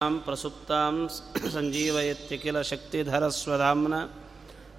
ಪ್ರಸುಪ್ತಾಂ ಸಂಜೀವಯತ್ಯಖಿಲ ಶಕ್ತಿಧರಸ್ವಧಾಮ್ನ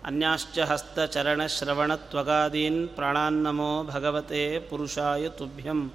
ಅನ್ಯಾಶ್ಚ ಹಸ್ತಚರಣಶ್ರವಣತ್ವಗಾದೀನ್ ಪ್ರಾಣಾನ್ನಮೋ ಭಗವತೆ ಪುರುಷಾಯ ತುಭ್ಯಂ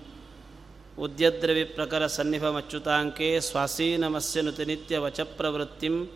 ಉದ್ಯದ್ರವಿಪ್ರಕರಸನ್ನಿಭಮಚ್ಯುತಾಂಕೆ ಸ್ವಾಸೀನಮಸ್ಯ ನುತಿನಿತ್ಯವಚಪ್ರವೃತ್ತಿಂ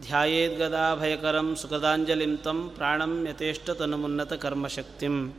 ಧ್ಯಾಯೇದ್ಗದಾಭಯಕರಂ ಸುಖದಾಂಜಲಿಂ ತಂ ಪ್ರಾಣಂ ಯಥೇಷ್ಟತನುಮುನ್ನತಕರ್ಮಶಕ್ತಿಂ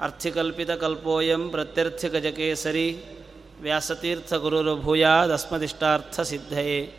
ಅರ್ಥಿಕಲ್ಪಿತಕಲ್ಪೋಯಂ ಪ್ರತ್ಯರ್ಥಿಗಜಕೇಸರಿ ವ್ಯಾಸತೀರ್ಥಗುರುರು ಭೂಯಾದಸ್ಮದಿಷ್ಟಾರ್ಥ ಸಿದ್ಧಯೇ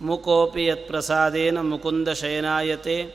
ಮುಕೋಪಿ ಯತ್ಪ್ರಸಾದೇನ ಮುಕುಂದ ಶಯನಾಯತೆ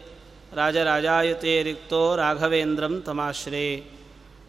ರಾಜರಾಜಾಯತೆ ರಿಕ್ತೋ ರಾಘವೇಂದ್ರಂ ತಮಾಶ್ರೇ.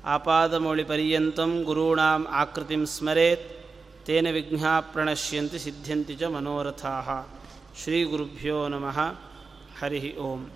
ಆಪಾದಮೌಳಿಪರ್ಯಂತಂ ಗುರುಣಾಂ ಆಕೃತಿಂ ಸ್ಮರೇತ್. ತೇನ ವಿಘ್ನಾ ಪ್ರಣಶ್ಯಂತಿ ಸಿದ್ಧ್ಯಂತಿ ಚ ಮನೋರಥಾಃ. ಶ್ರೀ ಗುರುಭ್ಯೋ ನಮಃ. ಹರಿ ಓಂ.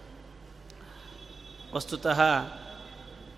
ವಸ್ತುತಃ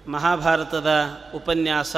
ಮಹಾಭಾರತದ ಉಪನ್ಯಾಸ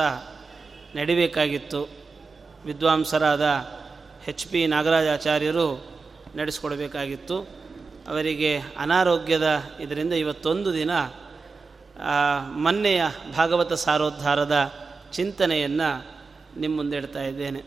ನಡಿಬೇಕಾಗಿತ್ತು. ವಿದ್ವಾಂಸರಾದ ಎಚ್ ಪಿ ನಾಗರಾಜಾಚಾರ್ಯರು ನಡೆಸಿಕೊಡಬೇಕಾಗಿತ್ತು. ಅವರಿಗೆ ಅನಾರೋಗ್ಯದ ಇದರಿಂದ ಇವತ್ತೊಂದು ದಿನ ಮೊನ್ನೆಯ ಭಾಗವತ ಸಾರೋದ್ಧಾರದ ಚಿಂತನೆಯನ್ನು ನಿಮ್ಮ ಮುಂದೆ ಇಡ್ತಾ ಇದ್ದೇನೆ.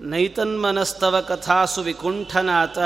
ನೈತನ್ಮನಸ್ತವ ಕಥಾಸು ವಿಕುಂಠನಾಥ,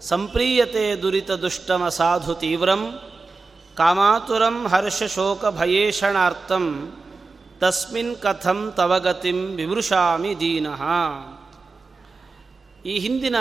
ಸಂಪ್ರೀಯತೆ ದುರಿತ ದುಷ್ಟಮ ಸಾಧು ತೀವ್ರಂ ಕಾಮಾತುರಂ ಹರ್ಷಶೋಕ ಭಯೇಷಣಾರ್ಥಂ, ತಸ್ಮಿನ್ ಕಥಂ ತವಗತಿಂ ವಿಮೃಶಾಮಿ ದೀನಃ. ಈ ಹಿಂದಿನ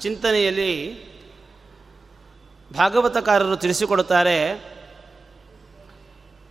ಚಿಂತನೆಯಲ್ಲಿ ಭಾಗವತಕಾರರು ತಿಳಿಸಿಕೊಡುತ್ತಾರೆ,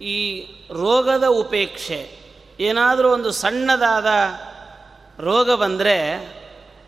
ಈ ರೋಗದ ಉಪೇಕ್ಷೆ, ಏನಾದರೂ ಒಂದು ಸಣ್ಣದಾದ ರೋಗ ಬಂದರೆ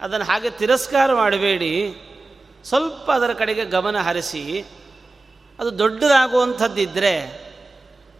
ಅದನ್ನು ಹಾಗೆ ತಿರಸ್ಕಾರ ಮಾಡಬೇಡಿ, ಸ್ವಲ್ಪ ಅದರ ಕಡೆಗೆ ಗಮನ ಹರಿಸಿ ಅದು ದೊಡ್ಡದಾಗುವಂಥದ್ದಿದ್ದರೆ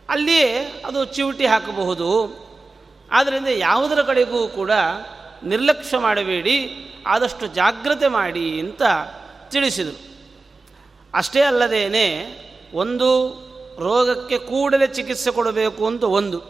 ಅಲ್ಲಿಯೇ ಅದು ಚಿವುಟಿ ಹಾಕಬಹುದು. ಆದ್ದರಿಂದ ಯಾವುದರ ಕಡೆಗೂ ಕೂಡ ನಿರ್ಲಕ್ಷ್ಯ ಮಾಡಬೇಡಿ, ಆದಷ್ಟು ಜಾಗ್ರತೆ ಮಾಡಿ ಅಂತ ತಿಳಿಸಿದರು. ಅಷ್ಟೇ ಅಲ್ಲದೇನೆ ಒಂದು ರೋಗಕ್ಕೆ ಕೂಡಲೇ ಚಿಕಿತ್ಸೆ ಕೊಡಬೇಕು ಅಂತ ಒಂದು.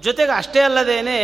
ಜೊತೆಗೆ ಅಷ್ಟೇ ಅಲ್ಲದೇನೆ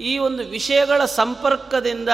ಈ ಒಂದು ವಿಷಯಗಳ ಸಂಪರ್ಕದಿಂದ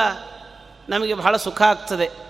ನಮಗೆ ಬಹಳ ಸುಖ ಆಗ್ತದೆ.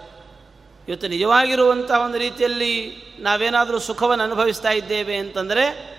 ಇವತ್ತು ನಿಜವಾಗಿರುವಂಥ ಒಂದು ರೀತಿಯಲ್ಲಿ ನಾವೇನಾದರೂ ಸುಖವನ್ನು ಅನುಭವಿಸ್ತಾ ಇದ್ದೇವೆ ಅಂತಂದರೆ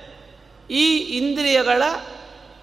ಈ ಇಂದ್ರಿಯಗಳ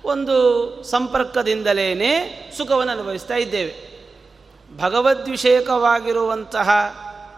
ಒಂದು ಸಂಪರ್ಕದಿಂದಲೇ ಸುಖವನ್ನು ಅನುಭವಿಸ್ತಾ ಇದ್ದೇವೆ. ಭಗವದ್ವಿಷಯಕವಾಗಿರುವಂತಹ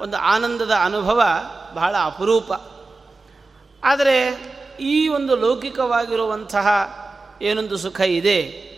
ಒಂದು ಆನಂದದ ಅನುಭವ ಬಹಳ ಅಪರೂಪ. ಆದರೆ ಈ ಒಂದು ಲೌಕಿಕವಾಗಿರುವಂತಹ ಏನೊಂದು ಸುಖ ಇದೆ.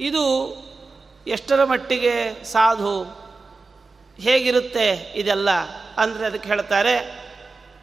ಇದು ಎಷ್ಟರ ಮಟ್ಟಿಗೆ ಸಾಧು ಹೇಗಿರುತ್ತೆ ಇದೆಲ್ಲ ಅಂದರೆ ಅದಕ್ಕೆ ಹೇಳ್ತಾರೆ,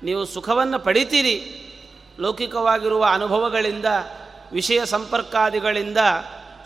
ನೀವು ಸುಖವನ್ನು ಪಡಿತೀರಿ. ಲೌಕಿಕವಾಗಿರುವ ಅನುಭವಗಳಿಂದ, ವಿಷಯ ಸಂಪರ್ಕಾದಿಗಳಿಂದ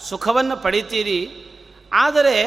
ಸುಖವನ್ನು ಪಡಿತೀರಿ. ಆದರೆ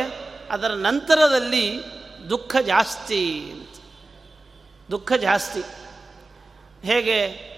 ಅದರ ನಂತರದಲ್ಲಿ ದುಃಖ ಜಾಸ್ತಿ ಅಂತ. ದುಃಖ ಜಾಸ್ತಿ. ಹೇಗೆ?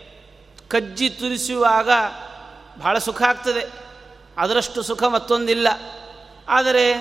ಕಜ್ಜಿ ತುರಿಸುವಾಗ ಭಾಳ ಸುಖ ಆಗ್ತದೆ. ಅದರಷ್ಟು ಸುಖ ಮತ್ತೊಂದಿಲ್ಲ. ಆದರೆ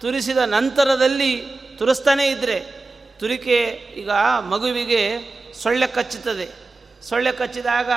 ತುರಿಸಿದ ನಂತರದಲ್ಲಿ ತುರಿಸ್ತಾನೇ ಇದ್ದರೆ ತುರಿಕೆ ಈಗ ಮಗುವಿಗೆ ಸೊಳ್ಳೆ ಕಚ್ಚುತ್ತದೆ. ಸೊಳ್ಳೆ ಕಚ್ಚಿದಾಗ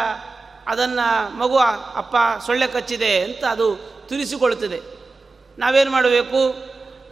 ಅದನ್ನು ಮಗು, ಅಪ್ಪ, ಸೊಳ್ಳೆ ಕಚ್ಚಿದೆ ಅಂತ ಅದು ತುರಿಸಿಕೊಳ್ಳುತ್ತದೆ. ನಾವೇನು ಮಾಡಬೇಕು?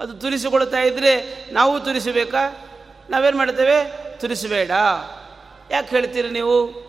ಅದು ತುರಿಸಿಕೊಳ್ತಾ ಇದ್ದರೆ ನಾವು ತುರಿಸಬೇಕಾ? ನಾವೇನು ಮಾಡ್ತೇವೆ? ತುರಿಸಬೇಡ. ಯಾಕೆ ಹೇಳ್ತೀರಿ ನೀವು?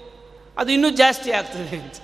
ಅದು ಇನ್ನೂ ಜಾಸ್ತಿ ಆಗ್ತದೆ ಅಂತ.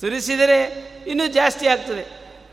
ತುರಿಸಿದರೆ ಇನ್ನೂ ಜಾಸ್ತಿ ಆಗ್ತದೆ.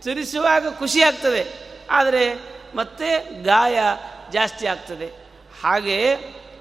ತುರಿಸುವಾಗ ಖುಷಿ ಆಗ್ತದೆ. ಆದರೆ ಮತ್ತೆ ಗಾಯ ಜಾಸ್ತಿ ಆಗ್ತದೆ. ಹಾಗೆ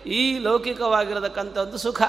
ಈ ಲೌಕಿಕವಾಗಿರತಕ್ಕಂಥ ಒಂದು ಸುಖ.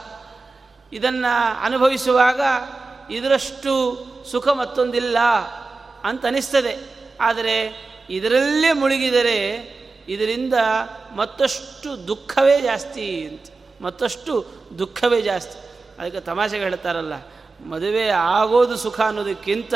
ಇದನ್ನು ಅನುಭವಿಸುವಾಗ ಇದರಷ್ಟು ಸುಖ ಮತ್ತೊಂದಿಲ್ಲ ಅಂತ ಅನಿಸ್ತದೆ. ಆದರೆ ಇದರಲ್ಲೇ ಮುಳುಗಿದರೆ ಇದರಿಂದ ಮತ್ತಷ್ಟು ದುಃಖವೇ ಜಾಸ್ತಿ ಅಂತ. ಮತ್ತಷ್ಟು ದುಃಖವೇ ಜಾಸ್ತಿ. ಅದಕ್ಕೆ ತಮಾಷೆಗೆ ಹೇಳ್ತಾರಲ್ಲ, ಮದುವೆ ಆಗೋದು ಸುಖ ಅನ್ನೋದಕ್ಕಿಂತ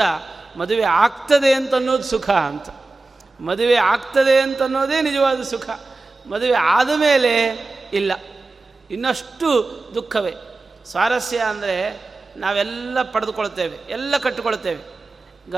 ಮದುವೆ ಆಗ್ತದೆ ಅಂತ ಅನ್ನೋದು ಸುಖ ಅಂತ. ಮದುವೆ ಆಗ್ತದೆ ಅಂತ ಅನ್ನೋದೇ ನಿಜವಾದ ಸುಖ. ಮದುವೆ ಆದ ಮೇಲೆ ಇಲ್ಲ. ಇನ್ನಷ್ಟು ದುಃಖವೇ. ಸ್ವಾರಸ್ಯ ಅಂದರೆ ನಾವೆಲ್ಲ ಪಡೆದುಕೊಳ್ತೇವೆ ಎಲ್ಲ ಕಟ್ಟಿಕೊಳ್ತೇವೆ ಗ,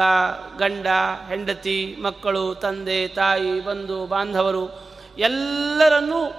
ಗಂಡ, ಹೆಂಡತಿ, ಮಕ್ಕಳು, ತಂದೆ, ತಾಯಿ, ಬಂಧು, ಬಾಂಧವರು, ಎಲ್ಲರನ್ನೂ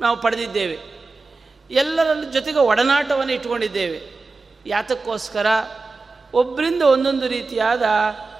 ನಾವು ಪಡೆದಿದ್ದೇವೆ. ಎಲ್ಲರ ಜೊತೆಗೆ ಒಡನಾಟವನ್ನು ಇಟ್ಕೊಂಡಿದ್ದೇವೆ ಯಾತಕ್ಕೋಸ್ಕರ ಒಬ್ಬರಿಂದ ಒಂದೊಂದು ರೀತಿಯಾದ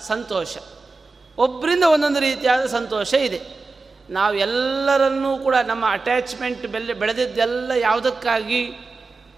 ಸಂತೋಷ. ಒಬ್ಬರಿಂದ ಒಂದೊಂದು ರೀತಿಯಾದ ಸಂತೋಷ ಇದೆ. ನಾವು ಎಲ್ಲರನ್ನೂ ಕೂಡ ನಮ್ಮ ಅಟ್ಯಾಚ್ಮೆಂಟ್ ಬೆಲೆ ಬೆಳೆದಿದ್ದೆಲ್ಲ ಯಾವುದಕ್ಕಾಗಿ?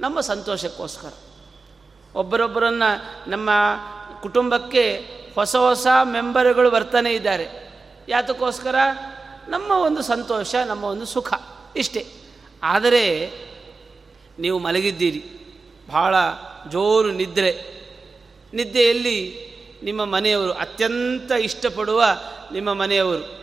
ನಮ್ಮ ಸಂತೋಷಕ್ಕೋಸ್ಕರ. ಒಬ್ಬರೊಬ್ಬರನ್ನು ನಮ್ಮ ಕುಟುಂಬಕ್ಕೆ ಹೊಸ ಹೊಸ ಮೆಂಬರ್ಗಳು ಬರ್ತಾನೆ ಇದ್ದಾರೆ. ಯಾತಕ್ಕೋಸ್ಕರ? ನಮ್ಮ ಒಂದು ಸಂತೋಷ, ನಮ್ಮ ಒಂದು ಸುಖ ಇಷ್ಟೇ. ಆದರೆ ನೀವು ಮಲಗಿದ್ದೀರಿ. ಭಾಳ ಜೋರು ನಿದ್ರೆ. ನಿದ್ದೆಯಲ್ಲಿ ನಿಮ್ಮ ಮನೆಯವರು ಅತ್ಯಂತ ಇಷ್ಟಪಡುವ ನಿಮ್ಮ ಮನೆಯವರು.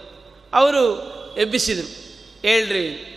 ಅವರು ಎಬ್ಬಿಸಿದರು. ಹೇಳ್ರಿ,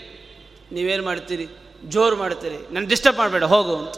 ನೀವೇನು ಮಾಡ್ತೀರಿ? ಜೋರು ಮಾಡ್ತೀರಿ. ನನ್ನ ಡಿಸ್ಟರ್ಬ್ ಮಾಡಬೇಡ, ಹೋಗು ಅಂತ.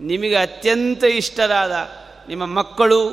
ನಿಮಗೆ ಅತ್ಯಂತ ಇಷ್ಟರಾದ ನಿಮ್ಮ ಮಕ್ಕಳು,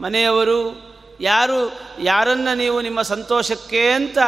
ಮನೆಯವರು, ಯಾರು, ಯಾರನ್ನು ನೀವು ನಿಮ್ಮ ಸಂತೋಷಕ್ಕೆ ಅಂತ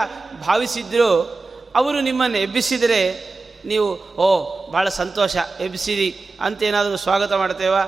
ಭಾವಿಸಿದ್ರೋ, ಅವರು ನಿಮ್ಮನ್ನು ಎಬ್ಬಿಸಿದರೆ ನೀವು, ಓ, ಭಾಳ ಸಂತೋಷ, ಎಬ್ಬಿಸಿರಿ ಅಂತೇನಾದರೂ ಸ್ವಾಗತ ಮಾಡ್ತೇವಾ?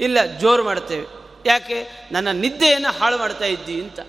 ಇಲ್ಲ, ಜೋರು ಮಾಡ್ತೇವೆ. ಯಾಕೆ? ನನ್ನ ನಿದ್ದೆಯನ್ನು ಹಾಳು ಮಾಡ್ತಾ ಇದ್ದಿ ಅಂತ.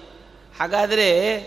ಹಾಗಾದರೆ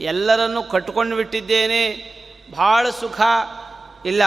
ಎಲ್ಲರನ್ನು ಕಟ್ಕೊಂಡು ಬಿಟ್ಟಿದ್ದೇನೆ. ಭಾಳ ಸುಖ. ಇಲ್ಲ,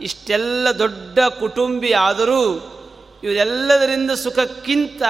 ಇಷ್ಟೆಲ್ಲ ದೊಡ್ಡ ಕುಟುಂಬಿ ಆದರೂ ಇವರೆಲ್ಲದರಿಂದ ಸುಖಕ್ಕಿಂತ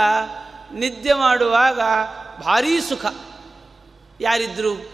ನಿದ್ದೆ ಮಾಡುವಾಗ ಭಾರೀ ಸುಖ. ಯಾರಿದ್ರು?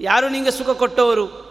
ಯಾರು ನಿಮಗೆ ಸುಖ ಕೊಟ್ಟವರು?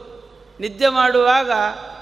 ನಿದ್ದೆ ಮಾಡುವಾಗ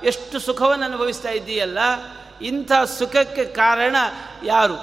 ಎಷ್ಟು ಸುಖವನ್ನು ಅನುಭವಿಸ್ತಾ ಇದ್ದೀಯಲ್ಲ? ಇಂಥ ಸುಖಕ್ಕೆ ಕಾರಣ ಯಾರು?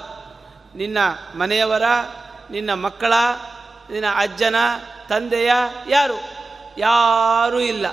ನಿನ್ನ ಮನೆಯವರ, ನಿನ್ನ ಮಕ್ಕಳ, ನಿನ್ನ ಅಜ್ಜನ ತಂದೆಯ ಯಾರು? ಯಾರೂ ಇಲ್ಲ.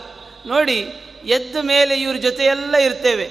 ನೋಡಿ, ಎದ್ದ ಮೇಲೆ ಇವ್ರ ಜೊತೆಯೆಲ್ಲ ಇರ್ತೇವೆ.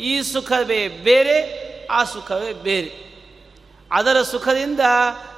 ಈ ಸುಖವೇ ಬೇರೆ, ಆ ಸುಖವೇ ಬೇರೆ. ಅದರ ಸುಖದಿಂದ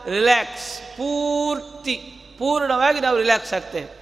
ರಿಲ್ಯಾಕ್ಸ್ ಪೂರ್ತಿ, ಪೂರ್ಣವಾಗಿ ನಾವು ರಿಲ್ಯಾಕ್ಸ್ ಆಗ್ತೇವೆ.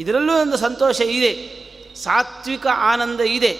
ಇದರಲ್ಲೂ ಒಂದು ಸಂತೋಷ ಇದೆ. ಸಾತ್ವಿಕ ಆನಂದ ಇದೆ.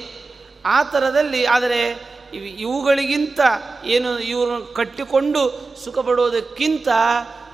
ಆ ಥರದಲ್ಲಿ ಆದರೆ ಇವು ಇವುಗಳಿಗಿಂತ ಏನು ಇವ್ರನ್ನ ಕಟ್ಟಿಕೊಂಡು ಸುಖ ಪಡುವುದಕ್ಕಿಂತ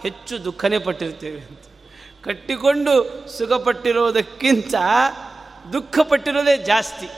ಹೆಚ್ಚು ದುಃಖನೇ ಪಟ್ಟಿರ್ತೇವೆ ಅಂತ. ಕಟ್ಟಿಕೊಂಡು ಸುಖಪಟ್ಟಿರೋದಕ್ಕಿಂತ ದುಃಖಪಟ್ಟಿರೋದೇ ಜಾಸ್ತಿ.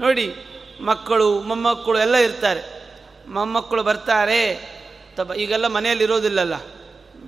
ನೋಡಿ, ಮಕ್ಕಳು, ಮೊಮ್ಮಕ್ಕಳು ಎಲ್ಲ ಇರ್ತಾರೆ. ಮೊಮ್ಮಕ್ಕಳು ಬರ್ತಾರೆ. ತಬ, ಈಗೆಲ್ಲ ಮನೆಯಲ್ಲಿ ಇರೋದಿಲ್ಲಲ್ಲ.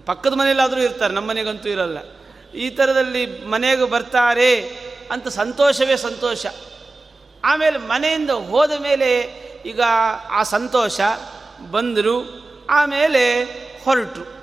ಪಕ್ಕದ ಮನೆಯಲ್ಲಾದರೂ ಇರ್ತಾರೆ, ನಮ್ಮ ಮನೆಗಂತೂ ಇರಲ್ಲ. ಈ ಥರದಲ್ಲಿ ಮನೆಗೆ ಬರ್ತಾರೆ ಅಂತ ಸಂತೋಷವೇ ಸಂತೋಷ. ಆಮೇಲೆ ಮನೆಯಿಂದ ಹೋದ ಮೇಲೆ ಈಗ ಆ ಸಂತೋಷ ಬಂದರು, ಆಮೇಲೆ ಹೊರಟರು.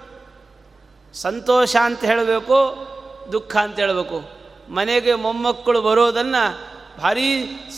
ಸಂತೋಷ ಅಂತ ಹೇಳಬೇಕು, ದುಃಖ ಅಂತ ಹೇಳಬೇಕು. ಮನೆಗೆ ಮೊಮ್ಮಕ್ಕಳು ಬರೋದನ್ನು ಭಾರೀ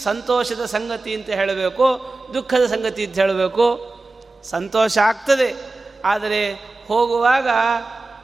ಸಂತೋಷದ ಸಂಗತಿ ಅಂತ ಹೇಳಬೇಕು, ದುಃಖದ ಸಂಗತಿ ಅಂತ ಹೇಳಬೇಕು. ಸಂತೋಷ ಆಗ್ತದೆ, ಆದರೆ ಹೋಗುವಾಗ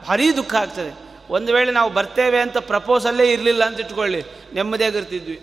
ಭಾರೀ ದುಃಖ ಆಗ್ತದೆ. ಒಂದು ವೇಳೆ ನಾವು ಬರ್ತೇವೆ ಅಂತ ಪ್ರಪೋಸಲ್ಲೇ ಇರಲಿಲ್ಲ ಅಂತ ಇಟ್ಕೊಳ್ಳಿ ನೆಮ್ಮದಿಯಾಗಿರ್ತಿದ್ವಿ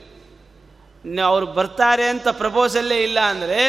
ಅವರು ಬರ್ತಾರೆ ಅಂತ ಪ್ರಪೋಸಲ್ಲೇ ಇಲ್ಲ ಅಂದರೆ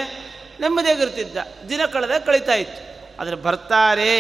ನೆಮ್ಮದಿಯಾಗಿರ್ತಿದ್ದ ದಿನ ಕಳೆದ ಕಳೀತಾ ಇತ್ತು. ಆದರೆ ಬರ್ತಾರೆ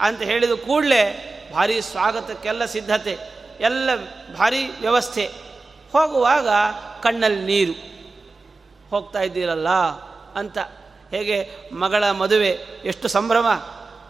ಅಂತ ಹೇಳಿದ ಕೂಡಲೇ ಭಾರಿ ಸ್ವಾಗತಕ್ಕೆಲ್ಲ ಸಿದ್ಧತೆ, ಎಲ್ಲ ಭಾರಿ ವ್ಯವಸ್ಥೆ. ಹೋಗುವಾಗ ಕಣ್ಣಲ್ಲಿ ನೀರು. ಹೋಗ್ತಾ ಇದ್ದೀರಲ್ಲ ಅಂತ ಹೇಗೆ ಮಗಳ ಮದುವೆ ಎಷ್ಟು ಸಂಭ್ರಮ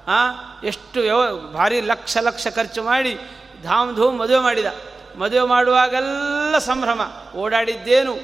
ಹಾಂ ಎಷ್ಟು ವ್ಯವ, ಭಾರಿ ಲಕ್ಷ ಲಕ್ಷ ಖರ್ಚು ಮಾಡಿ ಧಾಮ್ ಧೂಮ್ ಮದುವೆ ಮಾಡಿದ. ಮದುವೆ ಮಾಡುವಾಗೆಲ್ಲ ಸಂಭ್ರಮ. ಓಡಾಡಿದ್ದೇನು,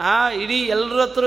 ಆ? ಇಡೀ ಎಲ್ಲರ ಹತ್ರ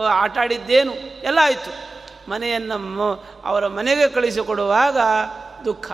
ಆಟ ಆಡಿದ್ದೇನು ಎಲ್ಲ ಆಯಿತು. ಮನೆಯನ್ನು ಅವರ ಮನೆಗೆ ಕಳಿಸಿಕೊಡುವಾಗ ದುಃಖ.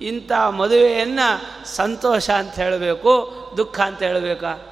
ಇಂಥ ಮದುವೆಯನ್ನು ಸಂತೋಷ ಅಂತ ಹೇಳಬೇಕು, ದುಃಖ ಅಂತ ಹೇಳಬೇಕಾ?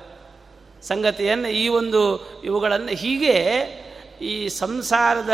ಸಂಗತಿಯನ್ನು ಈ ಒಂದು ಇವುಗಳನ್ನು ಹೀಗೆ ಈ ಸಂಸಾರದ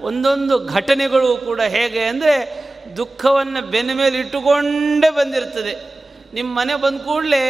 ಒಂದೊಂದು ಘಟನೆಗಳು ಕೂಡ ಹೇಗೆ ಅಂದರೆ ದುಃಖವನ್ನು ಬೆನ್ನ ಮೇಲೆ ಇಟ್ಟುಕೊಂಡೇ ಬಂದಿರ್ತದೆ. ನಿಮ್ಮ ಮನೆ ಬಂದ ಕೂಡಲೇ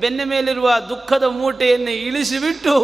ಬೆನ್ನ ಮೇಲಿರುವ ದುಃಖದ ಮೂಟೆಯನ್ನು ಇಳಿಸಿಬಿಟ್ಟು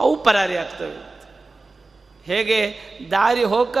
ಅವು ಪರಾರಿ ಆಗ್ತವೆ ಹೇಗೆ ದಾರಿ ಹೋಗ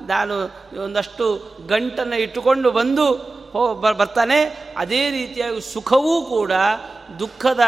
ನಾನು ಒಂದಷ್ಟು ಗಂಟನ್ನು ಇಟ್ಟುಕೊಂಡು ಬಂದು ಹೋ ಬರ್ತಾನೆ. ಅದೇ ರೀತಿಯಾಗಿ ಸುಖವೂ ಕೂಡ ದುಃಖದ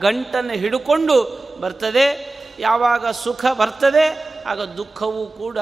ಗಂಟನ್ನು ಹಿಡ್ಕೊಂಡು ಬರ್ತದೆ. ಯಾವಾಗ ಸುಖ ಬರ್ತದೆ, ಆಗ ದುಃಖವೂ ಕೂಡ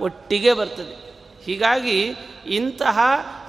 ಒಟ್ಟಿಗೆ ಬರ್ತದೆ. ಹೀಗಾಗಿ ಇಂತಹ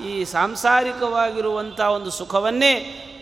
ಈ ಸಾಂಸಾರಿಕವಾಗಿರುವಂಥ ಒಂದು ಸುಖವನ್ನೇ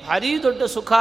ಭಾರಿ ದೊಡ್ಡ ಸುಖ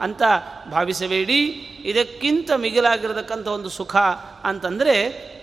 ಅಂತ ಭಾವಿಸಬೇಡಿ. ಇದಕ್ಕಿಂತ ಮಿಗಿಲಾಗಿರತಕ್ಕಂಥ ಒಂದು ಸುಖ ಅಂತಂದರೆ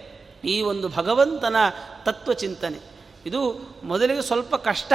ಈ ಒಂದು ಭಗವಂತನ ತತ್ವಚಿಂತನೆ ಇದು ಮೊದಲಿಗೆ ಸ್ವಲ್ಪ ಕಷ್ಟ,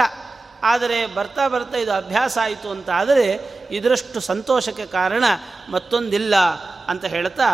ಆದರೆ ಬರ್ತಾ ಬರ್ತಾ ಇದು ಅಭ್ಯಾಸ ಆಯಿತು ಅಂತ ಆದರೆ ಇದರಷ್ಟು ಸಂತೋಷಕ್ಕೆ ಕಾರಣ ಮತ್ತೊಂದಿಲ್ಲ ಅಂತ ಹೇಳ್ತಾ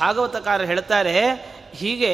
ಭಾಗವತಕಾರ ಹೇಳ್ತಾರೆ, ಹೀಗೆ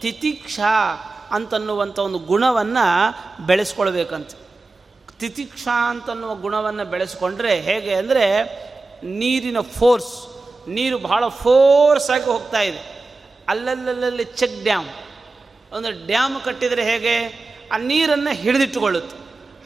ತಿತಿಕ್ಷಾ ಅಂತನ್ನುವಂಥ ಒಂದು ಗುಣವನ್ನು ಬೆಳೆಸ್ಕೊಳ್ಬೇಕಂತ. ತಿತಿಕ್ಷಾ ಅಂತನ್ನುವ ಗುಣವನ್ನು ಬೆಳೆಸ್ಕೊಂಡ್ರೆ ಹೇಗೆ ಅಂದರೆ ನೀರಿನ ಫೋರ್ಸ್ ನೀರು ಬಹಳ ಫೋರ್ಸ್ ಆಗಿ ಹೋಗ್ತಾ ಇದೆ. ಅಲ್ಲಲ್ಲಲ್ಲಿ ಚೆಕ್ ಡ್ಯಾಮ್ ಒಂದು ಡ್ಯಾಮ್ ಕಟ್ಟಿದರೆ ಹೇಗೆ? ಆ ನೀರನ್ನು ಹಿಡಿದಿಟ್ಟುಕೊಳ್ಳುತ್ತೆ.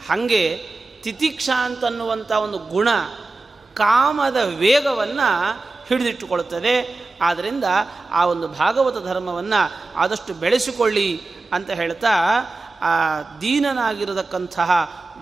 ಹಾಗೆ ತಿತಿಕ್ಷ ಅಂತನ್ನುವಂಥ ಒಂದು ಗುಣ ಕಾಮದ ವೇಗವನ್ನು ಹಿಡಿದಿಟ್ಟುಕೊಳ್ಳುತ್ತದೆ. ಆದ್ದರಿಂದ ಆ ಒಂದು ಭಾಗವತ ಧರ್ಮವನ್ನು ಆದಷ್ಟು ಬೆಳೆಸಿಕೊಳ್ಳಿ ಅಂತ ಹೇಳ್ತಾ, ಆ ದೀನನಾಗಿರತಕ್ಕಂತಹ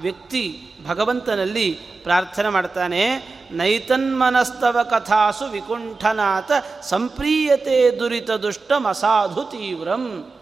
ವ್ಯಕ್ತಿ ಭಗವಂತನಲ್ಲಿ ಪ್ರಾರ್ಥನೆ ಮಾಡ್ತಾನೆ, ನೈತನ್ಮನಸ್ತವ ಕಥಾಸು ವಿಕುಂಠನಾಥ ಸಂಪ್ರೀಯತೆ ದುರಿತ ದುಷ್ಟ ಮಸಾಧು ತೀವ್ರಂ.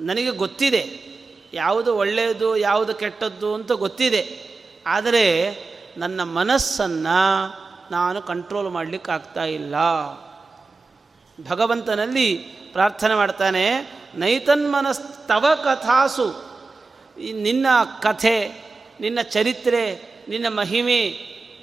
ನನಗೆ ಗೊತ್ತಿದೆ, ಯಾವುದು ಒಳ್ಳೆಯದು, ಯಾವುದು ಕೆಟ್ಟದ್ದು ಅಂತ ಗೊತ್ತಿದೆ. ಆದರೆ ನನ್ನ ಮನಸ್ಸನ್ನು ನಾನು ಕಂಟ್ರೋಲ್ ಮಾಡಲಿಕ್ಕಾಗ್ತಾ ಇಲ್ಲ. ಭಗವಂತನಲ್ಲಿ ಪ್ರಾರ್ಥನೆ ಮಾಡ್ತಾನೆ ನೈತನ್ಮನಸ್ತವ ಕಥಾಸು ನಿನ್ನ ಕಥೆ, ನಿನ್ನ ಚರಿತ್ರೆ, ನಿನ್ನ ಮಹಿಮೆ,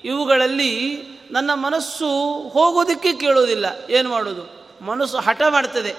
ಇವುಗಳಲ್ಲಿ ನನ್ನ ಮನಸ್ಸು ಹೋಗೋದಕ್ಕೆ ಕೇಳೋದಿಲ್ಲ. ಏನು ಮಾಡೋದು? ಮನಸ್ಸು ಹಠ ಮಾಡ್ತದೆ.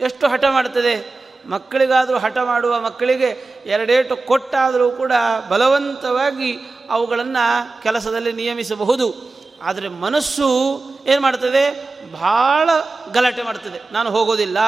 ಎಷ್ಟು ಹಠ ಮಾಡ್ತದೆ? ಮಕ್ಕಳಿಗಾದರೂ ಹಠ ಮಾಡುವ ಮಕ್ಕಳಿಗೆ ಎರಡೇಟು ಕೊಟ್ಟಾದರೂ ಕೂಡ ಬಲವಂತವಾಗಿ ಅವುಗಳನ್ನು ಕೆಲಸದಲ್ಲಿ ನಿಯಮಿಸಬಹುದು. ಆದರೆ ಮನಸ್ಸು ಏನು ಮಾಡ್ತದೆ? ಭಾಳ ಗಲಾಟೆ ಮಾಡ್ತದೆ. ನಾನು ಹೋಗೋದಿಲ್ಲ.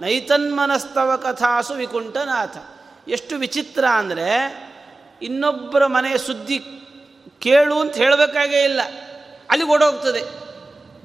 ನೈತನ್ಮನಸ್ತವ ಕಥಾಸು ವಿಕುಂಠನಾಥ ಎಷ್ಟು ವಿಚಿತ್ರ ಅಂದರೆ ಇನ್ನೊಬ್ಬರ ಮನೆಯ ಸುದ್ದಿ ಕೇಳು ಅಂತ ಹೇಳಬೇಕಾಗೇ ಇಲ್ಲ. ಅಲ್ಲಿಗೆ ಓಡೋಗ್ತದೆ.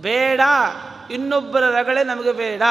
ಬೇಡ, ಇನ್ನೊಬ್ಬರ ರಗಳೆ ನಮಗೆ ಬೇಡ,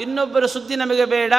ಇನ್ನೊಬ್ಬರ ಸುದ್ದಿ ನಮಗೆ ಬೇಡ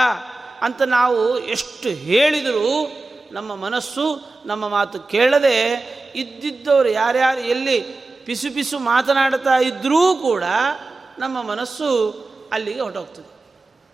ಅಂತ ನಾವು ಎಷ್ಟು ಹೇಳಿದರೂ ನಮ್ಮ ಮನಸ್ಸು ನಮ್ಮ ಮಾತು ಕೇಳದೆ ಇದ್ದಿದ್ದವರು ಯಾರ್ಯಾರು ಎಲ್ಲಿ ಪಿಸು ಪಿಸು ಮಾತನಾಡ್ತಾ ಇದ್ದರೂ ಕೂಡ ನಮ್ಮ ಮನಸ್ಸು ಅಲ್ಲಿಗೆ ಹೊರಟೋಗ್ತದೆ.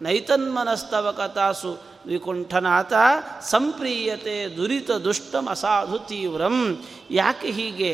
ನೈತನ್ಮನಸ್ತವ ಕಥಾಸು ವಿಕುಂಠನಾಥ ಸಂಪ್ರೀಯತೆ ದುರಿತ ದುಷ್ಟಂ ಅಸಾಧು ತೀವ್ರಂ. ಯಾಕೆ ಹೀಗೆ?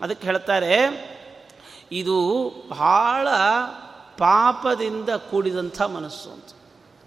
ಅದಕ್ಕೆ ಹೇಳ್ತಾರೆ, ಇದು ಬಹಳ ಪಾಪದಿಂದ ಕೂಡಿದಂಥ ಮನಸ್ಸು ಅಂತ.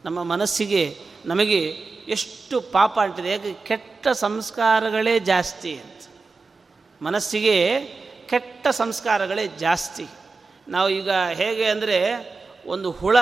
ನಮ್ಮ ಮನಸ್ಸಿಗೆ ನಮಗೆ ಎಷ್ಟು ಪಾಪ ಅಂಟಿದೆ, ಯಾಕೆ ಕೆಟ್ಟ ಸಂಸ್ಕಾರಗಳೇ ಜಾಸ್ತಿ ಅಂತ. ಮನಸ್ಸಿಗೆ ಕೆಟ್ಟ ಸಂಸ್ಕಾರಗಳೇ ಜಾಸ್ತಿ. ನಾವು ಈಗ ಹೇಗೆ ಅಂದರೆ, ಒಂದು ಹುಳ,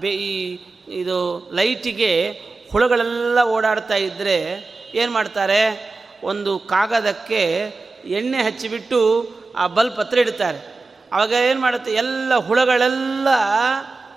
ಬೇ ಈ ಇದು ಲೈಟಿಗೆ ಹುಳುಗಳೆಲ್ಲ ಓಡಾಡ್ತಾ ಇದ್ದರೆ ಏನು ಮಾಡ್ತಾರೆ? ಒಂದು ಕಾಗದಕ್ಕೆ ಎಣ್ಣೆ ಹಚ್ಚಿಬಿಟ್ಟು ಆ ಬಲ್ಪ್ ಹತ್ರ ಇಡ್ತಾರೆ. ಆವಾಗ ಏನು ಮಾಡುತ್ತೆ? ಎಲ್ಲ ಹುಳಗಳೆಲ್ಲ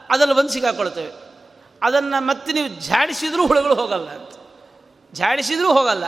ಅದರಲ್ಲಿ ಬಂದು ಸಿಕ್ಕಾಕೊಳ್ತೇವೆ. ಅದನ್ನು ಮತ್ತೆ ನೀವು ಝಾಡಿಸಿದ್ರೂ ಹುಳುಗಳು ಹೋಗಲ್ಲ ಅಂತ. ಝಾಡಿಸಿದ್ರೂ ಹೋಗಲ್ಲ.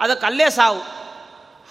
ಅದಕ್ಕೆ ಅಲ್ಲೇ ಸಾವು.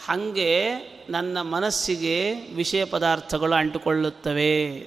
ಹಾಗೆ ನನ್ನ ಮನಸ್ಸಿಗೆ ವಿಷಯ ಪದಾರ್ಥಗಳು ಅಂಟುಕೊಳ್ಳುತ್ತವೆ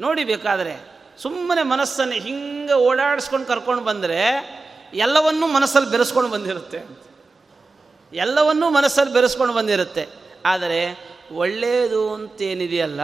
ನೋಡಿ ಬೇಕಾದರೆ ಸುಮ್ಮನೆ ಮನಸ್ಸನ್ನು ಹಿಂಗೆ ಓಡಾಡಿಸ್ಕೊಂಡು ಕರ್ಕೊಂಡು ಬಂದರೆ ಎಲ್ಲವನ್ನೂ ಮನಸ್ಸಲ್ಲಿ ಬೆರೆಸ್ಕೊಂಡು ಬಂದಿರುತ್ತೆ. ಎಲ್ಲವನ್ನೂ ಮನಸ್ಸಲ್ಲಿ ಬೆರೆಸ್ಕೊಂಡು ಬಂದಿರುತ್ತೆ. ಆದರೆ ಒಳ್ಳೆಯದು ಅಂತೇನಿದೆಯಲ್ಲ,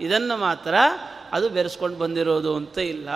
ಇದನ್ನು ಮಾತ್ರ ಅದು ಬೆರೆಸ್ಕೊಂಡು ಬಂದಿರೋದು ಅಂತ ಇಲ್ಲ.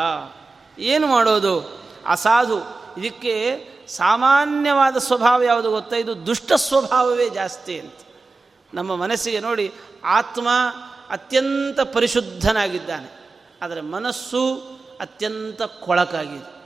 ಏನು ಮಾಡೋದು? ಅಸಾಧು. ಇದಕ್ಕೆ ಸಾಮಾನ್ಯವಾದ ಸ್ವಭಾವ ಯಾವುದು ಗೊತ್ತಾ? ಇದು ದುಷ್ಟ ಸ್ವಭಾವವೇ ಜಾಸ್ತಿ ಅಂತ. ನಮ್ಮ ಮನಸ್ಸಿಗೆ ನೋಡಿ ಆತ್ಮ ಅತ್ಯಂತ ಪರಿಶುದ್ಧನಾಗಿದ್ದಾನೆ. ಆದರೆ ಮನಸ್ಸು ಅತ್ಯಂತ ಕೊಳಕಾಗಿದೆ.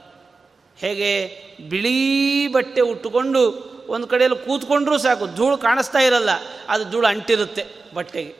ಹೇಗೆ? ಬಿಳಿ ಬಟ್ಟೆ ಉಟ್ಟುಕೊಂಡು ಒಂದು ಕಡೆಯಲ್ಲಿ ಕೂತ್ಕೊಂಡ್ರೂ ಸಾಕು, ಧೂಳು ಕಾಣಿಸ್ತಾ ಇರಲ್ಲ, ಅದು ಧೂಳು ಅಂಟಿರುತ್ತೆ ಬಟ್ಟೆಗೆ.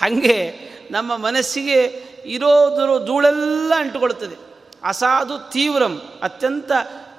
ಹಾಗೆ ನಮ್ಮ ಮನಸ್ಸಿಗೆ ಇರೋದ್ರ ಧೂಳೆಲ್ಲ ಅಂಟುಕೊಳ್ತದೆ ಅಸಾಧು ತೀವ್ರಂ, ಅತ್ಯಂತ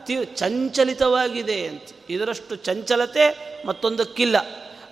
ತೀವ್ರ ಚಂಚಲಿತವಾಗಿದೆ ಅಂತ. ಇದರಷ್ಟು ಚಂಚಲತೆ ಮತ್ತೊಂದಕ್ಕಿಲ್ಲ.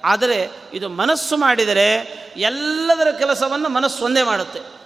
ಆದರೆ ಇದು ಮನಸ್ಸು ಮಾಡಿದರೆ ಎಲ್ಲದರ ಕೆಲಸವನ್ನು ಮನಸ್ಸು ಒಂದೇ ಮಾಡುತ್ತೆ.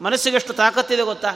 ಮನಸ್ಸಿಗೆಷ್ಟು ತಾಕತ್ತಿದೆ ಗೊತ್ತಾ?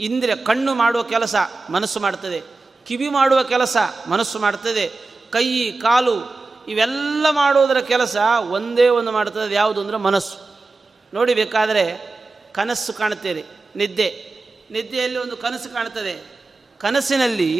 ಇಂದ್ರಿಯ ಕಣ್ಣು ಮಾಡುವ ಕೆಲಸ ಮನಸ್ಸು ಮಾಡ್ತದೆ, ಕಿವಿ ಮಾಡುವ ಕೆಲಸ ಮನಸ್ಸು ಮಾಡ್ತದೆ, ಕೈ, ಕಾಲು ಇವೆಲ್ಲ ಮಾಡುವುದರ ಕೆಲಸ ಒಂದೇ ಒಂದು ಮಾಡ್ತದೆ ಯಾವುದು ಅಂದರೆ ಮನಸ್ಸು. ನೋಡಿ ಕನಸು ಕಾಣ್ತೀರಿ ನಿದ್ದೆ. ನಿದ್ದೆಯಲ್ಲಿ ಒಂದು ಕನಸು ಕಾಣ್ತದೆ ಕನಸಿನಲ್ಲಿ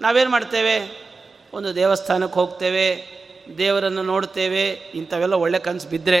ನಾವೇನು ಮಾಡ್ತೇವೆ? ಒಂದು ದೇವಸ್ಥಾನಕ್ಕೆ ಹೋಗ್ತೇವೆ, ದೇವರನ್ನು ನೋಡ್ತೇವೆ, ಇಂಥವೆಲ್ಲ ಒಳ್ಳೆ ಕನಸು ಬಿದ್ದರೆ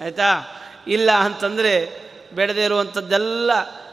ಆಯಿತಾ? ಇಲ್ಲ ಅಂತಂದರೆ ಬೆಳೆದೇ ಇರುವಂಥದ್ದೆಲ್ಲ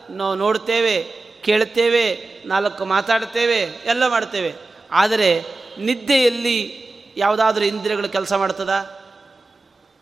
ನಾವು ನೋಡ್ತೇವೆ, ಕೇಳ್ತೇವೆ, ನಾಲ್ಕು ಮಾತಾಡ್ತೇವೆ, ಎಲ್ಲ ಮಾಡ್ತೇವೆ. ಆದರೆ ನಿದ್ದೆಯಲ್ಲಿ ಯಾವುದಾದ್ರೂ ಇಂದ್ರಿಯಗಳು ಕೆಲಸ ಮಾಡ್ತದ?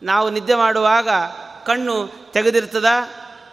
ನಾವು ನಿದ್ದೆ ಮಾಡುವಾಗ ಕಣ್ಣು ತೆಗೆದಿರ್ತದ?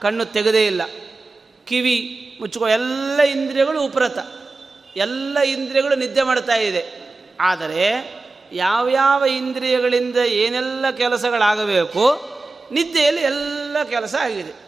ಕಣ್ಣು ತೆಗೆದೇ ಇಲ್ಲ. ಕಿವಿ ಮುಚ್ಚಿಕೊಳ್ಳ ಎಲ್ಲ ಇಂದ್ರಿಯಗಳು ಉಪರತ. ಎಲ್ಲ ಇಂದ್ರಿಯಗಳು ನಿದ್ದೆ ಮಾಡ್ತಾ ಇದೆ. ಆದರೆ ಯಾವ್ಯಾವ ಇಂದ್ರಿಯಗಳಿಂದ ಏನೆಲ್ಲ ಕೆಲಸಗಳಾಗಬೇಕು, ನಿದ್ದೆಯಲ್ಲಿ ಎಲ್ಲ ಕೆಲಸ ಆಗಿದೆ.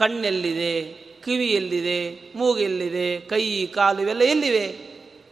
ಕಣ್ಣೆಲ್ಲಿದೆ ಕಿವಿ ಎಲ್ಲಿದೆ ಮೂಗೆಲ್ಲಿದೆ ಕೈ, ಕಾಲು ಇವೆಲ್ಲ ಎಲ್ಲಿವೆ?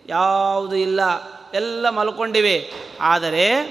ಯಾವುದು ಇಲ್ಲ. ಎಲ್ಲ ಮಲ್ಕೊಂಡಿವೆ. ಆದರೆ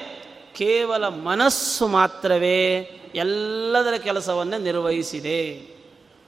ಕೇವಲ ಮನಸ್ಸು ಮಾತ್ರವೇ ಎಲ್ಲದರ ಕೆಲಸವನ್ನು ನಿರ್ವಹಿಸಿದೆ.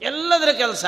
ಎಲ್ಲದರ ಕೆಲಸ.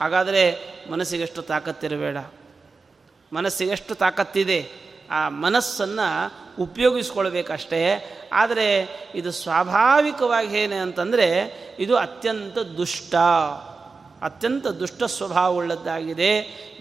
ಹಾಗಾದರೆ ಮನಸ್ಸಿಗೆಷ್ಟು ತಾಕತ್ತಿರಬೇಡ. ಮನಸ್ಸಿಗೆಷ್ಟು ತಾಕತ್ತಿದೆ. ಆ ಮನಸ್ಸನ್ನು ಉಪಯೋಗಿಸ್ಕೊಳ್ಬೇಕಷ್ಟೇ. ಆದರೆ ಇದು ಸ್ವಾಭಾವಿಕವಾಗಿ ಏನೇ ಅಂತಂದರೆ ಇದು ಅತ್ಯಂತ ದುಷ್ಟ. ಅತ್ಯಂತ ದುಷ್ಟ ಸ್ವಭಾವವುಳ್ಳದ್ದಾಗಿದೆ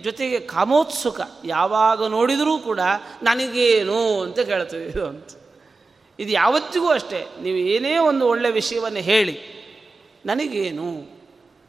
ಜೊತೆಗೆ ಕಾಮೋತ್ಸುಕ ಯಾವಾಗ ನೋಡಿದರೂ ಕೂಡ ನನಗೇನು ಅಂತ ಕೇಳ್ತೀವಿ ಇದು ಅಂತ. ಇದು ಯಾವತ್ತಿಗೂ ಅಷ್ಟೇ. ನೀವು ಏನೇ ಒಂದು ಒಳ್ಳೆಯ ವಿಷಯವನ್ನು ಹೇಳಿ, ನನಗೇನು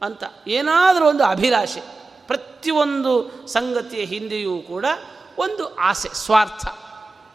ಅಂತ ಏನಾದರೂ ಒಂದು ಅಭಿಲಾಷೆ, ಪ್ರತಿಯೊಂದು ಸಂಗತಿಯ ಹಿಂದೆಯೂ ಕೂಡ ಒಂದು ಆಸೆ, ಸ್ವಾರ್ಥ.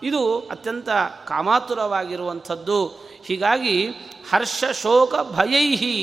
ಇದು ಅತ್ಯಂತ ಕಾಮಾತುರವಾಗಿರುವಂಥದ್ದು. ಹೀಗಾಗಿ ಹರ್ಷ ಶೋಕ ಭಯೈಹಿ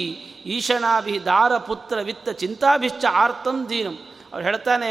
ಈಶನಾಭಿ ದಾರ ಪುತ್ರ ವಿತ್ತ ಚಿಂತಾಭಿಶ್ಚ ಆರ್ತಂ ದೀನಂ. ಅವ್ರು ಹೇಳ್ತಾನೆ,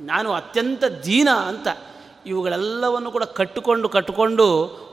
ನಾನು ಅತ್ಯಂತ ದೀನ ಅಂತ. ಇವುಗಳೆಲ್ಲವನ್ನು ಕೂಡ ಕಟ್ಟಿಕೊಂಡು ಕಟ್ಟಿಕೊಂಡು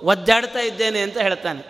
ಒದ್ದಾಡ್ತಾ ಇದ್ದೇನೆ ಅಂತ ಹೇಳ್ತಾನೆ.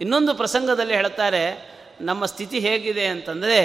ಇನ್ನೊಂದು ಪ್ರಸಂಗದಲ್ಲಿ ಹೇಳ್ತಾರೆ, ನಮ್ಮ ಸ್ಥಿತಿ ಹೇಗಿದೆ ಅಂತಂದರೆ,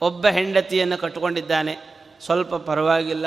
ಒಬ್ಬ ಹೆಂಡತಿಯನ್ನು ಕಟ್ಟಿಕೊಂಡಿದ್ದಾನೆ. ಸ್ವಲ್ಪ ಪರವಾಗಿಲ್ಲ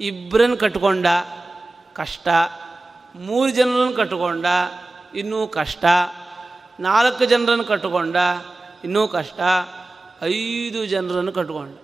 ಇಬ್ಬರನ್ನು ಕಟ್ಕೊಂಡ ಕಷ್ಟ. ಮೂರು ಜನರನ್ನು ಕಟ್ಟಿಕೊಂಡ, ಇನ್ನೂ ಕಷ್ಟ. ನಾಲ್ಕು ಜನರನ್ನು ಕಟ್ಟಿಕೊಂಡ, ಇನ್ನೂ ಕಷ್ಟ. ಐದು ಜನರನ್ನು ಕಟ್ಟಿಕೊಂಡ.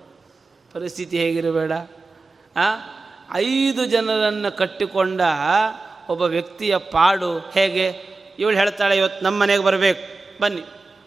ಪರಿಸ್ಥಿತಿ ಹೇಗಿರಬೇಡ? ಐದು ಜನರನ್ನು ಕಟ್ಟಿಕೊಂಡ ಒಬ್ಬ ವ್ಯಕ್ತಿಯ ಪಾಡು ಹೇಗೆ? ಇವಳು ಹೇಳ್ತಾಳೆ, ಇವತ್ತು ನಮ್ಮ ಮನೆಗೆ ಬರಬೇಕು. ಬನ್ನಿ.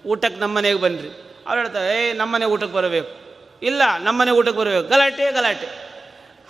ಊಟಕ್ಕೆ ನಮ್ಮ ಮನೆಗೆ ಬನ್ನಿರಿ. ಅವ್ರು ಹೇಳ್ತಾರೆ, ಏ, ನಮ್ಮ ಮನೆ ಊಟಕ್ಕೆ ಬರಬೇಕು. ಇಲ್ಲ, ನಮ್ಮ ಮನೆ ಊಟಕ್ಕೆ ಬರಬೇಕು. ಗಲಾಟೆ ಗಲಾಟೆ.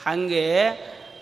ಹಾಗೆ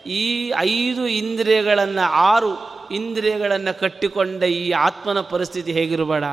ಈ ಐದು ಇಂದ್ರಿಯಗಳನ್ನು, ಆರು ಇಂದ್ರಿಯಗಳನ್ನು ಕಟ್ಟಿಕೊಂಡ ಈ ಆತ್ಮನ ಪರಿಸ್ಥಿತಿ ಹೇಗಿರಬೇಡ?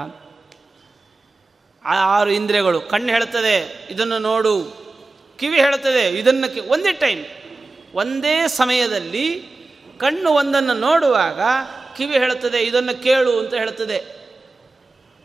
ಆ ಆರು ಇಂದ್ರಿಯಗಳು, ಕಣ್ಣು ಹೇಳ್ತದೆ ಇದನ್ನು ನೋಡು. ಕಿವಿ ಹೇಳ್ತದೆ ಇದನ್ನು ಒಂದೇ ಟೈಮ್ ಒಂದೇ ಸಮಯದಲ್ಲಿ ಕಣ್ಣು ಒಂದನ್ನು ನೋಡುವಾಗ ಕಿವಿ ಹೇಳುತ್ತದೆ, ಇದನ್ನು ಕೇಳು ಅಂತ ಹೇಳ್ತದೆ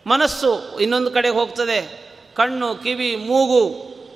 ಮನಸ್ಸು ಇನ್ನೊಂದು ಕಡೆಗೆ ಹೋಗ್ತದೆ. ಕಣ್ಣು, ಕಿವಿ, ಮೂಗು,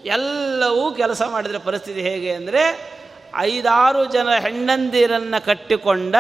ಎಲ್ಲವೂ ಕೆಲಸ ಮಾಡಿದರೆ ಪರಿಸ್ಥಿತಿ ಹೇಗೆ ಅಂದರೆ ಐದಾರು ಜನ ಹೆಣ್ಣಂದಿರನ್ನು ಕಟ್ಟಿಕೊಂಡ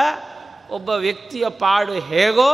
ಒಬ್ಬ ವ್ಯಕ್ತಿಯ ಪಾಡು ಹೇಗೋ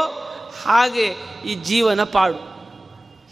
ಹಾಗೆ ಈ ಜೀವನ ಪಾಡು.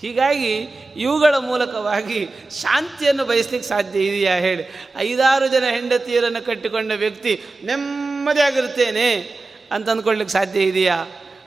ಹೀಗಾಗಿ ಇವುಗಳ ಮೂಲಕವಾಗಿ ಶಾಂತಿಯನ್ನು ಬಯಸ್ಲಿಕ್ಕೆ ಸಾಧ್ಯ ಇದೆಯಾ ಹೇಳಿ. ಐದಾರು ಜನ ಹೆಂಡತಿಯರನ್ನು ಕಟ್ಟಿಕೊಂಡ ವ್ಯಕ್ತಿ ನೆಮ್ಮದಿಯಾಗಿರ್ತೇನೆ ಅಂತ ಅಂದ್ಕೊಳ್ಳಿಕ್ಕೆ ಸಾಧ್ಯ ಇದೆಯಾ?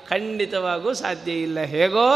ಖಂಡಿತವಾಗೂ ಸಾಧ್ಯ ಇಲ್ಲ. ಹೇಗೋ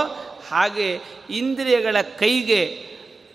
ಹಾಗೆ ಇಂದ್ರಿಯಗಳ ಕೈಗೆ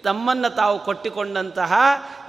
ತಮ್ಮನ್ನು ತಾವು ಕೊಟ್ಟಿಕೊಂಡಂತಹ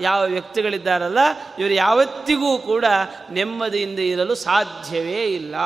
ಯಾವ ವ್ಯಕ್ತಿಗಳಿದ್ದಾರಲ್ಲ, ಇವರು ಯಾವತ್ತಿಗೂ ಕೂಡ ನೆಮ್ಮದಿಯಿಂದ ಇರಲು ಸಾಧ್ಯವೇ ಇಲ್ಲ.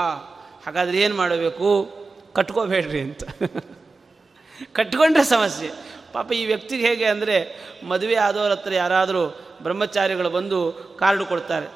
ಹಾಗಾದರೆ ಏನು ಮಾಡಬೇಕು? ಕಟ್ಕೋಬೇಡ್ರಿ ಅಂತ. ಕಟ್ಕೊಂಡ್ರೆ ಸಮಸ್ಯೆ. ಪಾಪ ಈ ವ್ಯಕ್ತಿಗೆ ಹೇಗೆ ಅಂದರೆ, ಮದುವೆ ಆದವ್ರ ಹತ್ರ ಯಾರಾದರೂ ಬ್ರಹ್ಮಚಾರಿಗಳು ಬಂದು ಕಾರ್ಡು ಕೊಡ್ತಾರೆ.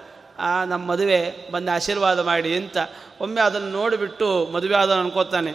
ನಮ್ಮ ಮದುವೆ, ಬಂದು ಆಶೀರ್ವಾದ ಮಾಡಿ ಅಂತ. ಒಮ್ಮೆ ಅದನ್ನು ನೋಡಿಬಿಟ್ಟು ಮದುವೆ ಆದವನು ಅನ್ಕೋತಾನೆ,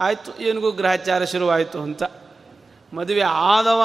ಆಯಿತು ಇವನಿಗೂ ಗ್ರಹಚಾರ ಶುರುವಾಯಿತು ಅಂತ. ಮದುವೆ ಆದವ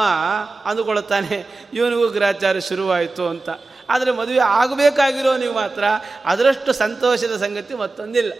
ಅಂದುಕೊಳ್ಳುತ್ತಾನೆ, ಇವನಿಗೂ ಗ್ರಹಚಾರ ಶುರುವಾಯಿತು ಅಂತ. ಆದರೆ ಮದುವೆ ಆಗಬೇಕಾಗಿರೋ ನೀವು ಮಾತ್ರ ಅದರಷ್ಟು ಸಂತೋಷದ ಸಂಗತಿ ಮತ್ತೊಂದಿಲ್ಲ.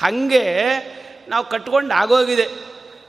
ಹಾಗೆ ನಾವು ಕಟ್ಕೊಂಡು ಆಗೋಗಿದೆ.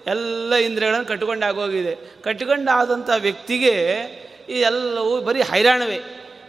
ಎಲ್ಲ ಇಂದ್ರಿಯಗಳನ್ನು ಕಟ್ಕೊಂಡು ಆಗೋಗಿದೆ. ಕಟ್ಕೊಂಡು ಆದಂಥ ವ್ಯಕ್ತಿಗೆ ಈ ಎಲ್ಲವೂ ಬರೀ ಹೈರಾಣವೇ.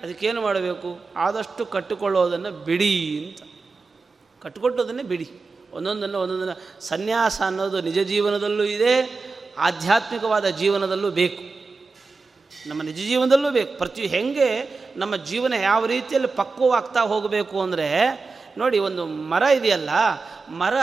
ಅದಕ್ಕೇನು ಮಾಡಬೇಕು? ಆದಷ್ಟು ಕಟ್ಟಿಕೊಳ್ಳೋದನ್ನು ಬಿಡಿ ಅಂತ. ಕಟ್ಟಿಕೊಟ್ಟೋದನ್ನೇ ಬಿಡಿ. ಒಂದೊಂದನ್ನು ಒಂದೊಂದನ್ನು. ಸನ್ಯಾಸ ಅನ್ನೋದು ನಿಜ ಜೀವನದಲ್ಲೂ ಇದೆ ಆಧ್ಯಾತ್ಮಿಕವಾದ ಜೀವನದಲ್ಲೂ ಬೇಕು. ನಮ್ಮ ನಿಜ ಜೀವನದಲ್ಲೂ ಬೇಕು. ಪ್ರತಿ ಹೆಂಗೆ ನಮ್ಮ ಜೀವನ ಯಾವ ರೀತಿಯಲ್ಲಿ ಪಕ್ವವಾಗ್ತಾ ಹೋಗಬೇಕು ಅಂದರೆ, ನೋಡಿ ಒಂದು ಮರ ಇದೆಯಲ್ಲ, ಮರ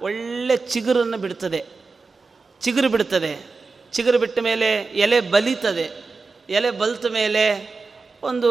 ಒಳ್ಳೆ ಚಿಗುರನ್ನು ಬಿಡ್ತದೆ. ಚಿಗುರು ಬಿಡ್ತದೆ. ಚಿಗುರು ಬಿಟ್ಟ ಮೇಲೆ ಎಲೆ ಬಲಿತದೆ. ಎಲೆ ಬಲ್ತ ಮೇಲೆ ಒಂದು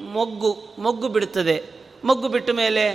ಮೊಗ್ಗು ಮೊಗ್ಗು ಬಿಡ್ತದೆ. ಮೊಗ್ಗು ಬಿಟ್ಟ ಮೇಲೆ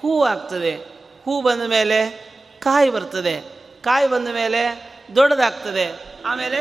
ಹೂ ಆಗ್ತದೆ. ಹೂ ಬಂದ ಮೇಲೆ ಕಾಯಿ ಬರ್ತದೆ. ಕಾಯಿ ಬಂದ ಮೇಲೆ ದೊಡ್ಡದಾಗ್ತದೆ. ಆಮೇಲೆ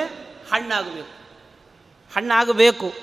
ಹಣ್ಣಾಗಬೇಕು. ಹಣ್ಣಾಗಬೇಕು.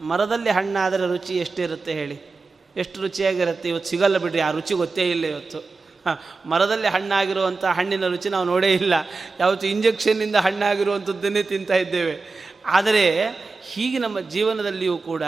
ಮರದಲ್ಲಿ ಹಣ್ಣಾದರೆ ರುಚಿ ಎಷ್ಟಿರುತ್ತೆ ಹೇಳಿ. ಎಷ್ಟು ರುಚಿಯಾಗಿರುತ್ತೆ? ಇವತ್ತು ಸಿಗಲ್ಲ ಬಿಡ್ರಿ, ಆ ರುಚಿ ಗೊತ್ತೇ ಇಲ್ಲ ಇವತ್ತು. ಮರದಲ್ಲಿ ಹಣ್ಣಾಗಿರುವಂಥ ಹಣ್ಣಿನ ರುಚಿ ನಾವು ನೋಡೇ ಇಲ್ಲ. ಯಾವತ್ತು ಇಂಜೆಕ್ಷನ್ನಿಂದ ಹಣ್ಣಾಗಿರುವಂಥದ್ದನ್ನೇ ತಿಂತಾ ಇದ್ದೇವೆ. ಆದರೆ ಹೀಗೆ ನಮ್ಮ ಜೀವನದಲ್ಲಿಯೂ ಕೂಡ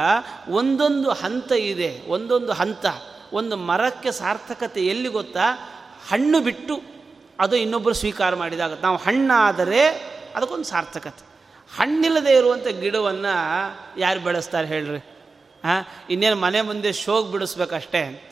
ಒಂದೊಂದು ಹಂತ ಇದೆ, ಒಂದೊಂದು ಹಂತ. ಒಂದು ಮರಕ್ಕೆ ಸಾರ್ಥಕತೆ ಎಲ್ಲಿ ಗೊತ್ತಾ? ಹಣ್ಣು ಬಿಟ್ಟು ಅದು ಇನ್ನೊಬ್ಬರು ಸ್ವೀಕಾರ ಮಾಡಿದಾಗ, ನಾವು ಹಣ್ಣಾದರೆ ಅದಕ್ಕೊಂದು ಸಾರ್ಥಕತೆ. ಹಣ್ಣಿಲ್ಲದೆ ಇರುವಂಥ ಗಿಡವನ್ನು ಯಾರು ಬೆಳೆಸ್ತಾರೆ ಹೇಳ್ರಿ? ಹಾಂ ಇನ್ನೇನು ಮನೆ ಮುಂದೆ ಶೋಗ್ ಬಿಡಿಸ್ಬೇಕಷ್ಟೇ?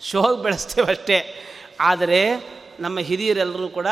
ಶೋಗ್ ಬೆಳೆಸ್ತೇವಷ್ಟೇ ಆದರೆ ನಮ್ಮ ಹಿರಿಯರೆಲ್ಲರೂ ಕೂಡ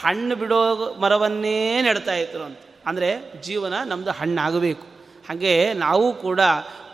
ಹಣ್ಣು ಬಿಡೋ ಮರವನ್ನೇ ನೆಡ್ತಾ ಇದ್ರು ಅಂತ. ಅಂದರೆ ಜೀವನ ನಮ್ಮದು ಹಣ್ಣಾಗಬೇಕು. ಹಾಗೆ ನಾವು ಕೂಡ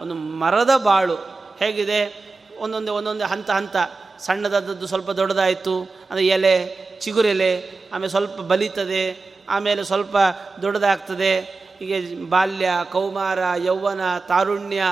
ಒಂದು ಮರದ ಬಾಳು ಹೇಗಿದೆ? ಒಂದೊಂದೇ ಒಂದೊಂದೇ ಹಂತ ಹಂತ. ಸಣ್ಣದಾದದ್ದು ಸ್ವಲ್ಪ ದೊಡ್ಡದಾಯಿತು, ಅಂದರೆ ಎಲೆ ಚಿಗುರೆಲೆ ಆಮೇಲೆ ಸ್ವಲ್ಪ ಬಲಿತದೆ, ಆಮೇಲೆ ಸ್ವಲ್ಪ ದೊಡ್ಡದಾಗ್ತದೆ. ಹೀಗೆ ಬಾಲ್ಯ, ಕೌಮಾರ, ಯೌವನ, ತಾರುಣ್ಯ,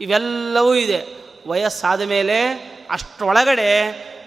ಇವೆಲ್ಲವೂ ಇದೆ. ವಯಸ್ಸಾದ ಮೇಲೆ ಅಷ್ಟರೊಳಗಡೆ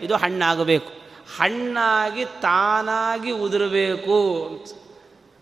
ಇದು ಹಣ್ಣಾಗಬೇಕು. ಹಣ್ಣಾಗಿ ತಾನಾಗಿ ಉದುರಬೇಕು.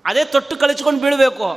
ಅದೇ ತೊಟ್ಟು ಕಳಿಸ್ಕೊಂಡು ಬೀಳಬೇಕು.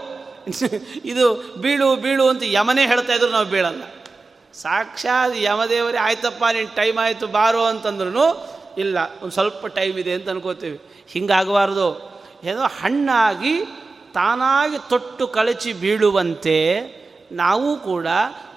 ಇದು ಬೀಳು ಬೀಳು ಅಂತ ಯಮನೇ ಹೇಳ್ತಾ ಇದ್ರು, ನಾವು ಬೀಳಲ್ಲ. ಸಾಕ್ಷಾತ್ ಯಮದೇವರೇ, ಆಯ್ತಪ್ಪ ನಿನ್ನ ಟೈಮ್ ಆಯಿತು, ಬಾರೋ ಅಂತಂದ್ರೂ ಇಲ್ಲ, ಒಂದು ಸ್ವಲ್ಪ ಟೈಮ್ ಇದೆ ಅಂತ ಅನ್ಕೋತೀವಿ. ಹಿಂಗಾಗಬಾರ್ದು. ಏನೋ ಹಣ್ಣಾಗಿ, ತಾನಾಗಿ ತೊಟ್ಟು ಕಳಚಿ ಬೀಳುವಂತೆ ನಾವು ಕೂಡ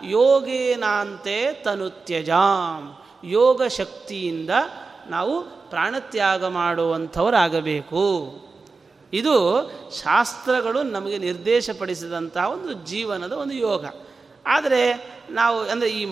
ಯೋಗೇನಾಂತೆ ತನುತ್ಯಜಾಂ. ಯೋಗ ಶಕ್ತಿಯಿಂದ ನಾವು ಪ್ರಾಣತ್ಯಾಗ ಮಾಡುವಂಥವರಾಗಬೇಕು. ಇದು ಶಾಸ್ತ್ರಗಳು ನಮಗೆ ನಿರ್ದೇಶಪಡಿಸಿದಂಥ ಒಂದು ಜೀವನದ ಒಂದು ಯೋಗ. ಆದರೆ ನಾವು ಅಂದರೆ ಈ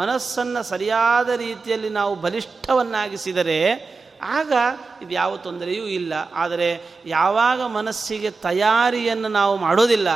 ಮನಸ್ಸನ್ನು ಸರಿಯಾದ ರೀತಿಯಲ್ಲಿ ನಾವು ಬಲಿಷ್ಠವನ್ನಾಗಿಸಿದರೆ ಆಗ ಇದು ಯಾವ ತೊಂದರೆಯೂ ಇಲ್ಲ. ಆದರೆ ಯಾವಾಗ ಮನಸ್ಸಿಗೆ ತಯಾರಿಯನ್ನು ನಾವು ಮಾಡೋದಿಲ್ಲ,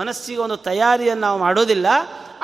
ಮನಸ್ಸಿಗೆ ಒಂದು ತಯಾರಿಯನ್ನು ನಾವು ಮಾಡೋದಿಲ್ಲ,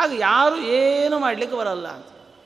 ಆಗ ಯಾರು ಏನು ಮಾಡಲಿಕ್ಕೆ ಬರಲ್ಲ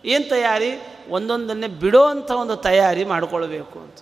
ಏನು ತಯಾರಿ? ಒಂದೊಂದನ್ನೇ ಬಿಡೋ ಅಂಥ ಒಂದು ತಯಾರಿ ಮಾಡಿಕೊಳ್ಬೇಕು ಅಂತ.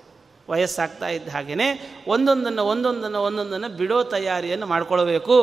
ವಯಸ್ಸಾಗ್ತಾ ಇದ್ದ ಹಾಗೆಯೇ ಒಂದೊಂದನ್ನು ಒಂದೊಂದನ್ನು ಒಂದೊಂದನ್ನು ಬಿಡೋ ತಯಾರಿಯನ್ನು ಮಾಡ್ಕೊಳ್ಬೇಕು.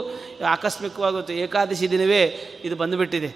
ಆಕಸ್ಮಿಕವಾಗುತ್ತೆ ಏಕಾದಶಿ ದಿನವೇ ಇದು ಬಂದುಬಿಟ್ಟಿದೆ.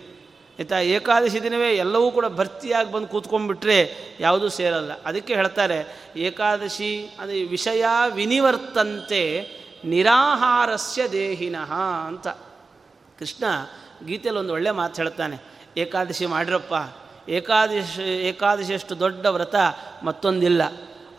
ಆಯಿತಾ? ಏಕಾದಶಿ ದಿನವೇ ಎಲ್ಲವೂ ಕೂಡ ಭರ್ತಿಯಾಗಿ ಬಂದು ಕೂತ್ಕೊಂಡ್ಬಿಟ್ರೆ ಯಾವುದೂ ಸೇರಲ್ಲ. ಅದಕ್ಕೆ ಹೇಳ್ತಾರೆ, ಏಕಾದಶಿ ಅಂದರೆ ವಿಷಯ ವಿನಿವರ್ತಂತೆ ನಿರಾಹಾರಸ್ಯ ದೇಹಿನಃ ಅಂತ. ಕೃಷ್ಣ ಗೀತೆಯಲ್ಲಿ ಒಂದು ಒಳ್ಳೆ ಮಾತು ಹೇಳ್ತಾನೆ, ಏಕಾದಶಿ ಮಾಡಿರಪ್ಪ, ಏಕಾದಶಿ ಏಕಾದಶಿಯಷ್ಟು ದೊಡ್ಡ ವ್ರತ ಮತ್ತೊಂದಿಲ್ಲ.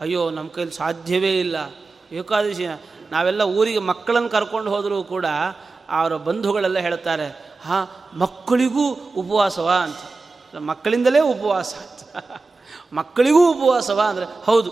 ಅಯ್ಯೋ, ನಮ್ಮ ಕೈಲಿ ಸಾಧ್ಯವೇ ಇಲ್ಲ. ಏಕಾದಶಿ ನಾವೆಲ್ಲ ಊರಿಗೆ ಮಕ್ಕಳನ್ನು ಕರ್ಕೊಂಡು ಹೋದರೂ ಕೂಡ ಅವರ ಬಂಧುಗಳೆಲ್ಲ ಹೇಳ್ತಾರೆ, ಹಾಂ, ಮಕ್ಕಳಿಗೂ ಉಪವಾಸವ? ಅಂತ. ಮಕ್ಕಳಿಂದಲೇ ಉಪವಾಸ ಅಂತ. ಮಕ್ಕಳಿಗೂ ಉಪವಾಸವ ಅಂದರೆ, ಹೌದು,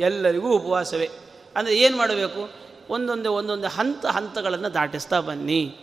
ಎಲ್ಲರಿಗೂ ಉಪವಾಸವೇ. ಅಂದರೆ ಏನು ಮಾಡಬೇಕು? ಒಂದೊಂದೇ ಒಂದೊಂದೇ ಹಂತ ಹಂತಗಳನ್ನು ದಾಟಿಸ್ತಾ ಬನ್ನಿ.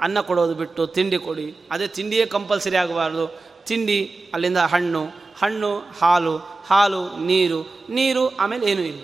ಅನ್ನ ಕೊಡೋದು ಬಿಟ್ಟು ತಿಂಡಿ ಕೊಡಿ. ಅದೇ ತಿಂಡಿಯೇ ಕಂಪಲ್ಸರಿ ಆಗಬಾರ್ದು. ತಿಂಡಿ, ಅಲ್ಲಿಂದ ಹಣ್ಣು ಹಣ್ಣು, ಹಾಲು ಹಾಲು, ನೀರು ನೀರು ಆಮೇಲೆ ಏನೂ ಇಲ್ಲ.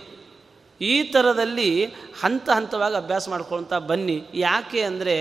ಈ ಥರದಲ್ಲಿ ಹಂತ ಹಂತವಾಗಿ ಅಭ್ಯಾಸ ಮಾಡ್ಕೊಳ್ತಾ ಬನ್ನಿ. ಯಾಕೆ ಅಂದರೆ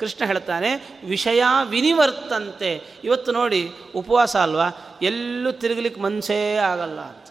ಕೃಷ್ಣ ಹೇಳ್ತಾನೆ, ವಿಷಯ ವಿನಿವರ್ತಂತೆ. ಇವತ್ತು ನೋಡಿ, ಉಪವಾಸ ಅಲ್ವಾ? ಎಲ್ಲೂ ತಿರುಗಲಿಕ್ಕೆ ಮನಸ್ಸೇ ಆಗಲ್ಲ ಅಂತ.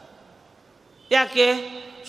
ಯಾಕೆ?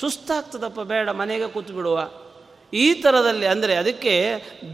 ಸುಸ್ತಾಗ್ತದಪ್ಪ, ಬೇಡ, ಮನೆಗೆ ಕೂತು ಬಿಡುವ. ಈ ಥರದಲ್ಲಿ ಅಂದರೆ ಅದಕ್ಕೆ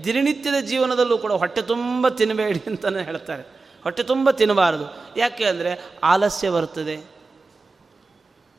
ದಿನನಿತ್ಯದ ಜೀವನದಲ್ಲೂ ಕೂಡ ಹೊಟ್ಟೆ ತುಂಬ ತಿನ್ನಬೇಡಿ ಅಂತಲೇ ಹೇಳ್ತಾರೆ. ಹೊಟ್ಟೆ ತುಂಬ ತಿನ್ನಬಾರದು. ಯಾಕೆ ಅಂದರೆ ಆಲಸ್ಯ ಬರ್ತದೆ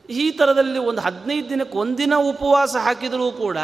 ಈ ಥರದಲ್ಲಿ ಒಂದು ಹದಿನೈದು ದಿನಕ್ಕೆ ಒಂದಿನ ಉಪವಾಸ ಹಾಕಿದರೂ ಕೂಡ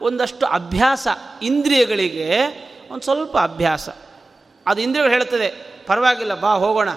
ಒಂದಷ್ಟು ಅಭ್ಯಾಸ ಇಂದ್ರಿಯಗಳಿಗೆ ಒಂದು ಸ್ವಲ್ಪ ಅಭ್ಯಾಸ. ಅದು ಇಂದ್ರಿಯಗಳು ಹೇಳ್ತದೆ ಪರವಾಗಿಲ್ಲ, ಬಾ, ಹೋಗೋಣ.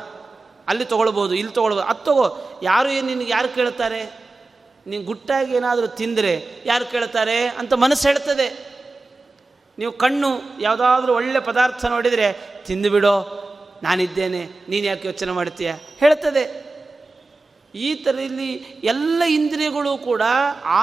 ಅಲ್ಲಿ ತೊಗೊಳ್ಬೋದು, ಇಲ್ಲಿ ತೊಗೊಳ್ಬೋದು. ಅದು ತಗೋ, ಯಾರು ಏನು ನಿನಗೆ, ಯಾರು ಕೇಳ್ತಾರೆ? ನೀನು ಗುಟ್ಟಾಗಿ ಏನಾದರೂ ತಿಂದರೆ ಯಾರು ಕೇಳ್ತಾರೆ ಅಂತ ಮನಸ್ಸು ಹೇಳ್ತದೆ ನೀವು ಕಣ್ಣು ಯಾವುದಾದ್ರೂ ಒಳ್ಳೆ ಪದಾರ್ಥ ನೋಡಿದರೆ ತಿಂದುಬಿಡೋ ನಾನಿದ್ದೇನೆ, ನೀನು ಯಾಕೆ ಯೋಚನೆ ಮಾಡ್ತೀಯ? ಹೇಳ್ತದೆ. ಈ ಥರ ಇಲ್ಲಿ ಎಲ್ಲ ಇಂದ್ರಿಯಗಳು ಕೂಡ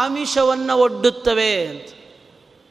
ಆಮಿಷವನ್ನು ಒಡ್ಡುತ್ತವೆ ಅಂತ.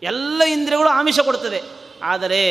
ಎಲ್ಲ ಇಂದ್ರಿಯಗಳು ಆಮಿಷ ಕೊಡ್ತದೆ. ಆದರೆ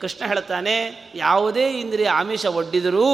ಕೃಷ್ಣ ಹೇಳ್ತಾನೆ, ಯಾವುದೇ ಇಂದ್ರಿಯ ಆಮಿಷ ಒಡ್ಡಿದರೂ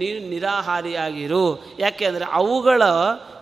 ನೀನು ನಿರಾಹಾರಿಯಾಗಿರು. ಯಾಕೆ ಅಂದರೆ ಅವುಗಳ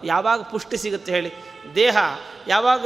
ಯಾವಾಗ ಪುಷ್ಟಿ ಸಿಗುತ್ತೆ ಹೇಳಿ. ದೇಹ ಯಾವಾಗ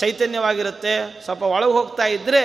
ಚೈತನ್ಯವಾಗಿರುತ್ತೆ, ಸ್ವಲ್ಪ ಒಳಗೆ ಹೋಗ್ತಾ ಇದ್ದರೆ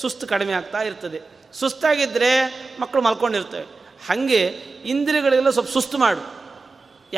ಸುಸ್ತು ಕಡಿಮೆ ಆಗ್ತಾ ಇರ್ತದೆ. ಸುಸ್ತಾಗಿದ್ದರೆ ಮಕ್ಕಳು ಮಲ್ಕೊಂಡಿರ್ತವೆ. ಹಾಗೆ ಇಂದ್ರಿಯಗಳಿಗೆಲ್ಲ ಸ್ವಲ್ಪ ಸುಸ್ತು ಮಾಡು.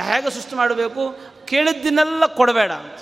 ಹೇಗೆ ಸುಸ್ತು ಮಾಡಬೇಕು? ಕೇಳಿದ್ದನ್ನೆಲ್ಲ ಕೊಡಬೇಡ ಅಂತ.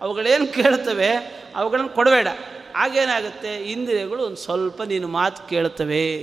ಅವುಗಳೇನು ಕೇಳ್ತವೆ ಅವುಗಳನ್ನು ಕೊಡಬೇಡ. ಆಗೇನಾಗುತ್ತೆ ಇಂದ್ರಿಯಗಳು ಒಂದು ಸ್ವಲ್ಪ ನೀನು ಮಾತು ಕೇಳ್ತವೆ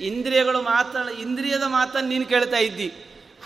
ಇಂದ್ರಿಯಗಳು ಮಾತಾಡ ಇಂದ್ರಿಯದ ಮಾತನ್ನು ನೀನು ಕೇಳ್ತಾ ಇದ್ದಿ.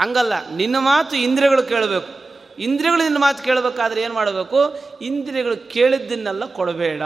ಹಂಗಲ್ಲ, ನಿನ್ನ ಮಾತು ಇಂದ್ರಿಯಗಳು ಕೇಳಬೇಕು. ಇಂದ್ರಿಯಗಳು ನಿನ್ನ ಮಾತು ಕೇಳಬೇಕಾದ್ರೆ ಏನು ಮಾಡಬೇಕು? ಇಂದ್ರಿಯಗಳು ಕೇಳಿದ್ದನ್ನೆಲ್ಲ ಕೊಡಬೇಡ.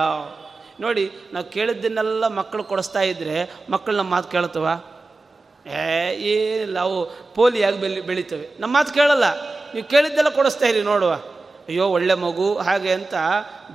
ನೋಡಿ, ನಾವು ಕೇಳಿದ್ದನ್ನೆಲ್ಲ ಮಕ್ಕಳು ಕೊಡಿಸ್ತಾ ಇದ್ದರೆ ಮಕ್ಕಳು ನಮ್ಮ ಮಾತು ಕೇಳ್ತವ? ಏ, ಏನಿಲ್ಲ, ಅವು ಪೋಲಿಯಾಗಿ ಬೆಳಿ, ಬೆಳಿತವೆ. ನಮ್ಮ ಮಾತು ಕೇಳಲ್ಲ. ನೀವು ಕೇಳಿದ್ದೆಲ್ಲ ಕೊಡಿಸ್ತಾ ಇರಿ, ನೋಡುವ. ಅಯ್ಯೋ, ಒಳ್ಳೆ ಮಗು, ಹಾಗೆ ಅಂತ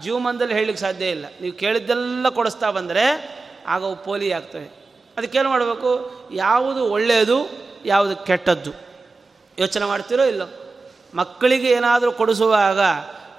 ಜೀವಮಾನದಲ್ಲಿ ಹೇಳಲಿಕ್ಕೆ ಸಾಧ್ಯ ಇಲ್ಲ. ನೀವು ಕೇಳಿದ್ದೆಲ್ಲ ಕೊಡಿಸ್ತಾ ಬಂದರೆ ಆಗ ಅವು ಪೋಲಿ ಆಗ್ತವೆ. ಅದಕ್ಕೇನು ಮಾಡಬೇಕು? ಯಾವುದು ಒಳ್ಳೆಯದು, ಯಾವುದು ಕೆಟ್ಟದ್ದು. ಯೋಚನೆ ಮಾಡ್ತೀರೋ ಇಲ್ಲೋ? ಮಕ್ಕಳಿಗೆ ಏನಾದರೂ ಕೊಡಿಸುವಾಗ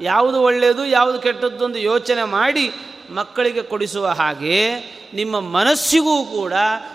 ಯಾವುದು ಒಳ್ಳೆಯದು, ಯಾವುದು ಕೆಟ್ಟದ್ದು ಅಂತ ಯೋಚನೆ ಮಾಡಿ ಮಕ್ಕಳಿಗೆ ಕೊಡಿಸುವ ಹಾಗೆ ನಿಮ್ಮ ಮನಸ್ಸಿಗೂ ಕೂಡ,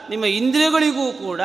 ನಿಮ್ಮ ಇಂದ್ರಿಯಗಳಿಗೂ ಕೂಡ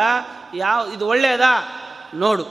ಯಾವ, ಇದು ಒಳ್ಳೆಯದಾ? ನೋಡು.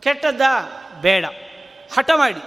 ಕೆಟ್ಟದ್ದಾ? ಬೇಡ. ಹಠ ಮಾಡಿ.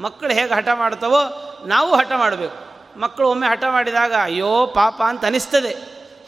ಮಕ್ಕಳು ಹೇಗೆ ಹಠ ಮಾಡ್ತವೋ ನಾವು ಹಠ ಮಾಡಬೇಕು. ಮಕ್ಕಳು ಒಮ್ಮೆ ಹಠ ಮಾಡಿದಾಗ, ಅಯ್ಯೋ, ಪಾಪ ಅಂತ ಅನಿಸ್ತದೆ.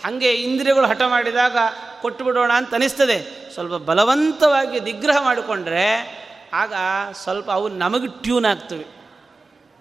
ಹಾಗೆ ಇಂದ್ರಿಯಗಳು ಹಠ ಮಾಡಿದಾಗ ಕೊಟ್ಟು ಬಿಡೋಣ ಅಂತ ಅನಿಸ್ತದೆ. ಸ್ವಲ್ಪ ಬಲವಂತವಾಗಿ ನಿಗ್ರಹ ಮಾಡಿಕೊಂಡ್ರೆ, ಆಗ ಸ್ವಲ್ಪ ಅವು ನಮಗೆ ಟ್ಯೂನ್ ಆಗ್ತವೆ.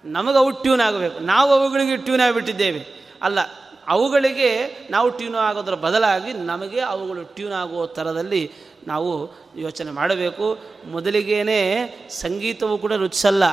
ನಮಗೆ ಅವು ಟ್ಯೂನ್ ಆಗಬೇಕು. ನಾವು ಅವುಗಳಿಗೆ ಟ್ಯೂನ್ ಆಗಿಬಿಟ್ಟಿದ್ದೇವೆ. ಅಲ್ಲ, ಅವುಗಳಿಗೆ ನಾವು ಟ್ಯೂನ್ ಆಗೋದ್ರ ಬದಲಾಗಿ ನಮಗೆ ಅವುಗಳು ಟ್ಯೂನ್ ಆಗುವ ಥರದಲ್ಲಿ ನಾವು ಯೋಚನೆ ಮಾಡಬೇಕು. ಮೊದಲಿಗೇನೆ ಸಂಗೀತವು ಕೂಡ ರುಚಿಸಲ್ಲ.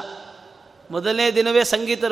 ಮೊದಲನೇ ದಿನವೇ ಸಂಗೀತ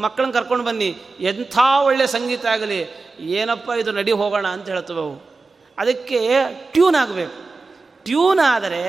ಮಕ್ಕಳನ್ನ ಕರ್ಕೊಂಡು ಬನ್ನಿ. ಎಂಥ ಒಳ್ಳೆಯ ಸಂಗೀತ ಆಗಲಿ. ಏನಪ್ಪ ಇದು ನಡಿ ಹೋಗೋಣ ಅಂತ ಹೇಳ್ತವೆ ಅವು. ಅದಕ್ಕೆ ಟ್ಯೂನ್ ಆಗಬೇಕು. ಟ್ಯೂನ್ ಆದರೆ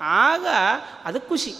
ಆಗ ಅದಕ್ಕೆ ಖುಷಿ.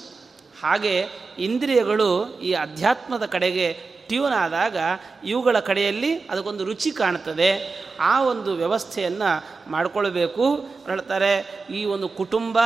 ಹಾಗೆ ಇಂದ್ರಿಯಗಳು ಈ ಅಧ್ಯಾತ್ಮದ ಕಡೆಗೆ ಟ್ಯೂನ್ ಆದಾಗ ಇವುಗಳ ಕಡೆಯಲ್ಲಿ ಅದಕ್ಕೊಂದು ರುಚಿ ಕಾಣ್ತದೆ ಆ ಒಂದು ವ್ಯವಸ್ಥೆಯನ್ನು ಮಾಡಿಕೊಳ್ಬೇಕು. ಹೇಳ್ತಾರೆ, ಈ ಒಂದು ಕುಟುಂಬ,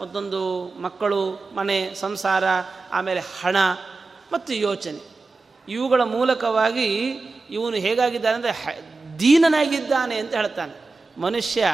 ಮತ್ತೊಂದು ಮಕ್ಕಳು, ಮನೆ, ಸಂಸಾರ, ಆಮೇಲೆ ಹಣ ಮತ್ತು ಯೋಚನೆ. ಇವುಗಳ ಮೂಲಕವಾಗಿ ಇವನು ಹೇಗಾಗಿದ್ದಾನೆ ಅಂದರೆ ದೀನನಾಗಿದ್ದಾನೆ ಅಂತ ಹೇಳ್ತಾನೆ. ಮನುಷ್ಯ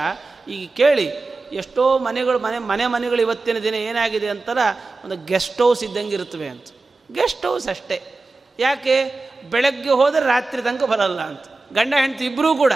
ಈಗ ಕೇಳಿ ಎಷ್ಟೋ ಮನೆಗಳು, ಮನೆ ಮನೆ ಮನೆಗಳು ಇವತ್ತಿನ ದಿನ ಏನಾಗಿದೆ ಅಂತಾರ ಒಂದು ಗೆಸ್ಟ್ ಹೌಸ್ ಇದ್ದಂಗೆ ಇರ್ತವೆ ಅಂತ. ಗೆಸ್ಟ್ ಹೌಸ್ ಅಷ್ಟೇ. ಯಾಕೆ? ಬೆಳಗ್ಗೆ ಹೋದರೆ ರಾತ್ರಿ ತನಕ ಬರಲ್ಲ ಅಂತ. ಗಂಡ, ಹೆಂಡತಿ ಇಬ್ಬರೂ ಕೂಡ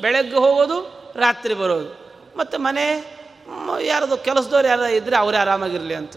ಬೆಳಗ್ಗೆ ಹೋಗೋದು, ರಾತ್ರಿ ಬರೋದು. ಮತ್ತು ಮನೆ ಯಾರದು ಕೆಲಸದವ್ರು ಯಾರು ಇದ್ದರೆ ಅವರೇ ಆರಾಮಾಗಿರಲಿ ಅಂತ.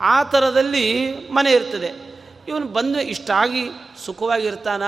ಆ ಥರದಲ್ಲಿ ಮನೆ ಇರ್ತದೆ. ಇವನು ಬಂದು ಇಷ್ಟಾಗಿ ಸುಖವಾಗಿರ್ತಾನ?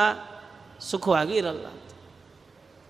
ಸುಖವಾಗಿ ಇರಲ್ಲ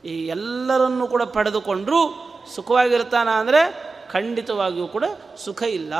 ಈ ಎಲ್ಲರನ್ನು ಕೂಡ ಪಡೆದುಕೊಂಡ್ರೂ ಸುಖವಾಗಿರ್ತಾನ ಅಂದರೆ ಖಂಡಿತವಾಗಿಯೂ ಕೂಡ ಸುಖ ಇಲ್ಲ.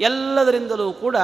ಎಲ್ಲದರಿಂದಲೂ ಕೂಡ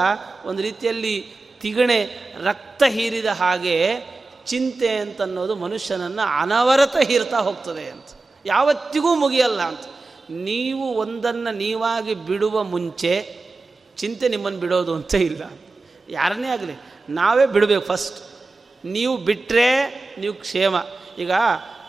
ಒಂದು ರೀತಿಯಲ್ಲಿ ತಿಗಣೆ, ರಕ್ತ ಹೀರಿದ ಹಾಗೆ ಚಿಂತೆ ಅಂತನ್ನೋದು ಮನುಷ್ಯನನ್ನು ಅನವರತ ಹೀರ್ತಾ ಹೋಗ್ತದೆ ಅಂತ. ಯಾವತ್ತಿಗೂ ಮುಗಿಯಲ್ಲ ಅಂತ. ನೀವು ಒಂದನ್ನು ನೀವಾಗಿ ಬಿಡುವ ಮುಂಚೆ ಚಿಂತೆ ನಿಮ್ಮನ್ನು ಬಿಡೋದು ಅಂತ ಇಲ್ಲ. ಯಾರನ್ನೇ ಆಗಲಿ, ನಾವೇ ಬಿಡಬೇಕು ಫಸ್ಟ್ ನೀವು ಬಿಟ್ಟರೆ ನೀವು ಕ್ಷೇಮ. ಈಗ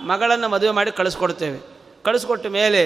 ಮಗಳನ್ನು ಮದುವೆ ಮಾಡಿ ಕಳಿಸ್ಕೊಡ್ತೇವೆ. ಕಳಿಸ್ಕೊಟ್ಟ ಮೇಲೆ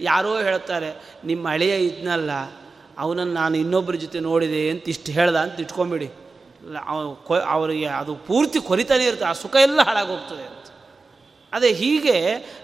ಯಾರೋ ಹೇಳ್ತಾರೆ, ನಿಮ್ಮ ಹಳೆಯ ಇದ್ನಲ್ಲ, ಅವನನ್ನು ನಾನು ಇನ್ನೊಬ್ಬರ ಜೊತೆ ನೋಡಿದೆ ಅಂತ ಇಷ್ಟು ಹೇಳ್ದ ಅಂತ ಇಟ್ಕೊಂಬಿಡಿ. ಅವರಿಗೆ ಅದು ಪೂರ್ತಿ ಕೊರಿತಾನೆ ಇರುತ್ತೆ, ಆ ಸುಖ ಎಲ್ಲ ಹಾಳಾಗೋಗ್ತದೆ ಅಂತ. ಅದೇ ಹೀಗೆ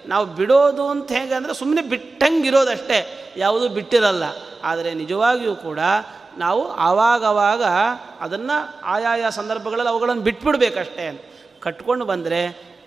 ನಾವು ಬಿಡೋದು ಅಂತ ಹೇಗೆ ಅಂದರೆ ಸುಮ್ಮನೆ ಬಿಟ್ಟಂಗಿರೋದಷ್ಟೇ, ಯಾವುದೂ ಬಿಟ್ಟಿರಲ್ಲ. ಆದರೆ ನಿಜವಾಗಿಯೂ ಕೂಡ ನಾವು ಆವಾಗವಾಗ ಅದನ್ನು ಆಯಾಯ ಸಂದರ್ಭಗಳಲ್ಲಿ ಅವುಗಳನ್ನು ಬಿಟ್ಬಿಡ್ಬೇಕಷ್ಟೇ ಕಟ್ಕೊಂಡು ಬಂದರೆ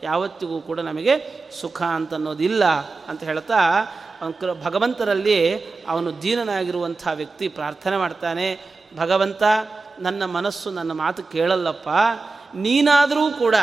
ಯಾವತ್ತಿಗೂ ಕೂಡ ನಮಗೆ ಸುಖ ಅಂತ ಅನ್ನೋದಿಲ್ಲ ಅಂತ ಹೇಳ್ತಾ ಅವನು ಭಗವಂತರಲ್ಲಿ ಅವನು ದೀನನಾಗಿರುವಂಥ ವ್ಯಕ್ತಿ ಪ್ರಾರ್ಥನೆ ಮಾಡ್ತಾನೆ, ಭಗವಂತ, ನನ್ನ ಮನಸ್ಸು ನನ್ನ ಮಾತು ಕೇಳಲ್ಲಪ್ಪ, ನೀನಾದರೂ ಕೂಡ,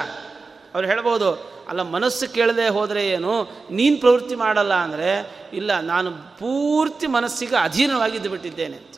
ಅವ್ರು ಹೇಳ್ಬೋದು, ಅಲ್ಲ, ಮನಸ್ಸು ಕೇಳದೆ ಹೋದರೆ ಏನು, ನೀನು ಪ್ರವೃತ್ತಿ ಮಾಡಲ್ಲ ಅಂದರೆ, ಇಲ್ಲ, ನಾನು ಪೂರ್ತಿ ಮನಸ್ಸಿಗೆ ಅಧೀನವಾಗಿದ್ದು ಬಿಟ್ಟಿದ್ದೇನೆ ಅಂತ.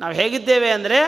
ನಾವು ಹೇಗಿದ್ದೇವೆ ಅಂದರೆ,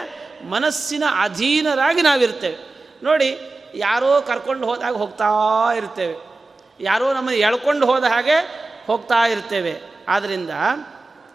ಮನಸ್ಸಿನ ಅಧೀನರಾಗಿ ನಾವಿರ್ತೇವೆ. ನೋಡಿ ಯಾರೋ ಕರ್ಕೊಂಡು ಹೋದಾಗ ಹೋಗ್ತಾ ಇರ್ತೇವೆ. ಯಾರೋ ನಮ್ಮನ್ನು ಎಳ್ಕೊಂಡು ಹೋದ ಹಾಗೆ ಹೋಗ್ತಾ ಇರ್ತೇವೆ. ಆದ್ದರಿಂದ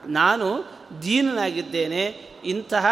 ನಾನು ದೀನನಾಗಿದ್ದೇನೆ. ಇಂತಹ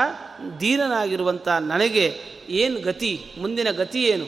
ದೀನನಾಗಿರುವಂಥ ನನಗೆ ಏನು ಗತಿ, ಮುಂದಿನ ಗತಿ ಏನು?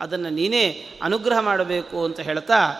ಅದನ್ನು ನೀನೇ ಅನುಗ್ರಹ ಮಾಡಬೇಕು ಅಂತ ಹೇಳ್ತಾ,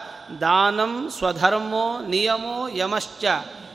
ದಾನಂ ಸ್ವಧರ್ಮೋ ನಿಯಮೋ ಯಮಶ್ಚ,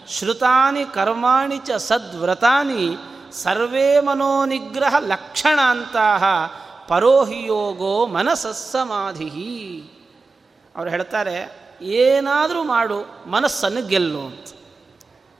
ಶ್ರುತಾನಿ ಕರ್ಮಾಣಿ ಚ ಸದ್ವ್ರತಾನಿ, ಸರ್ವೇ ಮನೋನಿಗ್ರಹ ಲಕ್ಷಣಾಂತಹ ಪರೋಹಿಯೋಗೋ ಮನಸ್ಸಮಾಧಿ ಅವ್ರು ಹೇಳ್ತಾರೆ, ಏನಾದರೂ ಮಾಡು, ಮನಸ್ಸನ್ನು ಗೆಲ್ಲು ಅಂತ.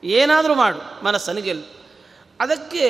ಏನಾದರೂ ಮಾಡು, ಮನಸ್ಸನ್ನು ಗೆಲ್ಲು. ಅದಕ್ಕೆ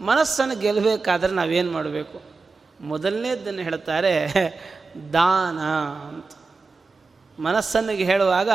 ಮನಸ್ಸನ್ನು ಗೆಲ್ಲಬೇಕಾದ್ರೆ ನಾವೇನು ಮಾಡಬೇಕು? ಮೊದಲನೇದನ್ನು ಹೇಳ್ತಾರೆ, ದಾನ ಅಂತ. ಮನಸ್ಸನ್ನು ಹೇಳುವಾಗ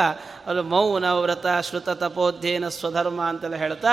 ಅದು ಮೌನ, ವ್ರತ, ಶ್ರುತ ತಪೋಧ್ಯಯನ ಸ್ವಧರ್ಮ ಅಂತೆಲ್ಲ ಹೇಳ್ತಾ,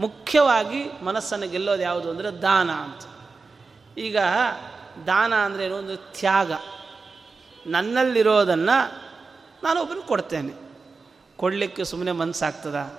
ಮುಖ್ಯವಾಗಿ ಮನಸ್ಸನ್ನು ಗೆಲ್ಲೋದು ಯಾವುದು ಅಂದರೆ ದಾನ ಅಂತ. ಈಗ ದಾನ ಅಂದರೆ ಏನೋ? ಒಂದು ತ್ಯಾಗ. ನನ್ನಲ್ಲಿರೋದನ್ನು ನಾನು ಒಬ್ಬರು ಕೊಡ್ತೇನೆ. ಕೊಡಲಿಕ್ಕೆ ಸುಮ್ಮನೆ ಮನಸ್ಸಾಗ್ತದ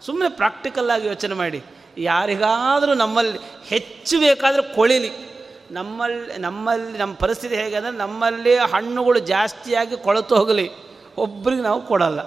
ಸುಮ್ಮನೆ ಪ್ರಾಕ್ಟಿಕಲ್ಲಾಗಿ ಯೋಚನೆ ಮಾಡಿ. ಯಾರಿಗಾದರೂ ನಮ್ಮಲ್ಲಿ ಹೆಚ್ಚು ಬೇಕಾದರೂ ಕೊಳಿಲಿ. ನಮ್ಮಲ್ಲಿ ನಮ್ಮಲ್ಲಿ, ನಮ್ಮ ಪರಿಸ್ಥಿತಿ ಹೇಗೆ ಅಂದರೆ ನಮ್ಮಲ್ಲಿ ಹಣ್ಣುಗಳು ಜಾಸ್ತಿಯಾಗಿ ಕೊಳತು ಹೋಗಲಿ. ಒಬ್ರಿಗೆ ನಾವು ಕೊಡಲ್ಲ.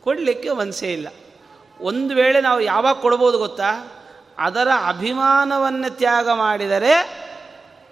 ಕೊಡಲಿಕ್ಕೆ ಮನಸ್ಸೇ ಇಲ್ಲ. ಒಂದು ವೇಳೆ ನಾವು ಯಾವಾಗ ಕೊಡ್ಬೋದು ಗೊತ್ತಾ? ಅದರ ಅಭಿಮಾನವನ್ನು ತ್ಯಾಗ ಮಾಡಿದರೆ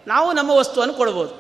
ನಾವು ನಮ್ಮ ವಸ್ತುವನ್ನು ಕೊಡ್ಬೋದು.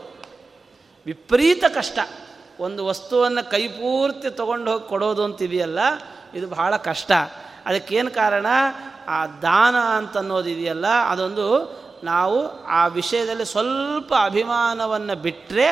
ವಿಪರೀತ ಕಷ್ಟ. ಒಂದು ವಸ್ತುವನ್ನು ಕೈಪೂರ್ತಿ ತೊಗೊಂಡು ಹೋಗಿ ಕೊಡೋದು ಅಂತಿದೆಯಲ್ಲ, ಇದು ಬಹಳ ಕಷ್ಟ. ಅದಕ್ಕೇನು ಕಾರಣ? ಆ ದಾನ ಅಂತನ್ನೋದಿದೆಯಲ್ಲ ಅದೊಂದು ನಾವು ಆ ವಿಷಯದಲ್ಲಿ ಸ್ವಲ್ಪ ಅಭಿಮಾನವನ್ನು ಬಿಟ್ಟರೆ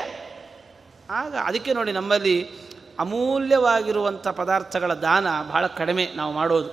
ಆಗ ಅದಕ್ಕೆ ನೋಡಿ ನಮ್ಮಲ್ಲಿ ಅಮೂಲ್ಯವಾಗಿರುವಂಥ ಪದಾರ್ಥಗಳ ದಾನ ಬಹಳ ಕಡಿಮೆ ನಾವು ಮಾಡೋದು.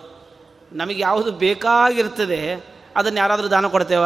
ನಮಗೆ ಯಾವುದು ಬೇಕಾಗಿರ್ತದೆ, ಅದನ್ನು ಯಾರಾದರೂ ದಾನ ಕೊಡ್ತೇವ?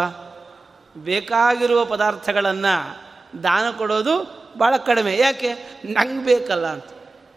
ಬೇಕಾಗಿರುವ ಪದಾರ್ಥಗಳನ್ನು ದಾನ ಕೊಡೋದು ಭಾಳ ಕಡಿಮೆ. ಯಾಕೆ? ನಂಗೆ ಬೇಕಲ್ಲ ಅಂತ.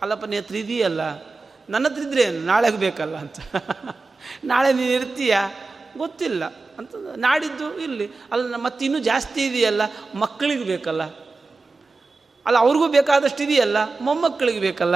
ಅಲ್ಲಪ್ಪ ನೀ ಹತ್ರ ಇದೆಯಲ್ಲ? ನನ್ನ ಹತ್ರ ಇದ್ರೆ ನಾಳೆಗೆ ಬೇಕಲ್ಲ ಅಂತ. ನಾಳೆ ನೀನು ಇರ್ತೀಯ? ಗೊತ್ತಿಲ್ಲ. ಅಂತ ನಾಡಿದ್ದು ಇಲ್ಲಿ. ಅಲ್ಲ ಮತ್ತೆ ಇನ್ನೂ ಜಾಸ್ತಿ ಇದೆಯಲ್ಲ? ಮಕ್ಕಳಿಗೆ ಬೇಕಲ್ಲ. ಅಲ್ಲ, ಅವ್ರಿಗೂ ಬೇಕಾದಷ್ಟು ಇದೆಯಲ್ಲ? ಮೊಮ್ಮಕ್ಕಳಿಗೆ ಬೇಕಲ್ಲ.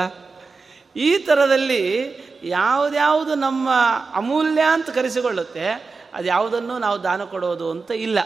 ಈ ಥರದಲ್ಲಿ ಯಾವುದ್ಯಾವುದು ನಮ್ಮ ಅಮೂಲ್ಯ ಅಂತ ಕರೆಸಿಕೊಳ್ಳುತ್ತೆ ಅದು ಯಾವುದನ್ನು ನಾವು ದಾನ ಕೊಡೋದು ಅಂತ ಇಲ್ಲ.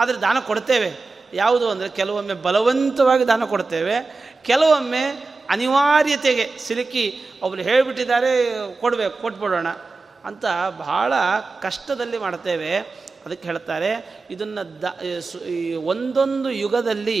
ಆದರೆ ದಾನ ಕೊಡ್ತೇವೆ. ಯಾವುದು ಅಂದರೆ ಕೆಲವೊಮ್ಮೆ ಬಲವಂತವಾಗಿ ದಾನ ಕೊಡ್ತೇವೆ. ಕೆಲವೊಮ್ಮೆ ಅನಿವಾರ್ಯತೆಗೆ ಸಿಲುಕಿ ಒಬ್ಬರು ಹೇಳಿಬಿಟ್ಟಿದ್ದಾರೆ, ಕೊಡಬೇಕು, ಕೊಟ್ಬಿಡೋಣ ಅಂತ ಬಹಳ ಕಷ್ಟದಲ್ಲಿ ಮಾಡ್ತೇವೆ. ಅದಕ್ಕೆ ಹೇಳ್ತಾರೆ, ಇದನ್ನು ದ ಒಂದೊಂದು ಯುಗದಲ್ಲಿ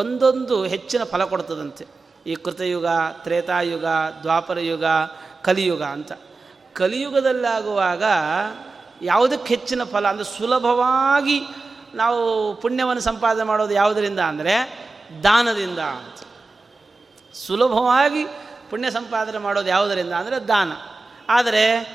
ಒಂದೊಂದು ಹೆಚ್ಚಿನ ಫಲ ಕೊಡ್ತದಂತೆ. ಈ ಕೃತಯುಗ, ತ್ರೇತಾಯುಗ ದ್ವಾಪರ ಯುಗ ಕಲಿಯುಗ ಅಂತ. ಕಲಿಯುಗದಲ್ಲಾಗುವಾಗ ಯಾವುದಕ್ಕೆ ಹೆಚ್ಚಿನ ಫಲ ಅಂದರೆ ಸುಲಭವಾಗಿ ನಾವು ಪುಣ್ಯವನ್ನು ಸಂಪಾದನೆ ಮಾಡೋದು ಯಾವುದರಿಂದ ಅಂದರೆ ದಾನದಿಂದ. ಅಂತ ಸುಲಭವಾಗಿ ಪುಣ್ಯ ಸಂಪಾದನೆ ಮಾಡೋದು ಯಾವುದರಿಂದ ಅಂದರೆ ದಾನ. ಆದರೆ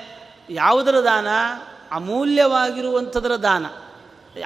ಯಾವುದರ ದಾನ? ಅಮೂಲ್ಯವಾಗಿರುವಂಥದ್ರ ದಾನ.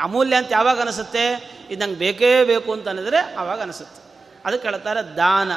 ಅಮೂಲ್ಯ ಅಂತ ಯಾವಾಗ ಅನಿಸುತ್ತೆ? ಇದು ನಂಗೆ ಬೇಕೇ ಬೇಕು ಅಂತ ಅನ್ನಿದ್ರೆ ಆವಾಗ ಅನಿಸುತ್ತೆ. ಅದಕ್ಕೆ ಹೇಳ್ತಾರೆ ದಾನ,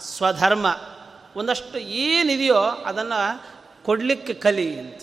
ಸ್ವಧರ್ಮ. ಒಂದಷ್ಟು ಏನಿದೆಯೋ ಅದನ್ನು ಕೊಡಲಿಕ್ಕೆ ಕಲಿ ಅಂತ.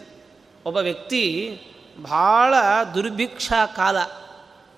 ಒಬ್ಬ ವ್ಯಕ್ತಿ ಭಾಳ ದುರ್ಭಿಕ್ಷಾ ಕಾಲ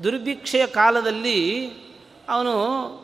ದುರ್ಭಿಕ್ಷೆಯ ಕಾಲದಲ್ಲಿ ಅವನು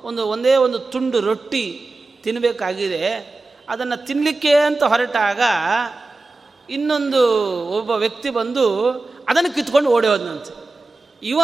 ಒಂದು ಒಂದೇ ಒಂದು ತುಂಡು ರೊಟ್ಟಿ ತಿನ್ನಬೇಕಾಗಿದೆ ಅದನ್ನು ತಿನ್ನಲಿಕ್ಕೆ ಅಂತ ಹೊರಟಾಗ ಇನ್ನೊಂದು ಒಬ್ಬ ವ್ಯಕ್ತಿ ಬಂದು ಅದನ್ನು ಕಿತ್ಕೊಂಡು ಓಡಿ ಹೋದನಂತೆ. ಇವ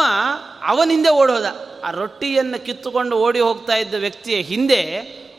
ಅವನಿಂದೆ ಹೋದ. ಆ ರೊಟ್ಟಿಯನ್ನು ಕಿತ್ತುಕೊಂಡು ಓಡಿ ಹೋಗ್ತಾ ಇದ್ದ ವ್ಯಕ್ತಿಯ ಹಿಂದೆ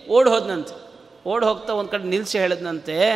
ಓಡಿ ಹೋದನಂತೆ. ಓಡಿ ಹೋಗ್ತಾ ಒಂದು ಕಡೆ ನಿಲ್ಲಿಸಿ ಹೇಳಿದ್ನಂತೆ.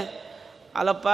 ಅಲ್ಲಪ್ಪ,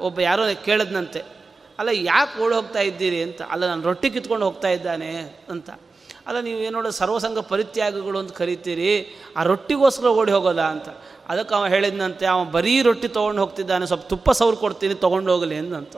ಒಬ್ಬ ಯಾರೋ ಕೇಳಿದ್ನಂತೆ. ಅಲ್ಲ, ಯಾಕೆ ಓಡಿ ಹೋಗ್ತಾ ಇದ್ದೀರಿ ಅಂತ? ಅಲ್ಲ, ನಾನು ರೊಟ್ಟಿ ಕಿತ್ಕೊಂಡು ಹೋಗ್ತಾ ಇದ್ದಾನೆ ಅಂತ. ಅಲ್ಲ, ನೀವು ಏನೋಡ ಸರ್ವಸಂಗ ಪರಿತ್ಯಾಗಗಳು ಅಂತ ಕರಿತೀರಿ, ಆ ರೊಟ್ಟಿಗೋಸ್ಕರ ಓಡಿ ಹೋಗೋದಾ ಅಂತ. ಅದಕ್ಕೆ ಅವ ಹೇಳಿದ್ನಂತೆ, ಅವ ಬರೀ ರೊಟ್ಟಿ ತೊಗೊಂಡು ಹೋಗ್ತಿದ್ದಾನೆ, ಸ್ವಲ್ಪ ತುಪ್ಪ ಸೌರು ಕೊಡ್ತೀನಿ, ತೊಗೊಂಡು ಹೋಗಲಿ ಅಂದಂತ.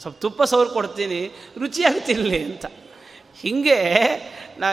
ಸ್ವಲ್ಪ ತುಪ್ಪ ಸೌರು ಕೊಡ್ತೀನಿ, ರುಚಿಯಾಗಿ ತಿನ್ನಲಿ ಅಂತ. ಹೀಗೆ, ನಾ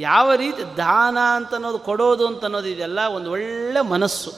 ಯಾವ ರೀತಿ ದಾನ ಅಂತ ಅನ್ನೋದು, ಕೊಡೋದು ಅಂತ ಅನ್ನೋದು, ಇದೆಲ್ಲ ಒಂದು ಒಳ್ಳೆ ಮನಸ್ಸು.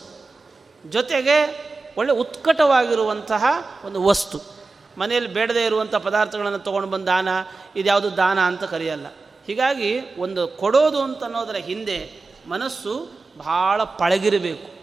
ಜೊತೆಗೆ ಒಳ್ಳೆ ಉತ್ಕಟವಾಗಿರುವಂತಹ ಒಂದು ವಸ್ತು. ಮನೆಯಲ್ಲಿ ಬೇಡದೇ ಇರುವಂಥ ಪದಾರ್ಥಗಳನ್ನು ತೊಗೊಂಡು ಬಂದು ದಾನ, ಇದ್ಯಾವುದು ದಾನ ಅಂತ ಕರೆಯಲ್ಲ. ಹೀಗಾಗಿ ಒಂದು ಕೊಡೋದು ಅಂತ ಅನ್ನೋದರ ಹಿಂದೆ ಮನಸ್ಸು ಭಾಳ ಪಳಗಿರಬೇಕು.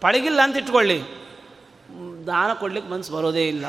ಪಳಗಿಲ್ಲ ಅಂತ ಇಟ್ಕೊಳ್ಳಿ. ದಾನ ಕೊಡ್ಲಿಕ್ಕೆ ಮನಸ್ಸು ಬರೋದೇ ಇಲ್ಲ.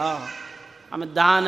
ಆಮೇಲೆ ದಾನ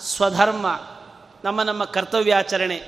ಸ್ವಧರ್ಮ, ನಮ್ಮ ನಮ್ಮ ಕರ್ತವ್ಯಾಚರಣೆ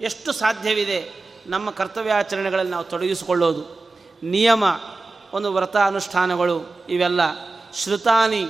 ಎಷ್ಟು ಸಾಧ್ಯವಿದೆ ನಮ್ಮ ಕರ್ತವ್ಯಾಚರಣೆಗಳಲ್ಲಿ ನಾವು ತೊಡಗಿಸಿಕೊಳ್ಳೋದು. ನಿಯಮ, ಒಂದು ವ್ರತ ಅನುಷ್ಠಾನಗಳು ಇವೆಲ್ಲ. ಶ್ರುತಾನಿ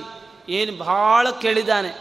ಏನು ಭಾಳ ಕೇಳಿದ್ದಾನೆ.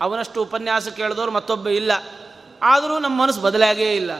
ಅವನಷ್ಟು ಉಪನ್ಯಾಸ ಕೇಳಿದವರು ಮತ್ತೊಬ್ಬ ಇಲ್ಲ. ಆದರೂ ನಮ್ಮ ಮನಸ್ಸು ಬದಲಾಗೇ ಇಲ್ಲ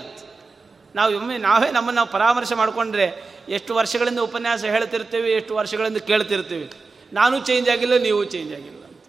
ನಾವು ಒಮ್ಮೆ, ನಾವೇ ನಮ್ಮನ್ನು ನಾವು ಪರಾಮರ್ಶೆ ಮಾಡಿಕೊಂಡ್ರೆ ಎಷ್ಟು ವರ್ಷಗಳಿಂದ ಉಪನ್ಯಾಸ ಹೇಳ್ತಿರ್ತೀವಿ, ಎಷ್ಟು ವರ್ಷಗಳಿಂದ ಕೇಳ್ತಿರ್ತೀವಿ. ನಾನು ಚೇಂಜ್ ಆಗಿಲ್ಲ, ನೀವು ಚೇಂಜ್ ಆಗಿಲ್ಲ ಅಂತ.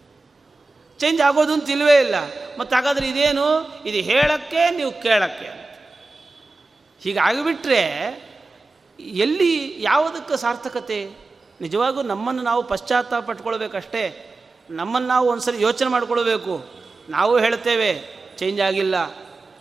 ಚೇಂಜ್ ಆಗೋದು ಅಂತ ಇಲ್ಲವೇ ಇಲ್ಲ. ಮತ್ತು ಹಾಗಾದ್ರೆ ಇದೇನು? ಇದು ಹೇಳಕ್ಕೆ, ನೀವು ಕೇಳಕ್ಕೆ ಅಂತ. ಹೀಗಾಗಿಬಿಟ್ರೆ ಎಲ್ಲಿ ಯಾವುದಕ್ಕೆ ಸಾರ್ಥಕತೆ? ನಿಜವಾಗೂ ನಮ್ಮನ್ನು ನಾವು ಪಶ್ಚಾತ್ತಾಪ ಪಟ್ಕೊಳ್ಬೇಕಷ್ಟೇ ನಮ್ಮನ್ನು ನಾವು ಒಂದ್ಸರಿ ಯೋಚನೆ ಮಾಡಿಕೊಳ್ಬೇಕು. ನಾವು ಹೇಳ್ತೇವೆ ಚೇಂಜ್ ಆಗಿಲ್ಲ.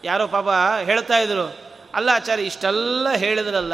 ಯಾರೋ ಪಾಪ ಹೇಳ್ತಾ ಇದ್ರು. ಅಲ್ಲ ಆಚಾರ್ಯ, ಇಷ್ಟೆಲ್ಲ ಹೇಳಿದ್ರಲ್ಲ,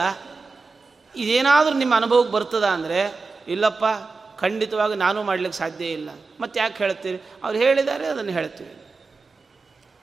ಇದೇನಾದರೂ ನಿಮ್ಮ ಅನುಭವಕ್ಕೆ ಬರ್ತದ ಅಂದರೆ, ಇಲ್ಲಪ್ಪ, ಖಂಡಿತವಾಗಿ ನಾನು ಮಾಡಲಿಕ್ಕೆ ಸಾಧ್ಯ ಇಲ್ಲ. ಮತ್ತು ಯಾಕೆ ಹೇಳ್ತೀರಿ? ಅವ್ರು ಹೇಳಿದ್ದಾರೆ, ಅದನ್ನು ಹೇಳ್ತೀವಿ.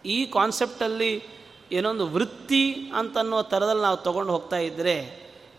ಈ ಕಾನ್ಸೆಪ್ಟಲ್ಲಿ ಏನೊಂದು ವೃತ್ತಿ ಅಂತನ್ನೋ ಥರದಲ್ಲಿ ನಾವು ತೊಗೊಂಡು ಹೋಗ್ತಾ ಇದ್ದರೆ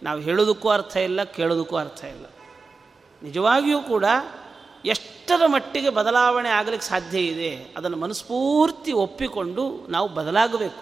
ನಾವು ಹೇಳೋದಕ್ಕೂ ಅರ್ಥ ಇಲ್ಲ, ಕೇಳೋದಕ್ಕೂ ಅರ್ಥ ಇಲ್ಲ. ನಿಜವಾಗಿಯೂ ಕೂಡ ಎಷ್ಟರ ಮಟ್ಟಿಗೆ ಬದಲಾವಣೆ ಆಗಲಿಕ್ಕೆ ಸಾಧ್ಯ ಇದೆ, ಅದನ್ನು ಮನಸ್ಫೂರ್ತಿ ಒಪ್ಪಿಕೊಂಡು ನಾವು ಬದಲಾಗಬೇಕು.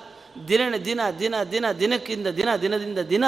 ದಿನ ದಿನ ದಿನ ದಿನ, ದಿನಕ್ಕಿಂತ ದಿನ, ದಿನದಿಂದ ದಿನ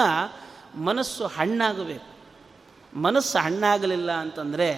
ಮನಸ್ಸು ಹಣ್ಣಾಗಬೇಕು. ಮನಸ್ಸು ಹಣ್ಣಾಗಲಿಲ್ಲ ಅಂತಂದರೆ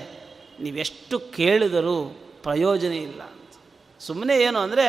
ನೀವೆಷ್ಟು ಕೇಳಿದರೂ ಪ್ರಯೋಜನ ಇಲ್ಲ ಅಂತ. ಸುಮ್ಮನೆ ಏನು ಅಂದರೆ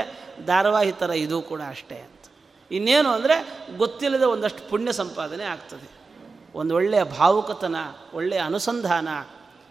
ಧಾರಾವಾಹಿ ಥರ ಇದು ಕೂಡ ಅಷ್ಟೇ ಅಂತ. ಇನ್ನೇನು ಅಂದರೆ ಗೊತ್ತಿಲ್ಲದ ಒಂದಷ್ಟು ಪುಣ್ಯ ಸಂಪಾದನೆ ಆಗ್ತದೆ. ಒಂದು ಒಳ್ಳೆಯ ಭಾವುಕತನ, ಒಳ್ಳೆಯ ಅನುಸಂಧಾನ,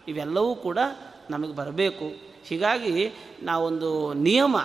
ಇವೆಲ್ಲವೂ ಕೂಡ ನಮಗೆ ಬರಬೇಕು. ಹೀಗಾಗಿ ನಾವೊಂದು ನಿಯಮ,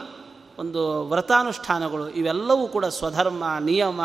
ಒಂದು ವ್ರತಾನುಷ್ಠಾನಗಳು ಇವೆಲ್ಲವೂ ಕೂಡ ಸ್ವಧರ್ಮ, ನಿಯಮ,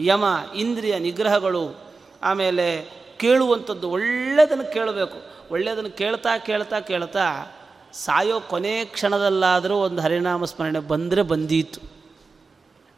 ಯಮ, ಇಂದ್ರಿಯ ನಿಗ್ರಹಗಳು, ಆಮೇಲೆ ಕೇಳುವಂಥದ್ದು ಒಳ್ಳೆಯದನ್ನು ಕೇಳಬೇಕು. ಒಳ್ಳೆಯದನ್ನು ಕೇಳ್ತಾ ಕೇಳ್ತಾ ಕೇಳ್ತಾ ಸಾಯೋ ಕೊನೆ ಕ್ಷಣದಲ್ಲಾದರೂ ಒಂದು ಹರಿನಾಮ ಸ್ಮರಣೆ ಬಂದರೆ ಬಂದೀತು.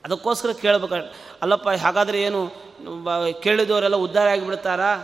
ಅದಕ್ಕೋಸ್ಕರ ಕೇಳಬೇಕು. ಅಲ್ಲಪ್ಪ, ಹಾಗಾದರೆ ಏನು? ಕೇಳಿದವರೆಲ್ಲ ಉದ್ಧಾರ ಆಗಿಬಿಡ್ತಾರಾ?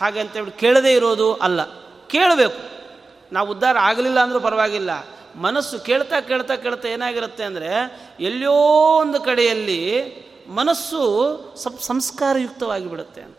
ಹಾಗೆ ಅಂತೇಳಿ ಕೇಳದೇ ಇರೋದು ಅಲ್ಲ. ಕೇಳಬೇಕು. ನಾವು ಉದ್ಧಾರ ಆಗಲಿಲ್ಲ ಅಂದರೂ ಪರವಾಗಿಲ್ಲ. ಮನಸ್ಸು ಕೇಳ್ತಾ ಕೇಳ್ತಾ ಕೇಳ್ತಾ ಏನಾಗಿರುತ್ತೆ ಅಂದರೆ ಎಲ್ಲೋ ಒಂದು ಕಡೆಯಲ್ಲಿ ಮನಸ್ಸು ಸ್ವಲ್ಪ ಸಂಸ್ಕಾರಯುಕ್ತವಾಗಿ ಬಿಡುತ್ತೆ ಅಂತ.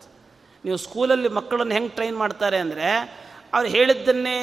ನೀವು ಸ್ಕೂಲಲ್ಲಿ ಮಕ್ಕಳನ್ನು ಹೆಂಗೆ ಟ್ರೈನ್ ಮಾಡ್ತಾರೆ ಅಂದರೆ ಅವ್ರು ಹೇಳಿದ್ದನ್ನೇ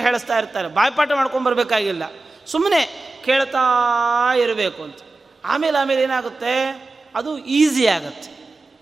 ಹೇಳಿಸ್ತಾ ಇರ್ತಾರೆ. ಬಾಯ್ಪಾಠ ಮಾಡ್ಕೊಂಬರ್ಬೇಕಾಗಿಲ್ಲ ಸುಮ್ಮನೆ ಕೇಳ್ತಾ ಇರಬೇಕು ಅಂತ. ಆಮೇಲೆ ಆಮೇಲೆ ಏನಾಗುತ್ತೆ? ಅದು ಈಸಿ ಆಗುತ್ತೆ.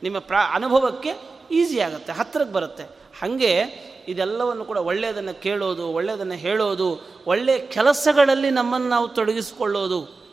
ನಿಮ್ಮ ಪ್ರಾ, ಅನುಭವಕ್ಕೆ ಈಸಿ ಆಗುತ್ತೆ. ಹತ್ತಿರಕ್ಕೆ ಬರುತ್ತೆ. ಹಾಗೆ ಇದೆಲ್ಲವನ್ನು ಕೂಡ ಒಳ್ಳೆಯದನ್ನು ಕೇಳೋದು, ಒಳ್ಳೆಯದನ್ನು ಹೇಳೋದು ಒಳ್ಳೆಯ ಕೆಲಸಗಳಲ್ಲಿ ನಮ್ಮನ್ನು ನಾವು ತೊಡಗಿಸಿಕೊಳ್ಳೋದು.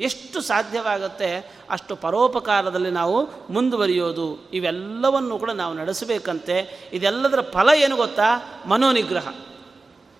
ಎಷ್ಟು ಸಾಧ್ಯವಾಗುತ್ತೆ ಅಷ್ಟು ಪರೋಪಕಾರದಲ್ಲಿ ನಾವು ಮುಂದುವರಿಯೋದು. ಇವೆಲ್ಲವನ್ನು ಕೂಡ ನಾವು ನಡೆಸಬೇಕಂತೆ. ಇದೆಲ್ಲದರ ಫಲ ಏನು ಗೊತ್ತಾ? ಮನೋನಿಗ್ರಹ.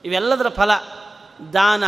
ಇವೆಲ್ಲದರ ಫಲ. ದಾನ.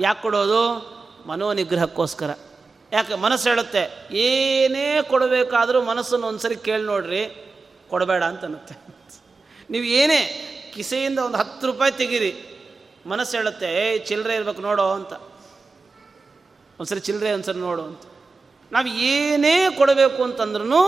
ಯಾಕೆ ಕೊಡೋದು? ಮನೋನಿಗ್ರಹಕ್ಕೋಸ್ಕರ. ಯಾಕೆ ಮನಸ್ಸು ಹೇಳುತ್ತೆ, ಏನೇ ಕೊಡಬೇಕಾದರೂ ಮನಸ್ಸನ್ನು ಒಂದ್ಸರಿ ಕೇಳಿ ನೋಡ್ರಿ, ಕೊಡಬೇಡ ಅಂತ ಅನ್ನುತ್ತೆ. ನೀವು ಏನೇ ಕಿಸೆಯಿಂದ ಒಂದು ಹತ್ತು ರೂಪಾಯಿ ತೆಗೀರಿ, ಮನಸ್ಸು ಹೇಳುತ್ತೆ, ಏ, ಚಿಲ್ಲರೆ ಇರ್ಬೇಕು, ನೋಡೋ ಅಂತ. ಒಂದ್ಸರಿ ಚಿಲ್ಲರೆ, ಒಂದ್ಸರಿ ನೋಡು ಅಂತ. ನಾವು ಏನೇ ಕೊಡಬೇಕು ಅಂತಂದ್ರೂ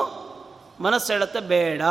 ಮನಸ್ಸು ಹೇಳುತ್ತೆ, ಬೇಡ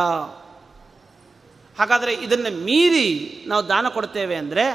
ಹಾಗಾದರೆ ಇದನ್ನು ಮೀರಿ ನಾವು ದಾನ ಕೊಡ್ತೇವೆ ಅಂದರೆ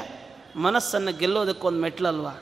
ಮನಸ್ಸನ್ನು ಗೆಲ್ಲೋದಕ್ಕೊಂದು ಮೆಟ್ಲಲ್ವಾ?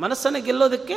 ಮನಸ್ಸನ್ನು ಗೆಲ್ಲೋದಕ್ಕೆ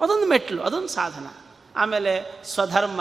ಅದೊಂದು ಮೆಟ್ಲು, ಅದೊಂದು ಸಾಧನ. ಆಮೇಲೆ ಸ್ವಧರ್ಮ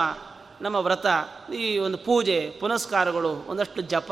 ನಮ್ಮ ವ್ರತ, ಈ ಒಂದು ಪೂಜೆ, ಪುನಸ್ಕಾರಗಳು, ಒಂದಷ್ಟು ಜಪ.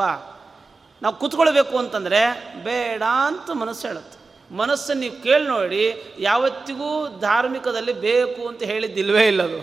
ನಾವು ಕೂತ್ಕೊಳ್ಬೇಕು ಅಂತಂದರೆ ಬೇಡ ಅಂತ ಮನಸ್ಸು ಹೇಳುತ್ತೆ. ಮನಸ್ಸನ್ನು ನೀವು ಕೇಳಿ ನೋಡಿ, ಯಾವತ್ತಿಗೂ ಧಾರ್ಮಿಕದಲ್ಲಿ ಬೇಕು ಅಂತ ಹೇಳಿದ್ದಿಲ್ವೇ ಇಲ್ಲದು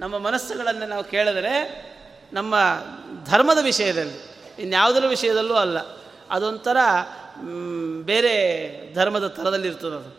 ನಮ್ಮ ಮನಸ್ಸುಗಳನ್ನು ನಾವು ಕೇಳಿದರೆ ನಮ್ಮ ಧರ್ಮದ ವಿಷಯದಲ್ಲಿ, ಇನ್ಯಾವುದರ ವಿಷಯದಲ್ಲೂ ಅಲ್ಲ, ಅದೊಂಥರ ಬೇರೆ ಧರ್ಮದ ಥರದಲ್ಲಿರ್ತದೆ ಅದು.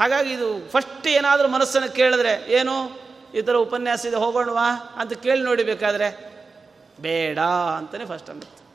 ಹಾಗಾಗಿ ಇದು ಫಸ್ಟ್ ಏನಾದರೂ ಮನಸ್ಸನ್ನು ಕೇಳಿದ್ರೆ ಏನು? ಈ ಥರ ಉಪನ್ಯಾಸ ಇದೆ, ಹೋಗೋಣವಾ ಅಂತ ಕೇಳಿ ನೋಡಿಬೇಕಾದ್ರೆ ಬೇಡ ಅಂತಲೇ ಫಸ್ಟ್ ಅನ್ನುತ್ತೆ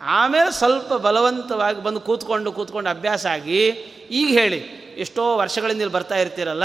ಆಮೇಲೆ ಸ್ವಲ್ಪ ಬಲವಂತವಾಗಿ ಬಂದು ಕೂತ್ಕೊಂಡು ಕೂತ್ಕೊಂಡು ಅಭ್ಯಾಸ ಆಗಿ, ಈಗ ಹೇಳಿ, ಎಷ್ಟೋ ವರ್ಷಗಳಿಂದ ಇಲ್ಲಿ ಬರ್ತಾ ಇರ್ತೀರಲ್ಲ,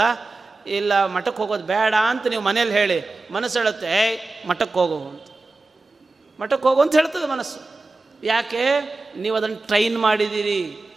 ಇಲ್ಲ ಮಠಕ್ಕೆ ಹೋಗೋದು ಬೇಡ ಅಂತ ನೀವು ಮನೇಲಿ ಹೇಳಿ, ಮನಸ್ಸು ಹೇಳುತ್ತೆ, ಏಯ್, ಮಠಕ್ಕೆ ಹೋಗು ಅಂತ. ಮಠಕ್ಕೆ ಹೋಗು ಅಂತ ಹೇಳ್ತದೆ ಮನಸ್ಸು. ಯಾಕೆ? ನೀವು ಅದನ್ನು ಟ್ರೈನ್ ಮಾಡಿದ್ದೀರಿ.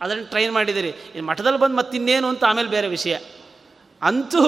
ಅದನ್ನು ಟ್ರೈನ್ ಮಾಡಿದ್ದೀರಿ. ಈ ಮಠದಲ್ಲಿ ಬಂದು ಮತ್ತಿನ್ನೇನು ಅಂತ ಆಮೇಲೆ ಬೇರೆ ವಿಷಯ. ಅಂತೂ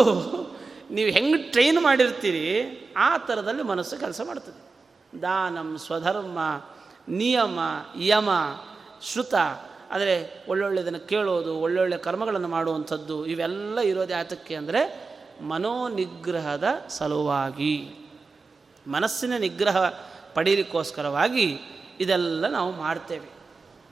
ನೀವು ಹೆಂಗೆ ಟ್ರೈನ್ ಮಾಡಿರ್ತೀರಿ, ಆ ಥರದಲ್ಲಿ ಮನಸ್ಸು ಕೆಲಸ ಮಾಡ್ತದೆ. ದಾನಂ ಸ್ವಧರ್ಮ, ನಿಯಮ, ಯಮ, ಶ್ರುತ. ಆದರೆ ಒಳ್ಳೊಳ್ಳೆದನ್ನು ಕೇಳೋದು, ಒಳ್ಳೊಳ್ಳೆ ಕರ್ಮಗಳನ್ನು ಮಾಡುವಂಥದ್ದು, ಇವೆಲ್ಲ ಇರೋದು ಯಾತಕ್ಕೆ ಅಂದರೆ ಮನೋನಿಗ್ರಹದ ಸಲುವಾಗಿ. ಮನಸ್ಸಿನ ನಿಗ್ರಹ ಪಡೀಲಿಕ್ಕೋಸ್ಕರವಾಗಿ ಇದೆಲ್ಲ ನಾವು ಮಾಡ್ತೇವೆ.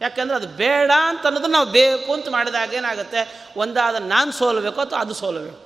ಯಾಕೆಂದರೆ ಅದು ಬೇಡ ಅಂತ ಅನ್ನೋದು ನಾವು ಬೇಕು ಅಂತ ಮಾಡಿದಾಗ ಏನಾಗುತ್ತೆ? ಒಂದಾದ ನಾನು ಸೋಲಬೇಕು ಅಥವಾ ಅದು ಸೋಲಬೇಕು.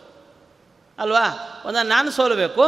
ಅಲ್ವಾ? ಒಂದು ನಾನು ಸೋಲಬೇಕು,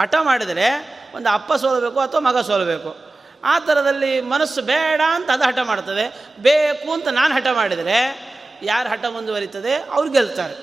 ಹಠ ಮಾಡಿದರೆ ಒಂದು ಅಪ್ಪ ಸೋಲಬೇಕು ಅಥವಾ ಮಗ ಸೋಲಬೇಕು. ಆ ಥರದಲ್ಲಿ ಮನಸ್ಸು ಬೇಡ ಅಂತ ಅದು ಹಠ ಮಾಡ್ತದೆ. ಬೇಕು ಅಂತ ನಾನು ಹಠ ಮಾಡಿದರೆ ಯಾರು ಹಠ ಮುಂದುವರಿತದೆ? ಅವ್ರು ಗೆಲ್ತಾರೆ.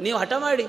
ನೀವು ಹಠ ಮಾಡಿ.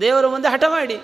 ದೇವರ ಮುಂದೆ ಹಠ ಮಾಡಿ.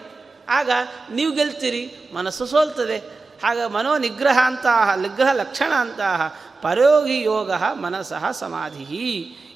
ಆಗ ನೀವು ಗೆಲ್ತೀರಿ, ಮನಸ್ಸು ಸೋಲ್ತದೆ. ಹಾಗ ಮನೋ ನಿಗ್ರಹ ಅಂತಹ, ನಿಗ್ರಹ ಲಕ್ಷಣ ಅಂತಹ ಪರೋಗಿ ಯೋಗ ಮನಸ್ಸಃ ಸಮಾಧಿ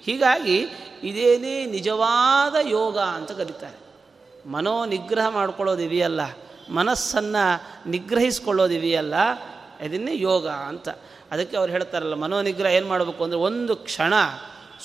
ಹೀಗಾಗಿ ಇದೇನೇ ನಿಜವಾದ ಯೋಗ ಅಂತ ಕರೀತಾರೆ. ಮನೋ ನಿಗ್ರಹ ಮಾಡ್ಕೊಳ್ಳೋದಿವೆಯಲ್ಲ ಮನಸ್ಸನ್ನು ನಿಗ್ರಹಿಸ್ಕೊಳ್ಳೋದಿವೆಯಲ್ಲ ಇದನ್ನೇ ಯೋಗ ಅಂತ. ಅದಕ್ಕೆ ಅವ್ರು ಹೇಳ್ತಾರಲ್ಲ, ಮನೋನಿಗ್ರಹ ಏನು ಮಾಡಬೇಕು ಅಂದರೆ ಒಂದು ಕ್ಷಣ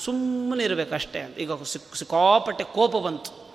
ಸುಮ್ಮನೆ ಇರಬೇಕಷ್ಟೇ ಅಂತ. ಈಗ ಸಿಕ್ಕಾಪಟ್ಟೆ ಕೋಪ ಬಂತು.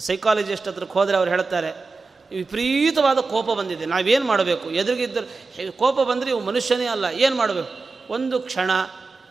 ಸೈಕಾಲಜಿಸ್ಟ್ ಹತ್ರಕ್ಕೆ ಹೋದರೆ ಅವ್ರು ಹೇಳ್ತಾರೆ, ವಿಪರೀತವಾದ ಕೋಪ ಬಂದಿದೆ, ನಾವೇನು ಮಾಡಬೇಕು? ಎದುರಿಗಿದ್ದರು ಕೋಪ ಬಂದರೆ ಇವು ಮನುಷ್ಯನೇ ಅಲ್ಲ, ಏನು ಮಾಡಬೇಕು? ಒಂದು ಕ್ಷಣ,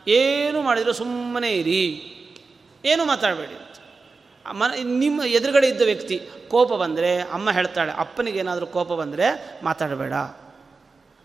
ಏನು ಮಾಡಿದರೂ ಸುಮ್ಮನೆ ಇರಿ, ಏನು ಮಾತಾಡಬೇಡಿ. ಮನ, ನಿಮ್ಮ ಎದುರುಗಡೆ ಇದ್ದ ವ್ಯಕ್ತಿ ಕೋಪ ಬಂದರೆ ಅಮ್ಮ ಹೇಳ್ತಾಳೆ, ಅಪ್ಪನಿಗೆ ಏನಾದರೂ ಕೋಪ ಬಂದರೆ ಮಾತಾಡಬೇಡ.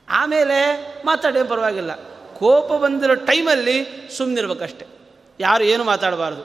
ಆಮೇಲೆ ಮಾತಾಡೇನು ಪರವಾಗಿಲ್ಲ. ಕೋಪ ಬಂದಿರೋ ಟೈಮಲ್ಲಿ ಸುಮ್ಮನಿರ್ಬೇಕಷ್ಟೆ ಯಾರು ಏನು ಮಾತಾಡಬಾರ್ದು.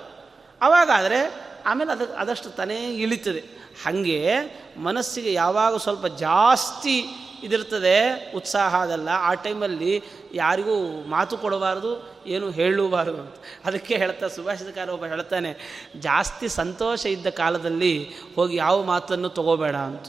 ಅವಾಗಾದರೆ ಆಮೇಲೆ ಅದಕ್ಕೆ ಅದಷ್ಟು ತಾನೇ ಇಳಿತದೆ. ಹಾಗೆ ಮನಸ್ಸಿಗೆ ಯಾವಾಗ ಸ್ವಲ್ಪ ಜಾಸ್ತಿ ಇದಿರ್ತದೆ, ಉತ್ಸಾಹ ಅದಲ್ಲ. ಆ ಟೈಮಲ್ಲಿ ಯಾರಿಗೂ ಮಾತು ಕೊಡಬಾರ್ದು, ಏನು ಹೇಳಬಾರ್ದು ಅಂತ. ಅದಕ್ಕೆ ಹೇಳ್ತಾ ಸುಭಾಷಿತಕಾರ ಒಬ್ಬ ಹೇಳ್ತಾನೆ, ಜಾಸ್ತಿ ಸಂತೋಷ ಇದ್ದ ಕಾಲದಲ್ಲಿ ಹೋಗಿ ಯಾವ ಮಾತನ್ನು ತಗೋಬೇಡ ಅಂತ.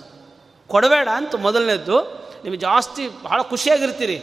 ಕೊಡಬೇಡ ಅಂತ ಮೊದಲನೇದ್ದು. ನಿಮಗೆ ಜಾಸ್ತಿ ಭಾಳ ಖುಷಿಯಾಗಿರ್ತೀರಿ.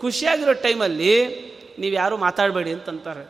ಖುಷಿಯಾಗಿರೋ ಟೈಮಲ್ಲಿ ನೀವು ಯಾರೂ ಮಾತಾಡಬೇಡಿ ಅಂತಂತಾರೆ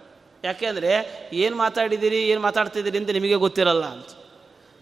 ಯಾಕೆ ಅಂದರೆ, ಏನು ಮಾತಾಡಿದ್ದೀರಿ ಏನು ಮಾತಾಡ್ತಿದ್ದೀರಿ ಅಂತ ನಿಮಗೆ ಗೊತ್ತಿರಲ್ಲ ಅಂತ.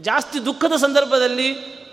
ಜಾಸ್ತಿ ದುಃಖದ ಸಂದರ್ಭದಲ್ಲಿ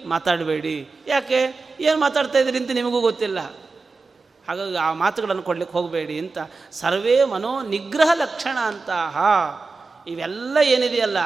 ಮಾತಾಡಬೇಡಿ. ಯಾಕೆ? ಏನು ಮಾತಾಡ್ತಾ ಇದ್ದೀರಿ ಅಂತ ನಿಮಗೂ ಗೊತ್ತಿಲ್ಲ. ಹಾಗಾಗಿ ಆ ಮಾತುಗಳನ್ನು ಕೊಡ್ಲಿಕ್ಕೆ ಹೋಗಬೇಡಿ ಅಂತ. ಸರ್ವೇ ಮನೋ ನಿಗ್ರಹ ಲಕ್ಷಣ ಅಂತಹ. ಇವೆಲ್ಲ ಏನಿದೆಯಲ್ಲ,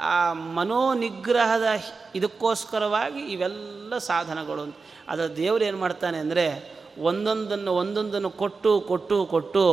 ಆ ಮನೋ ನಿಗ್ರಹದ ಇದಕ್ಕೋಸ್ಕರವಾಗಿ ಇವೆಲ್ಲ ಸಾಧನಗಳು ಅದರ ದೇವರು ಏನು ಮಾಡ್ತಾನೆ ಅಂದರೆ, ಒಂದೊಂದನ್ನು ಒಂದೊಂದನ್ನು ಕೊಟ್ಟು ಕೊಟ್ಟು ಕೊಟ್ಟು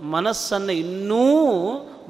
ಮನಸ್ಸನ್ನು ಇನ್ನೂ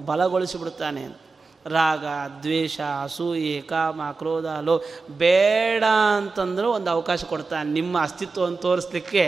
ಬಲಗೊಳಿಸಿಬಿಡ್ತಾನೆ ರಾಗ, ದ್ವೇಷ, ಅಸೂಯೆ, ಕಾಮ, ಕ್ರೋಧ ಲೋ ಬೇಡ ಅಂತಂದರೂ ಒಂದು ಅವಕಾಶ ಕೊಡ್ತಾನೆ. ನಿಮ್ಮ ಅಸ್ತಿತ್ವವನ್ನು ತೋರಿಸ್ಲಿಕ್ಕೆ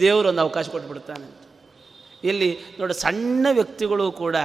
ದೇವರು ಒಂದು ಅವಕಾಶ ಕೊಟ್ಬಿಡ್ತಾನೆ ಇಲ್ಲಿ ನೋಡಿ ಸಣ್ಣ ವ್ಯಕ್ತಿಗಳು ಕೂಡ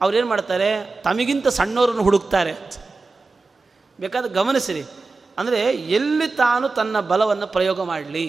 ಅವ್ರೇನು ಮಾಡ್ತಾರೆ? ತಮಗಿಂತ ಸಣ್ಣವ್ರನ್ನು ಹುಡುಕ್ತಾರೆ ಬೇಕಾದ್ರೆ ಗಮನಿಸಿರಿ. ಅಂದರೆ ಎಲ್ಲಿ ತಾನು ತನ್ನ ಬಲವನ್ನು ಪ್ರಯೋಗ ಮಾಡಲಿ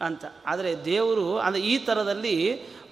ಅಂತ. ಆದರೆ ದೇವರು ಅಂದರೆ ಈ ಥರದಲ್ಲಿ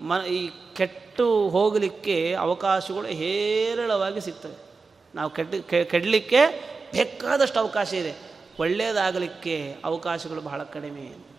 ಮ ಈ ಕೆಟ್ಟು ಹೋಗಲಿಕ್ಕೆ ಅವಕಾಶಗಳು ಹೇರಳವಾಗಿ ಸಿಗ್ತವೆ. ನಾವು ಕೆಟ್ಟ ಕೆಡಲಿಕ್ಕೆ ಬೇಕಾದಷ್ಟು ಅವಕಾಶ ಇದೆ. ಒಳ್ಳೆಯದಾಗಲಿಕ್ಕೆ ಅವಕಾಶಗಳು ಬಹಳ ಕಡಿಮೆ.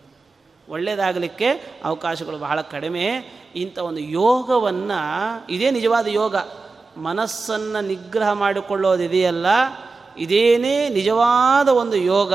ಒಳ್ಳೆಯದಾಗಲಿಕ್ಕೆ ಅವಕಾಶಗಳು ಬಹಳ ಕಡಿಮೆ. ಇಂಥ ಒಂದು ಯೋಗವನ್ನು, ಇದೇ ನಿಜವಾದ ಯೋಗ. ಮನಸ್ಸನ್ನು ನಿಗ್ರಹ ಮಾಡಿಕೊಳ್ಳೋದಿದೆಯಲ್ಲ ಇದೇನೇ ನಿಜವಾದ ಒಂದು ಯೋಗ.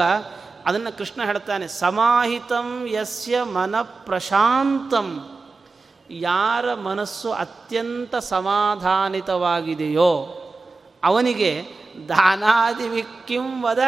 ಅದನ್ನು ಕೃಷ್ಣ ಹೇಳ್ತಾನೆ, ಸಮಾಹಿತಂ ಯಸ್ಯ ಮನ ಪ್ರಶಾಂತಂ. ಯಾರ ಮನಸ್ಸು ಅತ್ಯಂತ ಸಮಾಧಾನಿತವಾಗಿದೆಯೋ ಅವನಿಗೆ ದಾನಾದಿವಿಕ್ಕಿಂ ವದ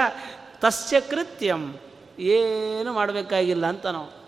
ತಸ್ಯ ಕೃತ್ಯಂ. ಏನು ಮಾಡಬೇಕಾಗಿಲ್ಲ ಅಂತ ನಾವು.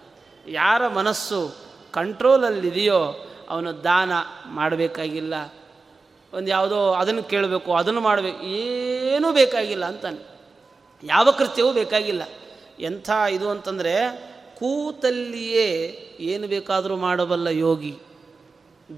ಯಾರ ಮನಸ್ಸು ಕಂಟ್ರೋಲಲ್ಲಿದೆಯೋ ಅವನು ದಾನ ಮಾಡಬೇಕಾಗಿಲ್ಲ. ಒಂದು ಯಾವುದೋ ಅದನ್ನು ಕೇಳಬೇಕು, ಅದನ್ನು ಮಾಡಬೇಕು, ಏನೂ ಬೇಕಾಗಿಲ್ಲ ಅಂತಾನೆ. ಯಾವ ಕೃತ್ಯವೂ ಬೇಕಾಗಿಲ್ಲ. ಎಂಥ ಇದು ಅಂತಂದರೆ ಕೂತಲ್ಲಿಯೇ ಏನು ಬೇಕಾದರೂ ಮಾಡಬಲ್ಲ ಯೋಗಿ.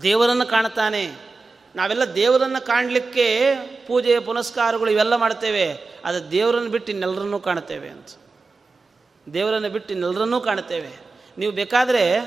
ದೇವರನ್ನು ಕಾಣ್ತಾನೆ ನಾವೆಲ್ಲ ದೇವರನ್ನು ಕಾಣಲಿಕ್ಕೆ ಪೂಜೆ ಪುನಸ್ಕಾರಗಳು ಇವೆಲ್ಲ ಮಾಡ್ತೇವೆ. ಅದು ದೇವರನ್ನು ಬಿಟ್ಟು ಇನ್ನೆಲ್ಲರನ್ನೂ ಕಾಣ್ತೇವೆ ಅಂತ. ದೇವರನ್ನು ಬಿಟ್ಟು ಇನ್ನೆಲ್ಲರನ್ನೂ ಕಾಣ್ತೇವೆ ನೀವು ಬೇಕಾದರೆ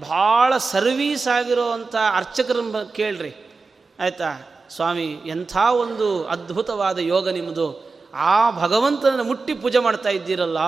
ಭಾಳ ಸರ್ವೀಸ್ ಆಗಿರೋವಂಥ ಅರ್ಚಕರನ್ನು ಕೇಳ್ರಿ. ಆಯಿತಾ? ಸ್ವಾಮಿ, ಎಂಥ ಒಂದು ಅದ್ಭುತವಾದ ಯೋಗ ನಿಮ್ಮದು. ಆ ಭಗವಂತನ ಮುಟ್ಟಿ ಪೂಜೆ ಮಾಡ್ತಾ ಇದ್ದೀರಲ್ಲ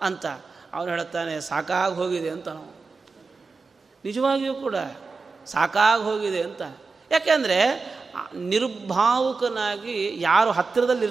ಅಂತ. ಅವನು ಹೇಳ್ತಾನೆ ಸಾಕಾಗಿ ಹೋಗಿದೆ ಅಂತ ನಾವು. ನಿಜವಾಗಿಯೂ ಕೂಡ ಸಾಕಾಗಿ ಹೋಗಿದೆ ಅಂತ. ಯಾಕೆಂದರೆ ನಿರ್ಭಾವುಕನಾಗಿ ಯಾರು ಹತ್ತಿರದಲ್ಲಿ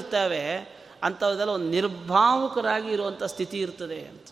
ಅಂಥವ್ರದೆಲ್ಲ ಒಂದು ನಿರ್ಭಾವುಕರಾಗಿ ಇರುವಂಥ ಸ್ಥಿತಿ ಇರ್ತದೆ ಅಂತ.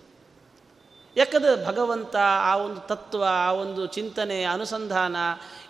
ಯಾಕಂದರೆ ಭಗವಂತ ಆ ಒಂದು ತತ್ವ, ಆ ಒಂದು ಚಿಂತನೆ, ಅನುಸಂಧಾನ,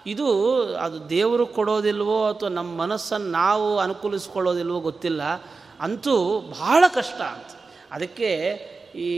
ಇದು ಅದು ದೇವರು ಕೊಡೋದಿಲ್ವೋ ಅಥವಾ ನಮ್ಮ ಮನಸ್ಸನ್ನು ನಾವು ಅನುಕೂಲಿಸ್ಕೊಳ್ಳೋದಿಲ್ವೋ ಗೊತ್ತಿಲ್ಲ. ಅಂತೂ ಬಹಳ ಕಷ್ಟ ಅಂತ. ಅದಕ್ಕೆ ಈ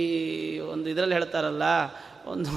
ಒಂದು ಇದರಲ್ಲಿ ಹೇಳ್ತಾರಲ್ಲ, ಒಂದು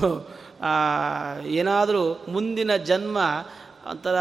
ಏನಾದರೂ ಮುಂದಿನ ಜನ್ಮ, ಒಂಥರ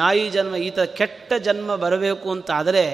ನಾಯಿ ಜನ್ಮ, ಈ ಥರ ಕೆಟ್ಟ ಜನ್ಮ ಬರಬೇಕು ಅಂತ ಆದರೆ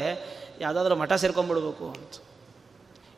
ಯಾವುದಾದ್ರೂ ಮಠ ಸೇರ್ಕೊಂಡ್ಬಿಡ್ಬೇಕು ಅಂತ.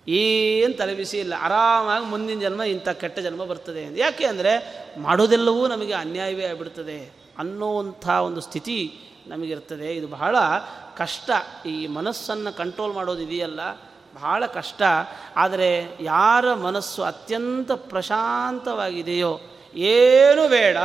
ಏನು ತಲೆಬಿಸಿ ಇಲ್ಲ, ಆರಾಮಾಗಿ ಮುಂದಿನ ಜನ್ಮ ಇಂಥ ಕೆಟ್ಟ ಜನ್ಮ ಬರ್ತದೆ ಯಾಕೆ ಅಂದರೆ ಮಾಡೋದೆಲ್ಲವೂ ನಮಗೆ ಅನ್ಯಾಯವೇ ಆಗಿಬಿಡ್ತದೆ ಅನ್ನೋವಂಥ ಒಂದು ಸ್ಥಿತಿ ನಮಗಿರ್ತದೆ. ಇದು ಬಹಳ ಕಷ್ಟ. ಈ ಮನಸ್ಸನ್ನು ಕಂಟ್ರೋಲ್ ಮಾಡೋದು ಇದೆಯಲ್ಲ ಬಹಳ ಕಷ್ಟ. ಆದರೆ ಯಾರ ಮನಸ್ಸು ಅತ್ಯಂತ ಪ್ರಶಾಂತವಾಗಿದೆಯೋ ಏನು ಬೇಡ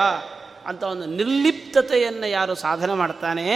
ಅಂತ ಒಂದು ನಿರ್ಲಿಪ್ತತೆಯನ್ನು ಯಾರು ಸಾಧನೆ ಮಾಡ್ತಾನೆ.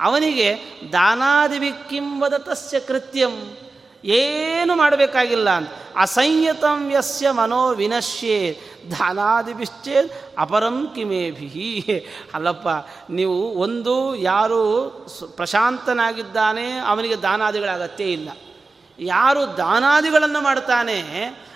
ಅವನಿಗೆ ದಾನಾದಿವಿಕ್ಕಿಂಬದ ತಸ್ಯ ಕೃತ್ಯಂ. ಏನು ಮಾಡಬೇಕಾಗಿಲ್ಲ ಅಂತ. ಅಸಂಯತಂ ಯಸ್ಯ ಮನೋ ವಿನಶ್ಯೇ. ಅಪರಂ ಕಿಮೇಭಿ ಅಲ್ಲಪ್ಪ, ನೀವು ಒಂದು ಯಾರು ಪ್ರಶಾಂತನಾಗಿದ್ದಾನೆ ಅವನಿಗೆ ದಾನಾದಿಗಳ ಅಗತ್ಯ ಇಲ್ಲ. ಯಾರು ದಾನಾದಿಗಳನ್ನು ಮಾಡ್ತಾನೆ,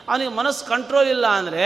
ಅವನಿಗೆ ಮನಸ್ಸು ಕಂಟ್ರೋಲ್ ಇಲ್ಲ ಅಂದರೆ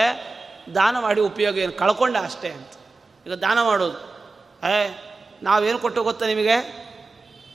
ದಾನ ಮಾಡಿ ಉಪಯೋಗ ಏನು? ಕಳ್ಕೊಂಡ ಅಷ್ಟೇ ಅಂತ. ಈಗ ದಾನ ಮಾಡೋದು. ಏ, ನಾವೇನು ಕೊಟ್ಟು ಗೊತ್ತಾ ನಿಮಗೆ?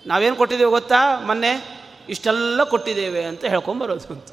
ನಾವೇನು ಕೊಟ್ಟಿದ್ದೇವೆ ಗೊತ್ತಾ ಮೊನ್ನೆ? ಇಷ್ಟೆಲ್ಲ ಕೊಟ್ಟಿದ್ದೇವೆ ಅಂತ ಹೇಳ್ಕೊಂಬರೋದು ಅಂತ.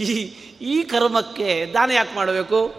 ಈ ಈ ಕರ್ಮಕ್ಕೆ ದಾನ ಯಾಕೆ ಮಾಡಬೇಕು?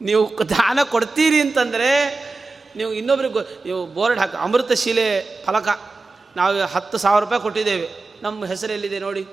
ನೀವು ದಾನ ಕೊಡ್ತೀರಿ ಅಂತಂದರೆ ನೀವು ಇನ್ನೊಬ್ರಿಗೆ ನೀವು ಬೋರ್ಡ್ ಹಾಕಿ ಅಮೃತ ಶಿಲೆ ಫಲಕ. ನಾವು ಹತ್ತು ಸಾವಿರ ರೂಪಾಯಿ ಕೊಟ್ಟಿದ್ದೇವೆ. ನಮ್ಮ ಹೆಸರಲ್ಲಿದೆ ನೋಡಿ.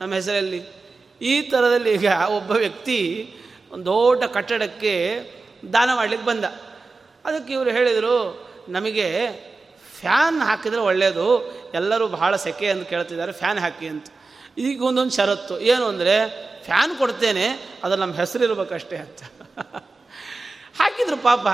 ನಮ್ಮ ಹೆಸರಲ್ಲಿ. ಈ ಥರದಲ್ಲಿ ಈಗ ಒಬ್ಬ ವ್ಯಕ್ತಿ ಒಂದು ದೊಡ್ಡ ಕಟ್ಟಡಕ್ಕೆ ದಾನ ಮಾಡಲಿಕ್ಕೆ ಬಂದ. ಅದಕ್ಕೆ ಇವರು ಹೇಳಿದರು, ನಮಗೆ ಫ್ಯಾನ್ ಹಾಕಿದರೆ ಒಳ್ಳೆಯದು ಎಲ್ಲರೂ ಬಹಳ ಸೆಕೆ ಅಂತ ಕೇಳ್ತಿದ್ದಾರೆ, ಫ್ಯಾನ್ ಹಾಕಿ ಅಂತ. ಈಗ ಒಂದೊಂದು ಷರತ್ತು. ಏನು ಅಂದರೆ, ಫ್ಯಾನ್ ಕೊಡ್ತೇನೆ ಅದು ನಮ್ಮ ಹೆಸರು ಇರಬೇಕಷ್ಟೇ ಅಂತ. ಹಾಕಿದ್ರು ಪಾಪ.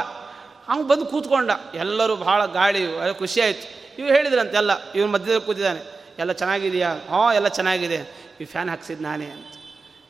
ಅವ್ನು ಬಂದು ಕೂತ್ಕೊಂಡ. ಎಲ್ಲರೂ ಭಾಳ ಗಾಳಿ, ಖುಷಿ ಇವ್ರು ಇವು ಹೇಳಿದ್ರಂತೆ ಎಲ್ಲ ಇವ್ರ ಮಧ್ಯದಲ್ಲಿ ಕೂತಿದ್ದಾನೆ. ಎಲ್ಲ ಚೆನ್ನಾಗಿದೆಯಾ? ಹಾಂ, ಎಲ್ಲ ಚೆನ್ನಾಗಿದೆ. ಈ ಫ್ಯಾನ್ ಹಾಕ್ಸಿದ್ದು ನಾನೇ ಅಂತ.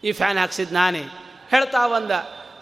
ಈ ಫ್ಯಾನ್ ಹಾಕ್ಸಿದ್ದು ನಾನೇ. ಹೇಳ್ತಾ ಬಂದ,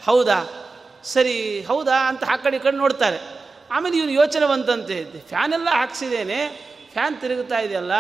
ಹೌದಾ? ಸರಿ, ಹೌದಾ ಅಂತ ಆ ಕಡೆ ಈ ನೋಡ್ತಾರೆ. ಆಮೇಲೆ ಇವನು ಯೋಚನೆ ಬಂತಂತೆ ಫ್ಯಾನ್ ಎಲ್ಲ ಹಾಕ್ಸಿದ್ದೇನೆ ಫ್ಯಾನ್ ತಿರುಗುತ್ತಾ ಇದೆಯಲ್ಲ,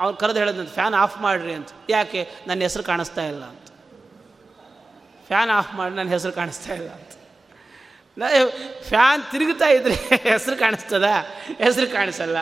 ಅವ್ನು ಕರೆದು ಹೇಳಿದಂತೆ ಫ್ಯಾನ್ ಆಫ್ ಮಾಡಿರಿ ಅಂತ. ಯಾಕೆ? ನನ್ನ ಹೆಸರು ಕಾಣಿಸ್ತಾ ಇಲ್ಲ ಅಂತ. ಫ್ಯಾನ್ ಆಫ್ ಮಾಡಿ ನನ್ನ ಹೆಸರು ಕಾಣಿಸ್ತಾ ಇಲ್ಲ ಅಂತ. ಫ್ಯಾನ್ ತಿರುಗುತ್ತಾ ಇದ್ರೆ ಹೆಸರು ಕಾಣಿಸ್ತದ? ಹೆಸರು ಕಾಣಿಸಲ್ಲ.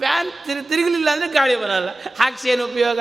ಫ್ಯಾನ್ ತಿರು, ತಿರುಗಲಿಲ್ಲ ಅಂದರೆ ಗಾಳಿ ಬರಲ್ಲ. ಹಾಕ್ಸಿ ಏನು ಉಪಯೋಗ?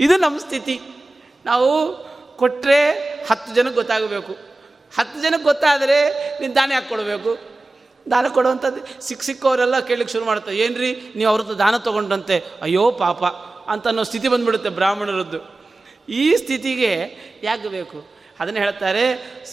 ಇದು ನಮ್ಮ ಸ್ಥಿತಿ. ನಾವು ಕೊಟ್ಟರೆ ಹತ್ತು ಜನಕ್ಕೆ ಗೊತ್ತಾಗಬೇಕು. ಹತ್ತು ಜನಕ್ಕೆ ಗೊತ್ತಾದರೆ ನೀನು ದಾನ ಯಾಕೆ ಕೊಡಬೇಕು? ದಾನ ಕೊಡುವಂಥದ್ದು ಸಿಕ್ಕ ಸಿಕ್ಕವರೆಲ್ಲ ಕೇಳಲಿಕ್ಕೆ ಶುರು ಮಾಡ್ತಾರೆ. ಏನು ರೀ ನೀವು ಅವ್ರದ್ದು ದಾನ ತೊಗೊಂಡ್ರಂತೆ ಅಯ್ಯೋ ಪಾಪ ಅಂತ ಅನ್ನೋ ಸ್ಥಿತಿ ಬಂದ್ಬಿಡುತ್ತೆ ಬ್ರಾಹ್ಮಣರದ್ದು. ಈ ಸ್ಥಿತಿಗೆ ಯಾಕೆ ಬೇಕು? ಅದನ್ನು ಹೇಳ್ತಾರೆ,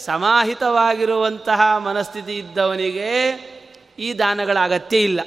ಸಮಾಹಿತವಾಗಿರುವಂತಹ ಮನಸ್ಥಿತಿ ಇದ್ದವನಿಗೆ ಈ ದಾನಗಳ ಅಗತ್ಯ ಇಲ್ಲ.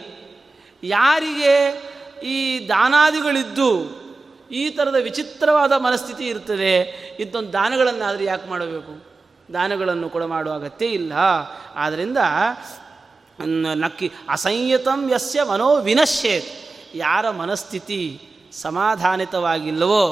ಯಾರಿಗೆ ಈ ದಾನಾದಿಗಳಿದ್ದು ಈ ಥರದ ವಿಚಿತ್ರವಾದ ಮನಸ್ಥಿತಿ ಇರ್ತದೆ ಇಂಥೊಂದು ಆದರೆ ಯಾಕೆ ಮಾಡಬೇಕು? ದಾನಗಳನ್ನು ಕೂಡ ಮಾಡುವ ಅಗತ್ಯ ಇಲ್ಲ. ಆದ್ದರಿಂದ ನಕ್ಕಿ, ಅಸಂಯತಂ ಯಸ್ಯ ಮನೋ ವಿನಶ್ಯೇತ್. ಯಾರ ಮನಸ್ಥಿತಿ ಸಮಾಧಾನಿತವಾಗಿಲ್ಲವೋ,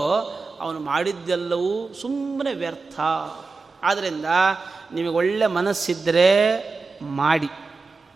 ಅವನು ಮಾಡಿದ್ದೆಲ್ಲವೂ ಸುಮ್ಮನೆ ವ್ಯರ್ಥ. ಆದ್ದರಿಂದ ನಿಮಗೆ ಒಳ್ಳೆ ಮನಸ್ಸಿದ್ದರೆ ಮಾಡಿ.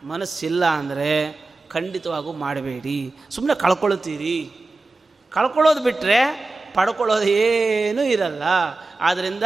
ಮನಸ್ಸಿಲ್ಲ ಅಂದರೆ ಖಂಡಿತವಾಗೂ ಮಾಡಬೇಡಿ. ಸುಮ್ಮನೆ ಕಳ್ಕೊಳ್ತೀರಿ. ಕಳ್ಕೊಳ್ಳೋದು ಬಿಟ್ಟರೆ ಪಡ್ಕೊಳ್ಳೋದು ಏನೂ ಇರಲ್ಲ. ಆದ್ದರಿಂದ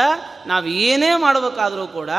ನಾವು ಏನೇ ಮಾಡಬೇಕಾದರೂ ಕೂಡ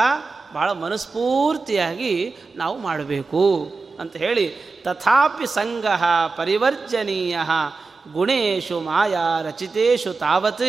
ಭಾಳ ಮನಸ್ಫೂರ್ತಿಯಾಗಿ ನಾವು ಮಾಡಬೇಕು ಅಂತ ಹೇಳಿ ತಥಾಪಿ ಸಂಘ ಪರಿವರ್ಜನೀಯ ಗುಣೇಶು ಮಾಯಾ ರಚಿತೇಶು ತಾವತ್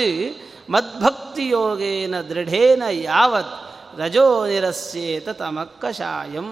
ಮದ್ಭಕ್ತಿಯೋಗೇನ ದೃಢೇನ ಯಾವತ್ ರಜೋ ನಿರಸ್ಯೇತ ತಮಕ್ಕಶಾಯಂ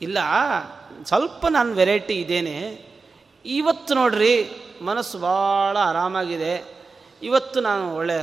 ಇಲ್ಲ, ಸ್ವಲ್ಪ ನಾನು ವೆರೈಟಿ ಇದ್ದೇನೆ ಇವತ್ತು ನೋಡ್ರಿ, ಮನಸ್ಸು ಭಾಳ ಆರಾಮಾಗಿದೆ. ಇವತ್ತು ನಾನು ಒಳ್ಳೆ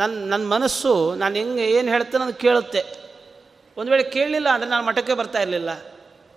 ನನ್ನ ನನ್ನ ಮನಸ್ಸು, ನಾನು ಹೆಂಗೆ ಏನು ಹೇಳ್ತೇನೆ ಅದು ಕೇಳುತ್ತೆ. ಒಂದು ವೇಳೆ ಕೇಳಲಿಲ್ಲ ಅಂದರೆ ನಾನು ಮಠಕ್ಕೆ ಬರ್ತಾ ಇರಲಿಲ್ಲ.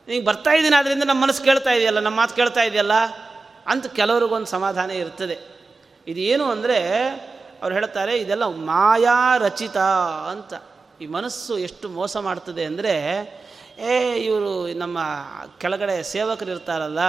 ನೀವು ಬರ್ತಾ ಇದ್ದೀನಿ ಆದ್ದರಿಂದ ನಮ್ಮ ಮನಸ್ಸು ಕೇಳ್ತಾ ಇದೆಯಲ್ಲ ನಮ್ಮ ಮಾತು ಕೇಳ್ತಾ ಇದೆಯಲ್ಲ ಅಂತ ಕೆಲವ್ರಿಗೊಂದು ಸಮಾಧಾನ ಇರ್ತದೆ. ಇದೇನು ಅಂದರೆ, ಅವ್ರು ಹೇಳ್ತಾರೆ, ಇದೆಲ್ಲ ಮಾಯಾ ರಚಿತ ಅಂತ. ಈ ಮನಸ್ಸು ಎಷ್ಟು ಮೋಸ ಮಾಡ್ತದೆ ಅಂದರೆ ಏ, ಇವರು ನಮ್ಮ ಕೆಳಗಡೆ ಸೇವಕರು ಇರ್ತಾರಲ್ಲ,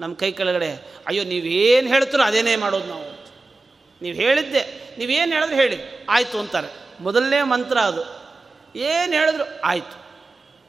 ನಮ್ಮ ಕೈ ಕೆಳಗಡೆ, ಅಯ್ಯೋ ನೀವೇನು ಹೇಳ್ತೀರೋ ಅದೇನೇ ಮಾಡೋದು ನಾವು. ನೀವು ಹೇಳಿದ್ದೆ ನೀವೇನು ಹೇಳಿದ್ರು ಹೇಳಿ, ಆಯಿತು ಅಂತಾರೆ. ಮೊದಲನೇ ಮಂತ್ರ ಅದು. ಏನು ಹೇಳಿದ್ರು, ಆಯಿತು.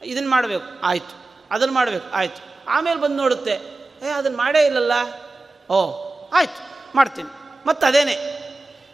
ಇದನ್ನು ಮಾಡಬೇಕು, ಆಯಿತು. ಅದನ್ನು ಮಾಡಬೇಕು, ಆಯಿತು. ಆಮೇಲೆ ಬಂದು ನೋಡುತ್ತೆ, ಏ ಅದನ್ನು ಮಾಡೇ ಇಲ್ಲಲ್ಲ. ಓ, ಆಯಿತು, ಮಾಡ್ತೀನಿ. ಮತ್ತು ಅದೇನೇ.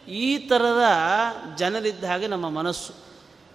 ಈ ಥರದ ಜನರಿದ್ದ ಹಾಗೆ ನಮ್ಮ ಮನಸ್ಸು.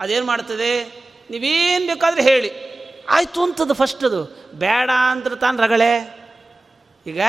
ಅದೇನು ಮಾಡ್ತದೆ? ನೀವೇನು ಬೇಕಾದರೆ ಹೇಳಿ. ಆಯಿತು ಫಸ್ಟ್ ಅದು. ಬೇಡ ಅಂದ್ರೆ ತಾನು ರಗಳೆ. ಈಗ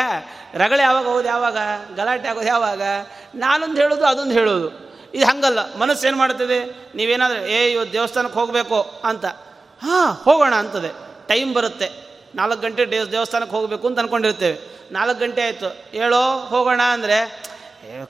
ರಗಳೆ ಯಾವಾಗ ಹೋಗೋದು ಯಾವಾಗ? ಗಲಾಟೆ ಆಗೋದು ಯಾವಾಗ? ನಾನೊಂದು ಹೇಳೋದು, ಅದೊಂದು ಹೇಳೋದು. ಇದು ಹಂಗಲ್ಲ. ಮನಸ್ಸು ಏನು ಮಾಡ್ತದೆ? ನೀವೇನಾದರೂ, ಏ ಇವತ್ತು ದೇವಸ್ಥಾನಕ್ಕೆ ಹೋಗಬೇಕು ಅಂತ. ಹಾಂ, ಹೋಗೋಣ ಅಂತದೆ. ಟೈಮ್ ಬರುತ್ತೆ. ನಾಲ್ಕು ಗಂಟೆ ಡೇ, ದೇವಸ್ಥಾನಕ್ಕೆ ಹೋಗಬೇಕು ಅಂತ ಅಂದ್ಕೊಂಡಿರ್ತೇವೆ ನಾಲ್ಕು ಗಂಟೆ ಆಯಿತು. ಹೇಳೋ, ಹೋಗೋಣ ಅಂದರೆ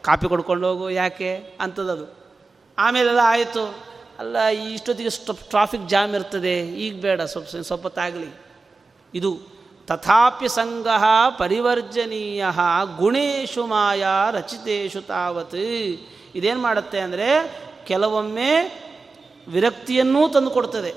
ಕಾಪಿ ಕೊಡ್ಕೊಂಡು ಹೋಗು, ಯಾಕೆ? ಅಂತದದು. ಆಮೇಲೆಲ್ಲ ಆಯಿತು. ಅಲ್ಲ, ಇಷ್ಟೊತ್ತಿಗೆ ಸ್ಟಪ್ ಟ್ರಾಫಿಕ್ ಜಾಮ್ ಇರ್ತದೆ. ಈಗ ಬೇಡ, ಸ್ವಲ್ಪ ಸ್ವಲ್ಪ ತಾಗಲಿ ಇದು ತಥಾಪಿ ಸಂಘ ಪರಿವರ್ಜನೀಯ ಗುಣೇಶು ಮಾಯಾ ರಚಿತೇಶು ತಾವತ್. ಇದೇನು ಮಾಡುತ್ತೆ ಅಂದರೆ, ಕೆಲವೊಮ್ಮೆ ವಿರಕ್ತಿಯನ್ನೂ ತಂದು ಕೊಡ್ತದೆ.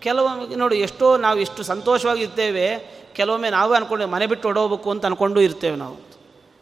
ಕೆಲವೊಮ್ಮೆ, ನೋಡಿ, ಎಷ್ಟೋ ನಾವು ಎಷ್ಟು ಸಂತೋಷವಾಗಿ ಇರ್ತೇವೆ ಕೆಲವೊಮ್ಮೆ ನಾವು ಅಂದ್ಕೊಂಡು ಮನೆ ಬಿಟ್ಟು ಹೊಡೋಗ್ಬೇಕು ಅಂತ ಅಂದ್ಕೊಂಡು ಇರ್ತೇವೆ ನಾವು.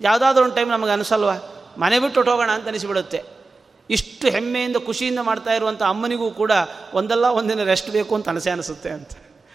ಯಾವುದಾದ್ರೂ ಒಂದು ಟೈಮ್ ನಮಗೆ ಅನಿಸಲ್ವ? ಮನೆ ಬಿಟ್ಟು ಹೊಟ್ಟೋಗೋಣ ಅಂತ ಅನಿಸಿಬಿಡುತ್ತೆ. ಇಷ್ಟು ಹೆಮ್ಮೆಯಿಂದ ಖುಷಿಯಿಂದ ಮಾಡ್ತಾ ಇರುವಂಥ ಅಮ್ಮನಿಗೂ ಕೂಡ ಒಂದಲ್ಲ ಒಂದಿನ ರೆಸ್ಟ್ ಬೇಕು ಅಂತ ಅನಸೆ ಅನಿಸುತ್ತೆ ಅಂತ.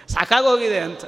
ಸಾಕಾಗೋಗಿದೆ ಅಂತ.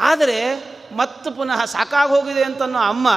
ಆದರೆ ಮತ್ತೆ ಪುನಃ ಸಾಕಾಗೋಗಿದೆ ಅಂತನೋ ಅಮ್ಮ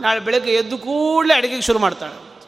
ನಾಳೆ ಬೆಳಗ್ಗೆ ಎದ್ದು ಕೂಡಲೇ ಅಡುಗೆಗೆ ಶುರು ಮಾಡ್ತಾಳೆ.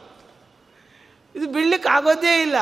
ಇದು ಬಿಡ್ಲಿಕ್ಕೆ ಆಗೋದೇ ಇಲ್ಲ.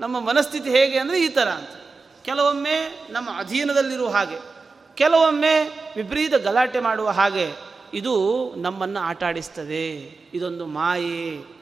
ನಮ್ಮ ಮನಸ್ಥಿತಿ ಹೇಗೆ ಅಂದರೆ ಈ ಥರ ಅಂತ. ಕೆಲವೊಮ್ಮೆ ನಮ್ಮ ಅಧೀನದಲ್ಲಿರುವ ಹಾಗೆ, ಕೆಲವೊಮ್ಮೆ ವಿಪರೀತ ಗಲಾಟೆ ಮಾಡುವ ಹಾಗೆ ಇದು ನಮ್ಮನ್ನು ಆಟಾಡಿಸ್ತದೆ. ಇದೊಂದು ಮಾಯೆ.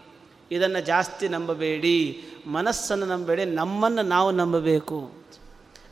ಇದನ್ನು ಜಾಸ್ತಿ ನಂಬಬೇಡಿ. ಮನಸ್ಸನ್ನು ನಂಬಬೇಡಿ ನಮ್ಮನ್ನು ನಾವು ನಂಬಬೇಕು.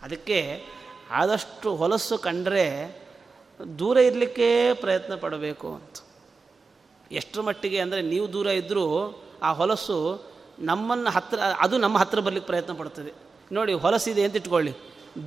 ಅದಕ್ಕೆ ಆದಷ್ಟು ಹೊಲಸು ಕಂಡರೆ ದೂರ ಇರಲಿಕ್ಕೆ ಪ್ರಯತ್ನ ಪಡಬೇಕು ಅಂತ. ಎಷ್ಟರ ಮಟ್ಟಿಗೆ ಅಂದರೆ ನೀವು ದೂರ ಇದ್ದರೂ ಆ ಹೊಲಸು ನಮ್ಮನ್ನು ಹತ್ತಿರ ಅದು ನಮ್ಮ ಹತ್ತಿರ ಬರಲಿಕ್ಕೆ ಪ್ರಯತ್ನ ಪಡ್ತದೆ. ನೋಡಿ, ಹೊಲಸಿದೆ ಅಂತ ಇಟ್ಕೊಳ್ಳಿ.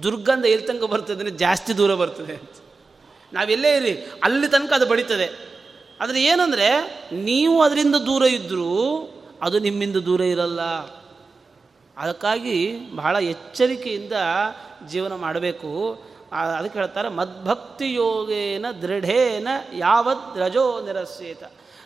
ದುರ್ಗಂಧ ಎಲ್ಲಿ ತನಕ ಬರ್ತದೆ ಜಾಸ್ತಿ ದೂರ ಬರ್ತದೆ ಅಂತ. ನಾವೆಲ್ಲೇ ಇರಿ, ಅಲ್ಲಿ ತನಕ ಅದು ಬಡಿತದೆ. ಆದರೆ ಏನಂದರೆ, ನೀವು ಅದರಿಂದ ದೂರ ಇದ್ದರೂ ಅದು ನಿಮ್ಮಿಂದ ದೂರ ಇರಲ್ಲ. ಅದಕ್ಕಾಗಿ ಬಹಳ ಎಚ್ಚರಿಕೆಯಿಂದ ಜೀವನ ಮಾಡಬೇಕು. ಅದಕ್ಕೆ ಹೇಳ್ತಾರೆ ಮದ್ಭಕ್ತಿ ಯೋಗೇನ ದೃಢೇನ ಯಾವತ್ ರಜೋ ನಿರಸ್ಯೇತ.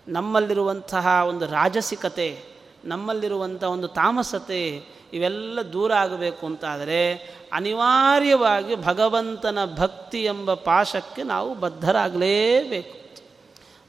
ನಮ್ಮಲ್ಲಿರುವಂತಹ ಒಂದು ರಾಜಸಿಕತೆ ನಮ್ಮಲ್ಲಿರುವಂಥ ಒಂದು ತಾಮಸತೆ ಇವೆಲ್ಲ ದೂರ ಆಗಬೇಕು ಅಂತಾದರೆ ಅನಿವಾರ್ಯವಾಗಿ ಭಗವಂತನ ಭಕ್ತಿ ಎಂಬ ಪಾಶಕ್ಕೆ ನಾವು ಬದ್ಧರಾಗಲೇಬೇಕು.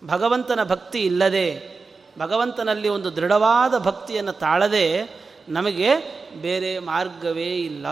ಭಗವಂತನ ಭಕ್ತಿ ಇಲ್ಲದೆ ಭಗವಂತನಲ್ಲಿ ಒಂದು ದೃಢವಾದ ಭಕ್ತಿಯನ್ನು ತಾಳದೆ ನಮಗೆ ಬೇರೆ ಮಾರ್ಗವೇ ಇಲ್ಲ.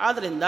ಆದ್ದರಿಂದ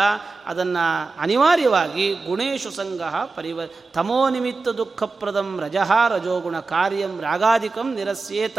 ಅದನ್ನು ಅನಿವಾರ್ಯವಾಗಿ ಗುಣೇಶು ಸಂಘ ಪರಿವ ತಮೋ ನಿಮಿತ್ತ ದುಃಖಪ್ರದಂ ರಜಃ ರಜೋಗುಣ ಕಾರ್ಯಂ ರಾಗಾಧಿಕಂ ನಿರಸ್ಯೇತ.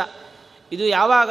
ಇದು ಯಾವಾಗ?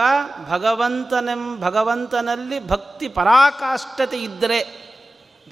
ಭಗವಂತನೆಂ ಭಗವಂತನಲ್ಲಿ ಭಕ್ತಿ ಪರಾಕಾಷ್ಠತೆ ಇದ್ದರೆ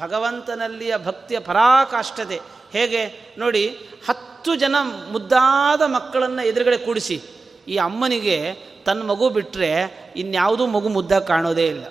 ಭಗವಂತನಲ್ಲಿಯ ಭಕ್ತಿಯ ಪರಾಕಾಷ್ಠತೆ. ಹೇಗೆ? ನೋಡಿ, ಹತ್ತು ಜನ ಮುದ್ದಾದ ಮಕ್ಕಳನ್ನು ಎದುರುಗಡೆ ಕೂಡಿಸಿ. ಈ ಅಮ್ಮನಿಗೆ ತನ್ನ ಮಗು ಬಿಟ್ಟರೆ ಇನ್ಯಾವುದೂ ಮಗು ಮುದ್ದಾಗಿ ಕಾಣೋದೇ ಇಲ್ಲ.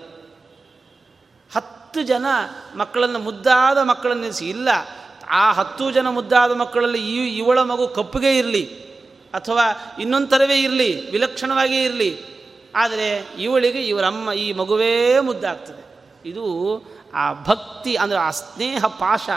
ಹತ್ತು ಜನ ಮಕ್ಕಳನ್ನು ಮುದ್ದಾದ ಮಕ್ಕಳನ್ನು ನಿಲ್ಲಿಸಿ, ಇಲ್ಲ, ಆ ಹತ್ತು ಜನ ಮುದ್ದಾದ ಮಕ್ಕಳಲ್ಲಿ ಈ ಇವಳ ಮಗು ಕಪ್ಪುಗೆ ಇರಲಿ, ಅಥವಾ ಇನ್ನೊಂದು ಥರವೇ ಇರಲಿ ವಿಲಕ್ಷಣವಾಗೇ ಇರಲಿ, ಆದರೆ ಇವಳಿಗೆ ಇವರಮ್ಮ ಈ ಮಗುವೇ ಮುದ್ದಾಗ್ತದೆ. ಇದು ಆ ಭಕ್ತಿ, ಅಂದರೆ ಆ ಸ್ನೇಹ ಪಾಶ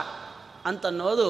ಅಂತನ್ನೋದು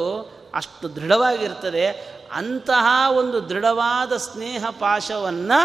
ಅಷ್ಟು ದೃಢವಾಗಿರ್ತದೆ. ಅಂತಹ ಒಂದು ದೃಢವಾದ ಸ್ನೇಹ ಪಾಶವನ್ನು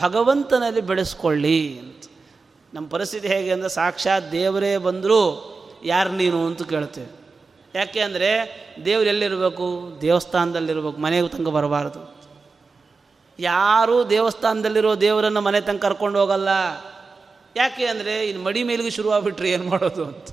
ಭಗವಂತನಲ್ಲಿ ಬೆಳೆಸ್ಕೊಳ್ಳಿ ಅಂತ. ನಮ್ಮ ಪರಿಸ್ಥಿತಿ ಹೇಗೆ ಅಂದರೆ ಸಾಕ್ಷಾತ್ ದೇವರೇ ಬಂದರೂ ಯಾರು ನೀನು ಅಂತ ಕೇಳ್ತೇವೆ. ಯಾಕೆ ಅಂದರೆ ದೇವ್ರು ಎಲ್ಲಿರಬೇಕು? ದೇವಸ್ಥಾನದಲ್ಲಿರ್ಬೇಕು, ಮನೆಗೆ ತನಕ ಬರಬಾರದು. ಯಾರೂ ದೇವಸ್ಥಾನದಲ್ಲಿರೋ ದೇವರನ್ನು ಮನೆ ತಂಗ ಕರ್ಕೊಂಡು ಹೋಗಲ್ಲ. ಯಾಕೆ ಅಂದರೆ ಇನ್ನು ಮಡಿ ಮೇಲಿಗೆ ಶುರುವಾಗ್ಬಿಟ್ರಿ ಏನು ಮಾಡೋದು ಅಂತ.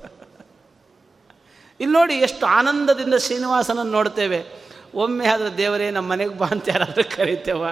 ಇಲ್ಲಿ ನೋಡಿ ಎಷ್ಟು ಆನಂದದಿಂದ ಶ್ರೀನಿವಾಸನನ್ನು ನೋಡ್ತೇವೆ. ಒಮ್ಮೆ ಆದರೂ ದೇವರೇ, ನಮ್ಮ ಮನೆಗೆ ಬಾ ಅಂತ ಯಾರಾದರೂ ಕರಿತೇವ?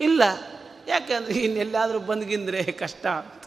ಇಲ್ಲ. ಯಾಕೆಂದ್ರೆ ಇನ್ನೆಲ್ಲಾದರೂ ಬಂದ್ಗಿಂದ್ರೆ ಕಷ್ಟ ಅಂತ.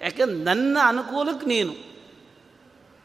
ಯಾಕೆಂದ್ರೆ ನನ್ನ ಅನುಕೂಲಕ್ಕೆ ನೀನು.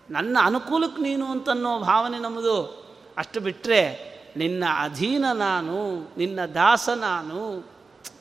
ನನ್ನ ಅನುಕೂಲಕ್ಕೆ ನೀನು ಅಂತನ್ನೋ ಭಾವನೆ ನಮ್ಮದು ಅಷ್ಟು ಬಿಟ್ಟರೆ ನಿನ್ನ ಅಧೀನ ನಾನು, ನಿನ್ನ ದಾಸ ನಾನು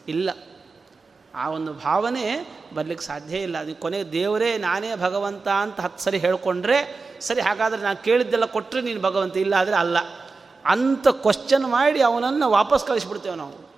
ಇಲ್ಲ. ಆ ಒಂದು ಭಾವನೆ ಬರಲಿಕ್ಕೆ ಸಾಧ್ಯ ಇಲ್ಲ. ಅದಕ್ಕೆ ಕೊನೆಗೆ ದೇವರೇ, ನಾನೇ ಭಗವಂತ ಅಂತ ಹತ್ತು ಸರಿ ಹೇಳ್ಕೊಂಡ್ರೆ, ಸರಿ ಹಾಗಾದರೆ ನಾನು ಕೇಳಿದ್ದೆಲ್ಲ ಕೊಟ್ಟರೆ ನೀನು ಭಗವಂತ ಇಲ್ಲ ಆದರೆ ಅಲ್ಲ. ಅಂತ ಕ್ವಶನ್ ಮಾಡಿ ಅವನನ್ನು ವಾಪಸ್ ಕಳಿಸ್ಬಿಡ್ತೇವೆ ನಾವು.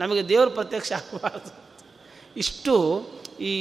ನಮಗೆ ದೇವರು ಪ್ರತ್ಯಕ್ಷ ಆಗಬಾರ್ದು. ಇಷ್ಟು ಈ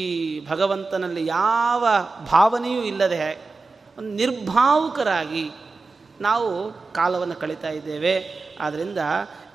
ಭಗವಂತನಲ್ಲಿ ಯಾವ ಭಾವನೆಯೂ ಇಲ್ಲದೆ ಒಂದು ನಿರ್ಭಾವುಕರಾಗಿ ನಾವು ಕಾಲವನ್ನು ಕಳೀತಾ ಇದ್ದೇವೆ. ಆದ್ದರಿಂದ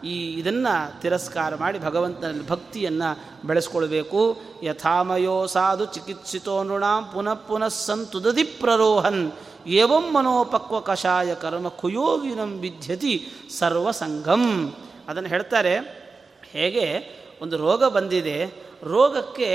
ಈ ಇದನ್ನು ತಿರಸ್ಕಾರ ಮಾಡಿ ಭಗವಂತನಲ್ಲಿ ಭಕ್ತಿಯನ್ನು ಬೆಳೆಸ್ಕೊಳ್ಬೇಕು. ಯಥಾಮಯೋ ಸಾಧು ಚಿಕಿತ್ಸಿತೋ ನೃಣಾಂ ಪುನಃ ಪುನಃ ಸಂತುದದಿ ಪ್ರರೋಹನ್ ಏವಂ ಮನೋಪಕ್ವ ಕಷಾಯ ಕರ್ಮ ಕುಯೋಗಿನಂ ವಿದ್ಯತಿ ಸರ್ವಸಂಗಂ ಅದನ್ನು ಹೇಳ್ತಾರೆ, ಹೇಗೆ? ಒಂದು ರೋಗ ಬಂದಿದೆ, ರೋಗಕ್ಕೆ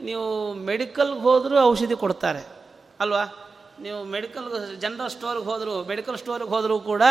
ನೀವು ಮೆಡಿಕಲ್ಗೆ ಹೋದರೂ ಔಷಧಿ ಕೊಡ್ತಾರೆ, ಅಲ್ವಾ? ನೀವು ಮೆಡಿಕಲ್ ಜನರಲ್ ಸ್ಟೋರ್ಗೆ ಹೋದರೂ, ಮೆಡಿಕಲ್ ಸ್ಟೋರ್ಗೆ ಹೋದರೂ ಕೂಡ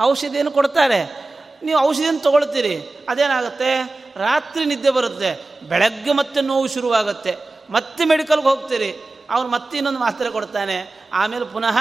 ಔಷಧಿಯನ್ನು ಕೊಡ್ತಾರೆ. ನೀವು ಔಷಧಿಯನ್ನು ತೊಗೊಳ್ತೀರಿ, ಅದೇನಾಗುತ್ತೆ? ರಾತ್ರಿ ನಿದ್ದೆ ಬರುತ್ತೆ, ಬೆಳಗ್ಗೆ ಮತ್ತೆ ನೋವು ಶುರುವಾಗುತ್ತೆ, ಮತ್ತೆ ಮೆಡಿಕಲ್ಗೆ ಹೋಗ್ತೀರಿ. ಅವನು ಮತ್ತೆ ಇನ್ನೊಂದು ಮಾತ್ರೆ ಕೊಡ್ತಾನೆ. ಆಮೇಲೆ ಪುನಃ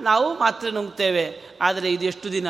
ನಾವು ಮಾತ್ರೆ ನುಂಗ್ತೇವೆ. ಆದರೆ ಇದು ಎಷ್ಟು ದಿನ?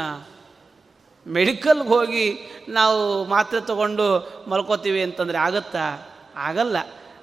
ಮೆಡಿಕಲ್ಗೆ ಹೋಗಿ ನಾವು ಮಾತ್ರೆ ತಗೊಂಡು ಮಲ್ಕೋತೀವಿ ಅಂತಂದರೆ ಆಗುತ್ತಾ? ಆಗಲ್ಲ.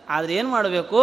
ಆದರೆ ಏನು ಮಾಡಬೇಕು?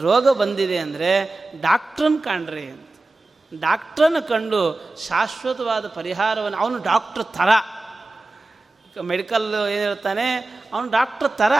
ರೋಗ ಬಂದಿದೆ ಅಂದರೆ ಡಾಕ್ಟ್ರನ್ನ ಕಾಣ್ರಿ ಅಂತ. ಡಾಕ್ಟ್ರನ್ನು ಕಂಡು ಶಾಶ್ವತವಾದ ಪರಿಹಾರವನ್ನು, ಅವನು ಡಾಕ್ಟ್ರ್ ಥರ. ಮೆಡಿಕಲ್ ಏನಿರ್ತಾನೆ ಅವನು ಡಾಕ್ಟ್ರ್ ಥರ.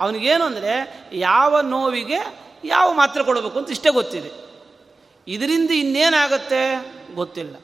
ಅವನಿಗೇನು ಅಂದರೆ ಯಾವ ನೋವಿಗೆ ಯಾವ ಮಾತ್ರೆ ಕೊಡಬೇಕು ಅಂತ ಇಷ್ಟೇ ಗೊತ್ತಿದೆ. ಇದರಿಂದ ಇನ್ನೇನಾಗುತ್ತೆ? ಗೊತ್ತಿಲ್ಲ.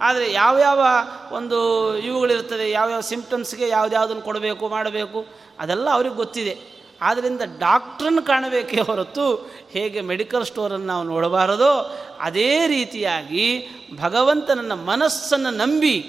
ಆದರೆ ಯಾವ್ಯಾವ ಒಂದು ಇವುಗಳಿರ್ತದೆ ಯಾವ್ಯಾವ ಸಿಂಪ್ಟಮ್ಸ್ಗೆ ಯಾವುದ್ಯಾವುದನ್ನು ಕೊಡಬೇಕು, ಮಾಡಬೇಕು, ಅದೆಲ್ಲ ಅವ್ರಿಗೆ ಗೊತ್ತಿದೆ. ಆದ್ದರಿಂದ ಡಾಕ್ಟ್ರನ್ನು ಕಾಣಬೇಕೇ ಹೊರತು ಹೇಗೆ ಮೆಡಿಕಲ್ ಸ್ಟೋರನ್ನು ನಾವು ನೋಡಬಾರದೋ, ಅದೇ ರೀತಿಯಾಗಿ ಭಗವಂತನನ್ನ ಮನಸ್ಸನ್ನು ನಂಬಿ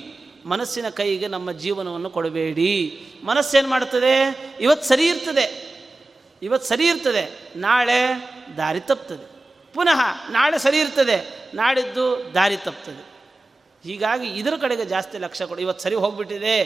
ಮನಸ್ಸಿನ ಕೈಗೆ ನಮ್ಮ ಜೀವನವನ್ನು ಕೊಡಬೇಡಿ. ಮನಸ್ಸೇನು ಮಾಡ್ತದೆ? ಇವತ್ತು ಸರಿ ಇರ್ತದೆ. ಇವತ್ತು ಸರಿ ಇರ್ತದೆ. ನಾಳೆ ದಾರಿ ತಪ್ತದೆ. ಪುನಃ ನಾಳೆ ಸರಿ ಇರ್ತದೆ. ನಾಡಿದ್ದು ದಾರಿ ತಪ್ತದೆ. ಹೀಗಾಗಿ ಇದರ ಕಡೆಗೆ ಜಾಸ್ತಿ ಲಕ್ಷ್ಯ ಕೊಡು. ಇವತ್ತು ಸರಿ ಹೋಗ್ಬಿಟ್ಟಿದೆ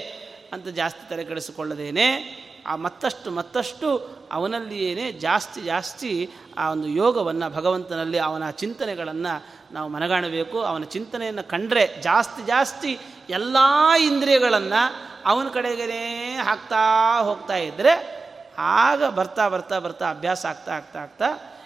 ಅಂತ ಜಾಸ್ತಿ ತಲೆ ಕೆಡಿಸಿಕೊಳ್ಳದೇನೆ. ಆ ಮತ್ತಷ್ಟು ಮತ್ತಷ್ಟು ಅವನಲ್ಲಿಯೇ ಜಾಸ್ತಿ ಜಾಸ್ತಿ ಆ ಒಂದು ಯೋಗವನ್ನು ಭಗವಂತನಲ್ಲಿ ಅವನ ಚಿಂತನೆಗಳನ್ನು ನಾವು ಮನಗಾಣಬೇಕು. ಅವನ ಚಿಂತನೆಯನ್ನು ಕಂಡ್ರೆ ಜಾಸ್ತಿ ಜಾಸ್ತಿ ಎಲ್ಲ ಇಂದ್ರಿಯಗಳನ್ನು ಅವನ ಕಡೆಗೇ ಹಾಕ್ತಾ ಹೋಗ್ತಾ ಇದ್ದರೆ ಆಗ ಬರ್ತಾ ಬರ್ತಾ ಬರ್ತಾ ಅಭ್ಯಾಸ ಆಗ್ತಾ ಆಗ್ತಾ ಆಗ್ತಾ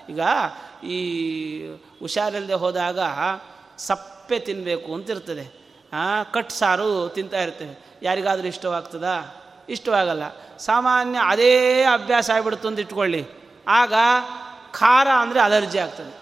ಈಗ ಈ ಹುಷಾರಿಲ್ಲದೆ ಹೋದಾಗ ಸಪ್ಪೆ ತಿನ್ನಬೇಕು ಅಂತಿರ್ತದೆ ಕಟ್ ಸಾರು ತಿಂತಾ ಇರ್ತೇವೆ. ಯಾರಿಗಾದರೂ ಇಷ್ಟವಾಗ್ತದಾ? ಇಷ್ಟವಾಗಲ್ಲ. ಸಾಮಾನ್ಯ ಅದೇ ಅಭ್ಯಾಸ ಆಗಿಬಿಡ್ತು ಅಂತ ಇಟ್ಕೊಳ್ಳಿ. ಆಗ ಖಾರ ಅಂದರೆ ಅಲರ್ಜಿ ಆಗ್ತದೆ.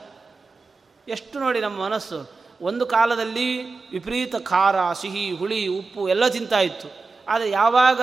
ಎಷ್ಟು ನೋಡಿ ನಮ್ಮ ಮನಸ್ಸು. ಒಂದು ಕಾಲದಲ್ಲಿ ವಿಪರೀತ ಖಾರ, ಸಿಹಿ, ಹುಳಿ, ಉಪ್ಪು ಎಲ್ಲ ತಿಂತಾ ಇತ್ತು. ಆದರೆ ಯಾವಾಗ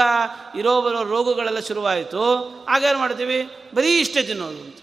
ಇರೋ ಬರೋ ರೋಗಗಳೆಲ್ಲ ಶುರುವಾಯಿತು ಆಗೇನು ಮಾಡ್ತೀವಿ? ಬರೀ ಇಷ್ಟೇ ತಿನ್ನೋದು ಅಂತ.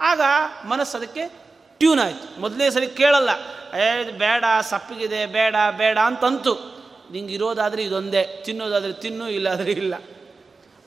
ಆಗ ಮನಸ್ಸು ಅದಕ್ಕೆ ಟ್ಯೂನ್ ಆಯಿತು. ಮೊದಲೇ ಸರಿ ಕೇಳಲ್ಲ. ಏ ಬೇಡ, ಸಪ್ಪಗಿದೆ, ಬೇಡ ಬೇಡ ಅಂತಂತು. ನಿಂಗೆ ಇರೋದಾದರೆ ಇದೊಂದೇ. ತಿನ್ನೋದಾದರೆ ತಿನ್ನು, ಇಲ್ಲಾದರೆ ಇಲ್ಲ.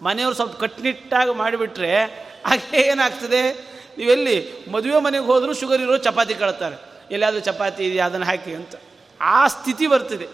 ಮನೆಯವರು ಸ್ವಲ್ಪ ಕಟ್ಟುನಿಟ್ಟಾಗಿ ಮಾಡಿಬಿಟ್ರೆ ಹಾಗೆ ಏನಾಗ್ತದೆ? ನೀವೆಲ್ಲಿ ಮದುವೆ ಮನೆಗೆ ಹೋದರೂ ಶುಗರ್ ಇರೋ ಚಪಾತಿ ಕಳ್ತಾರೆ. ಎಲ್ಲಾದರೂ ಚಪಾತಿ ಇದೆಯಾ, ಅದನ್ನು ಹಾಕಿ ಅಂತ. ಆ ಸ್ಥಿತಿ ಬರ್ತಿದೆ.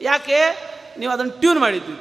ಯಾಕೆ? ನೀವು ಅದನ್ನು ಟ್ಯೂನ್ ಮಾಡಿದ್ದೀವಿ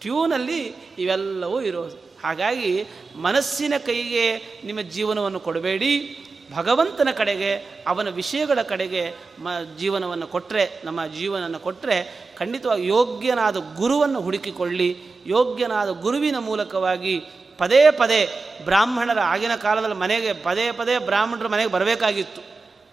ಟ್ಯೂನಲ್ಲಿ ಇವೆಲ್ಲವೂ ಇರೋದು ಹಾಗಾಗಿ ಮನಸ್ಸಿನ ಕೈಗೆ ನಿಮ್ಮ ಜೀವನವನ್ನು ಕೊಡಬೇಡಿ. ಭಗವಂತನ ಕಡೆಗೆ, ಅವನ ವಿಷಯಗಳ ಕಡೆಗೆ ಮ ಜೀವನವನ್ನು ಕೊಟ್ಟರೆ ನಮ್ಮ ಜೀವನವನ್ನು ಕೊಟ್ಟರೆ ಖಂಡಿತವಾಗಿ ಯೋಗ್ಯನಾದ ಗುರುವನ್ನು ಹುಡುಕಿಕೊಳ್ಳಿ. ಯೋಗ್ಯನಾದ ಗುರುವಿನ ಮೂಲಕವಾಗಿ ಪದೇ ಪದೇ ಬ್ರಾಹ್ಮಣರ ಆಗಿನ ಕಾಲದಲ್ಲಿ ಮನೆಗೆ ಪದೇ ಪದೇ ಬ್ರಾಹ್ಮಣರ ಮನೆಗೆ ಬರಬೇಕಾಗಿತ್ತು.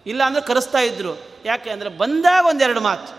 ಇಲ್ಲ ಅಂದರೆ ಕರೆಸ್ತಾ ಇದ್ದರು ಯಾಕೆ ಅಂದರೆ ಬಂದಾಗ ಒಂದೆರಡು ಮಾತು.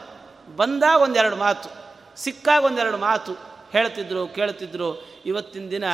ಬಂದಾಗ ಒಂದೆರಡು ಮಾತು. ಸಿಕ್ಕಾಗ ಒಂದೆರಡು ಮಾತು ಹೇಳ್ತಿದ್ರು, ಕೇಳ್ತಿದ್ರು. ಇವತ್ತಿನ ದಿನ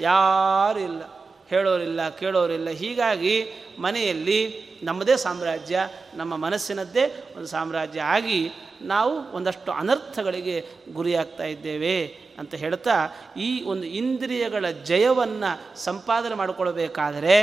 ಯಾರೂ ಇಲ್ಲ. ಹೇಳೋರಿಲ್ಲ, ಕೇಳೋರಿಲ್ಲ. ಹೀಗಾಗಿ ಮನೆಯಲ್ಲಿ ನಮ್ಮದೇ ಸಾಮ್ರಾಜ್ಯ, ನಮ್ಮ ಮನಸ್ಸಿನದ್ದೇ ಒಂದು ಸಾಮ್ರಾಜ್ಯ ಆಗಿ ನಾವು ಒಂದಷ್ಟು ಅನರ್ಥಗಳಿಗೆ ಗುರಿಯಾಗ್ತಾ ಇದ್ದೇವೆ ಅಂತ ಹೇಳ್ತಾ ಈ ಒಂದು ಇಂದ್ರಿಯಗಳ ಜಯವನ್ನು ಸಂಪಾದನೆ ಮಾಡಿಕೊಳ್ಬೇಕಾದರೆ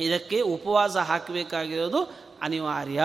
ಇದಕ್ಕೆ ಉಪವಾಸ ಹಾಕಬೇಕಾಗಿರೋದು ಅನಿವಾರ್ಯ.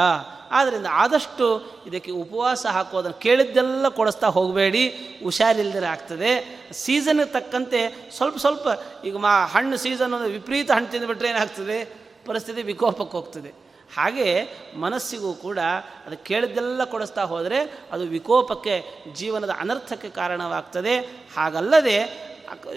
ಆದ್ದರಿಂದ ಆದಷ್ಟು ಇದಕ್ಕೆ ಉಪವಾಸ ಹಾಕೋದನ್ನು ಕೇಳಿದ್ದೆಲ್ಲ ಕೊಡಿಸ್ತಾ ಹೋಗಬೇಡಿ. ಹುಷಾರಿಲ್ದರೆ ಆಗ್ತದೆ. ಸೀಸನ್ಗೆ ತಕ್ಕಂತೆ ಸ್ವಲ್ಪ ಸ್ವಲ್ಪ ಈಗ ಮಾ ಹಣ್ಣು ಸೀಸನ್ ಅಂದರೆ ವಿಪರೀತ ಹಣ್ಣು ತಿಂದುಬಿಟ್ರೆ ಏನಾಗ್ತದೆ? ಪರಿಸ್ಥಿತಿ ವಿಕೋಪಕ್ಕೆ ಹೋಗ್ತದೆ. ಹಾಗೆ ಮನಸ್ಸಿಗೂ ಕೂಡ ಅದು ಕೇಳಿದ್ದೆಲ್ಲ ಕೊಡಿಸ್ತಾ ಹೋದರೆ ಅದು ವಿಕೋಪಕ್ಕೆ, ಜೀವನದ ಅನರ್ಥಕ್ಕೆ ಕಾರಣವಾಗ್ತದೆ. ಹಾಗಲ್ಲದೆ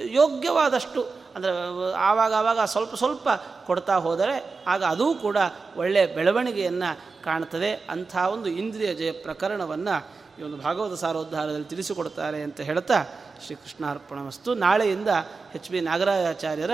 ಯೋಗ್ಯವಾದಷ್ಟು ಅಂದರೆ, ಆವಾಗ ಆವಾಗ ಸ್ವಲ್ಪ ಸ್ವಲ್ಪ ಕೊಡ್ತಾ ಹೋದರೆ ಆಗ ಅದೂ ಕೂಡ ಒಳ್ಳೆಯ ಬೆಳವಣಿಗೆಯನ್ನು ಕಾಣ್ತದೆ. ಅಂಥ ಒಂದು ಇಂದ್ರಿಯ ಜಯ ಪ್ರಕರಣವನ್ನು ಈ ಒಂದು ಭಾಗವತ ಸಾರೋದ್ಧಾರದಲ್ಲಿ ತಿಳಿಸಿಕೊಡ್ತಾರೆ ಅಂತ ಹೇಳ್ತಾ ಶ್ರೀಕೃಷ್ಣಾರ್ಪಣ ವಸ್ತು ನಾಳೆಯಿಂದ ಎಚ್ ಬಿ ನಾಗರಾಜಾಚಾರ್ಯರ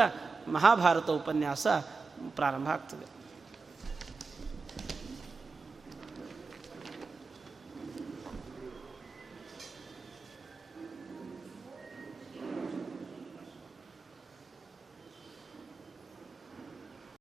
ಮಹಾಭಾರತ ಉಪನ್ಯಾಸ ಪ್ರಾರಂಭ ಆಗ್ತದೆ.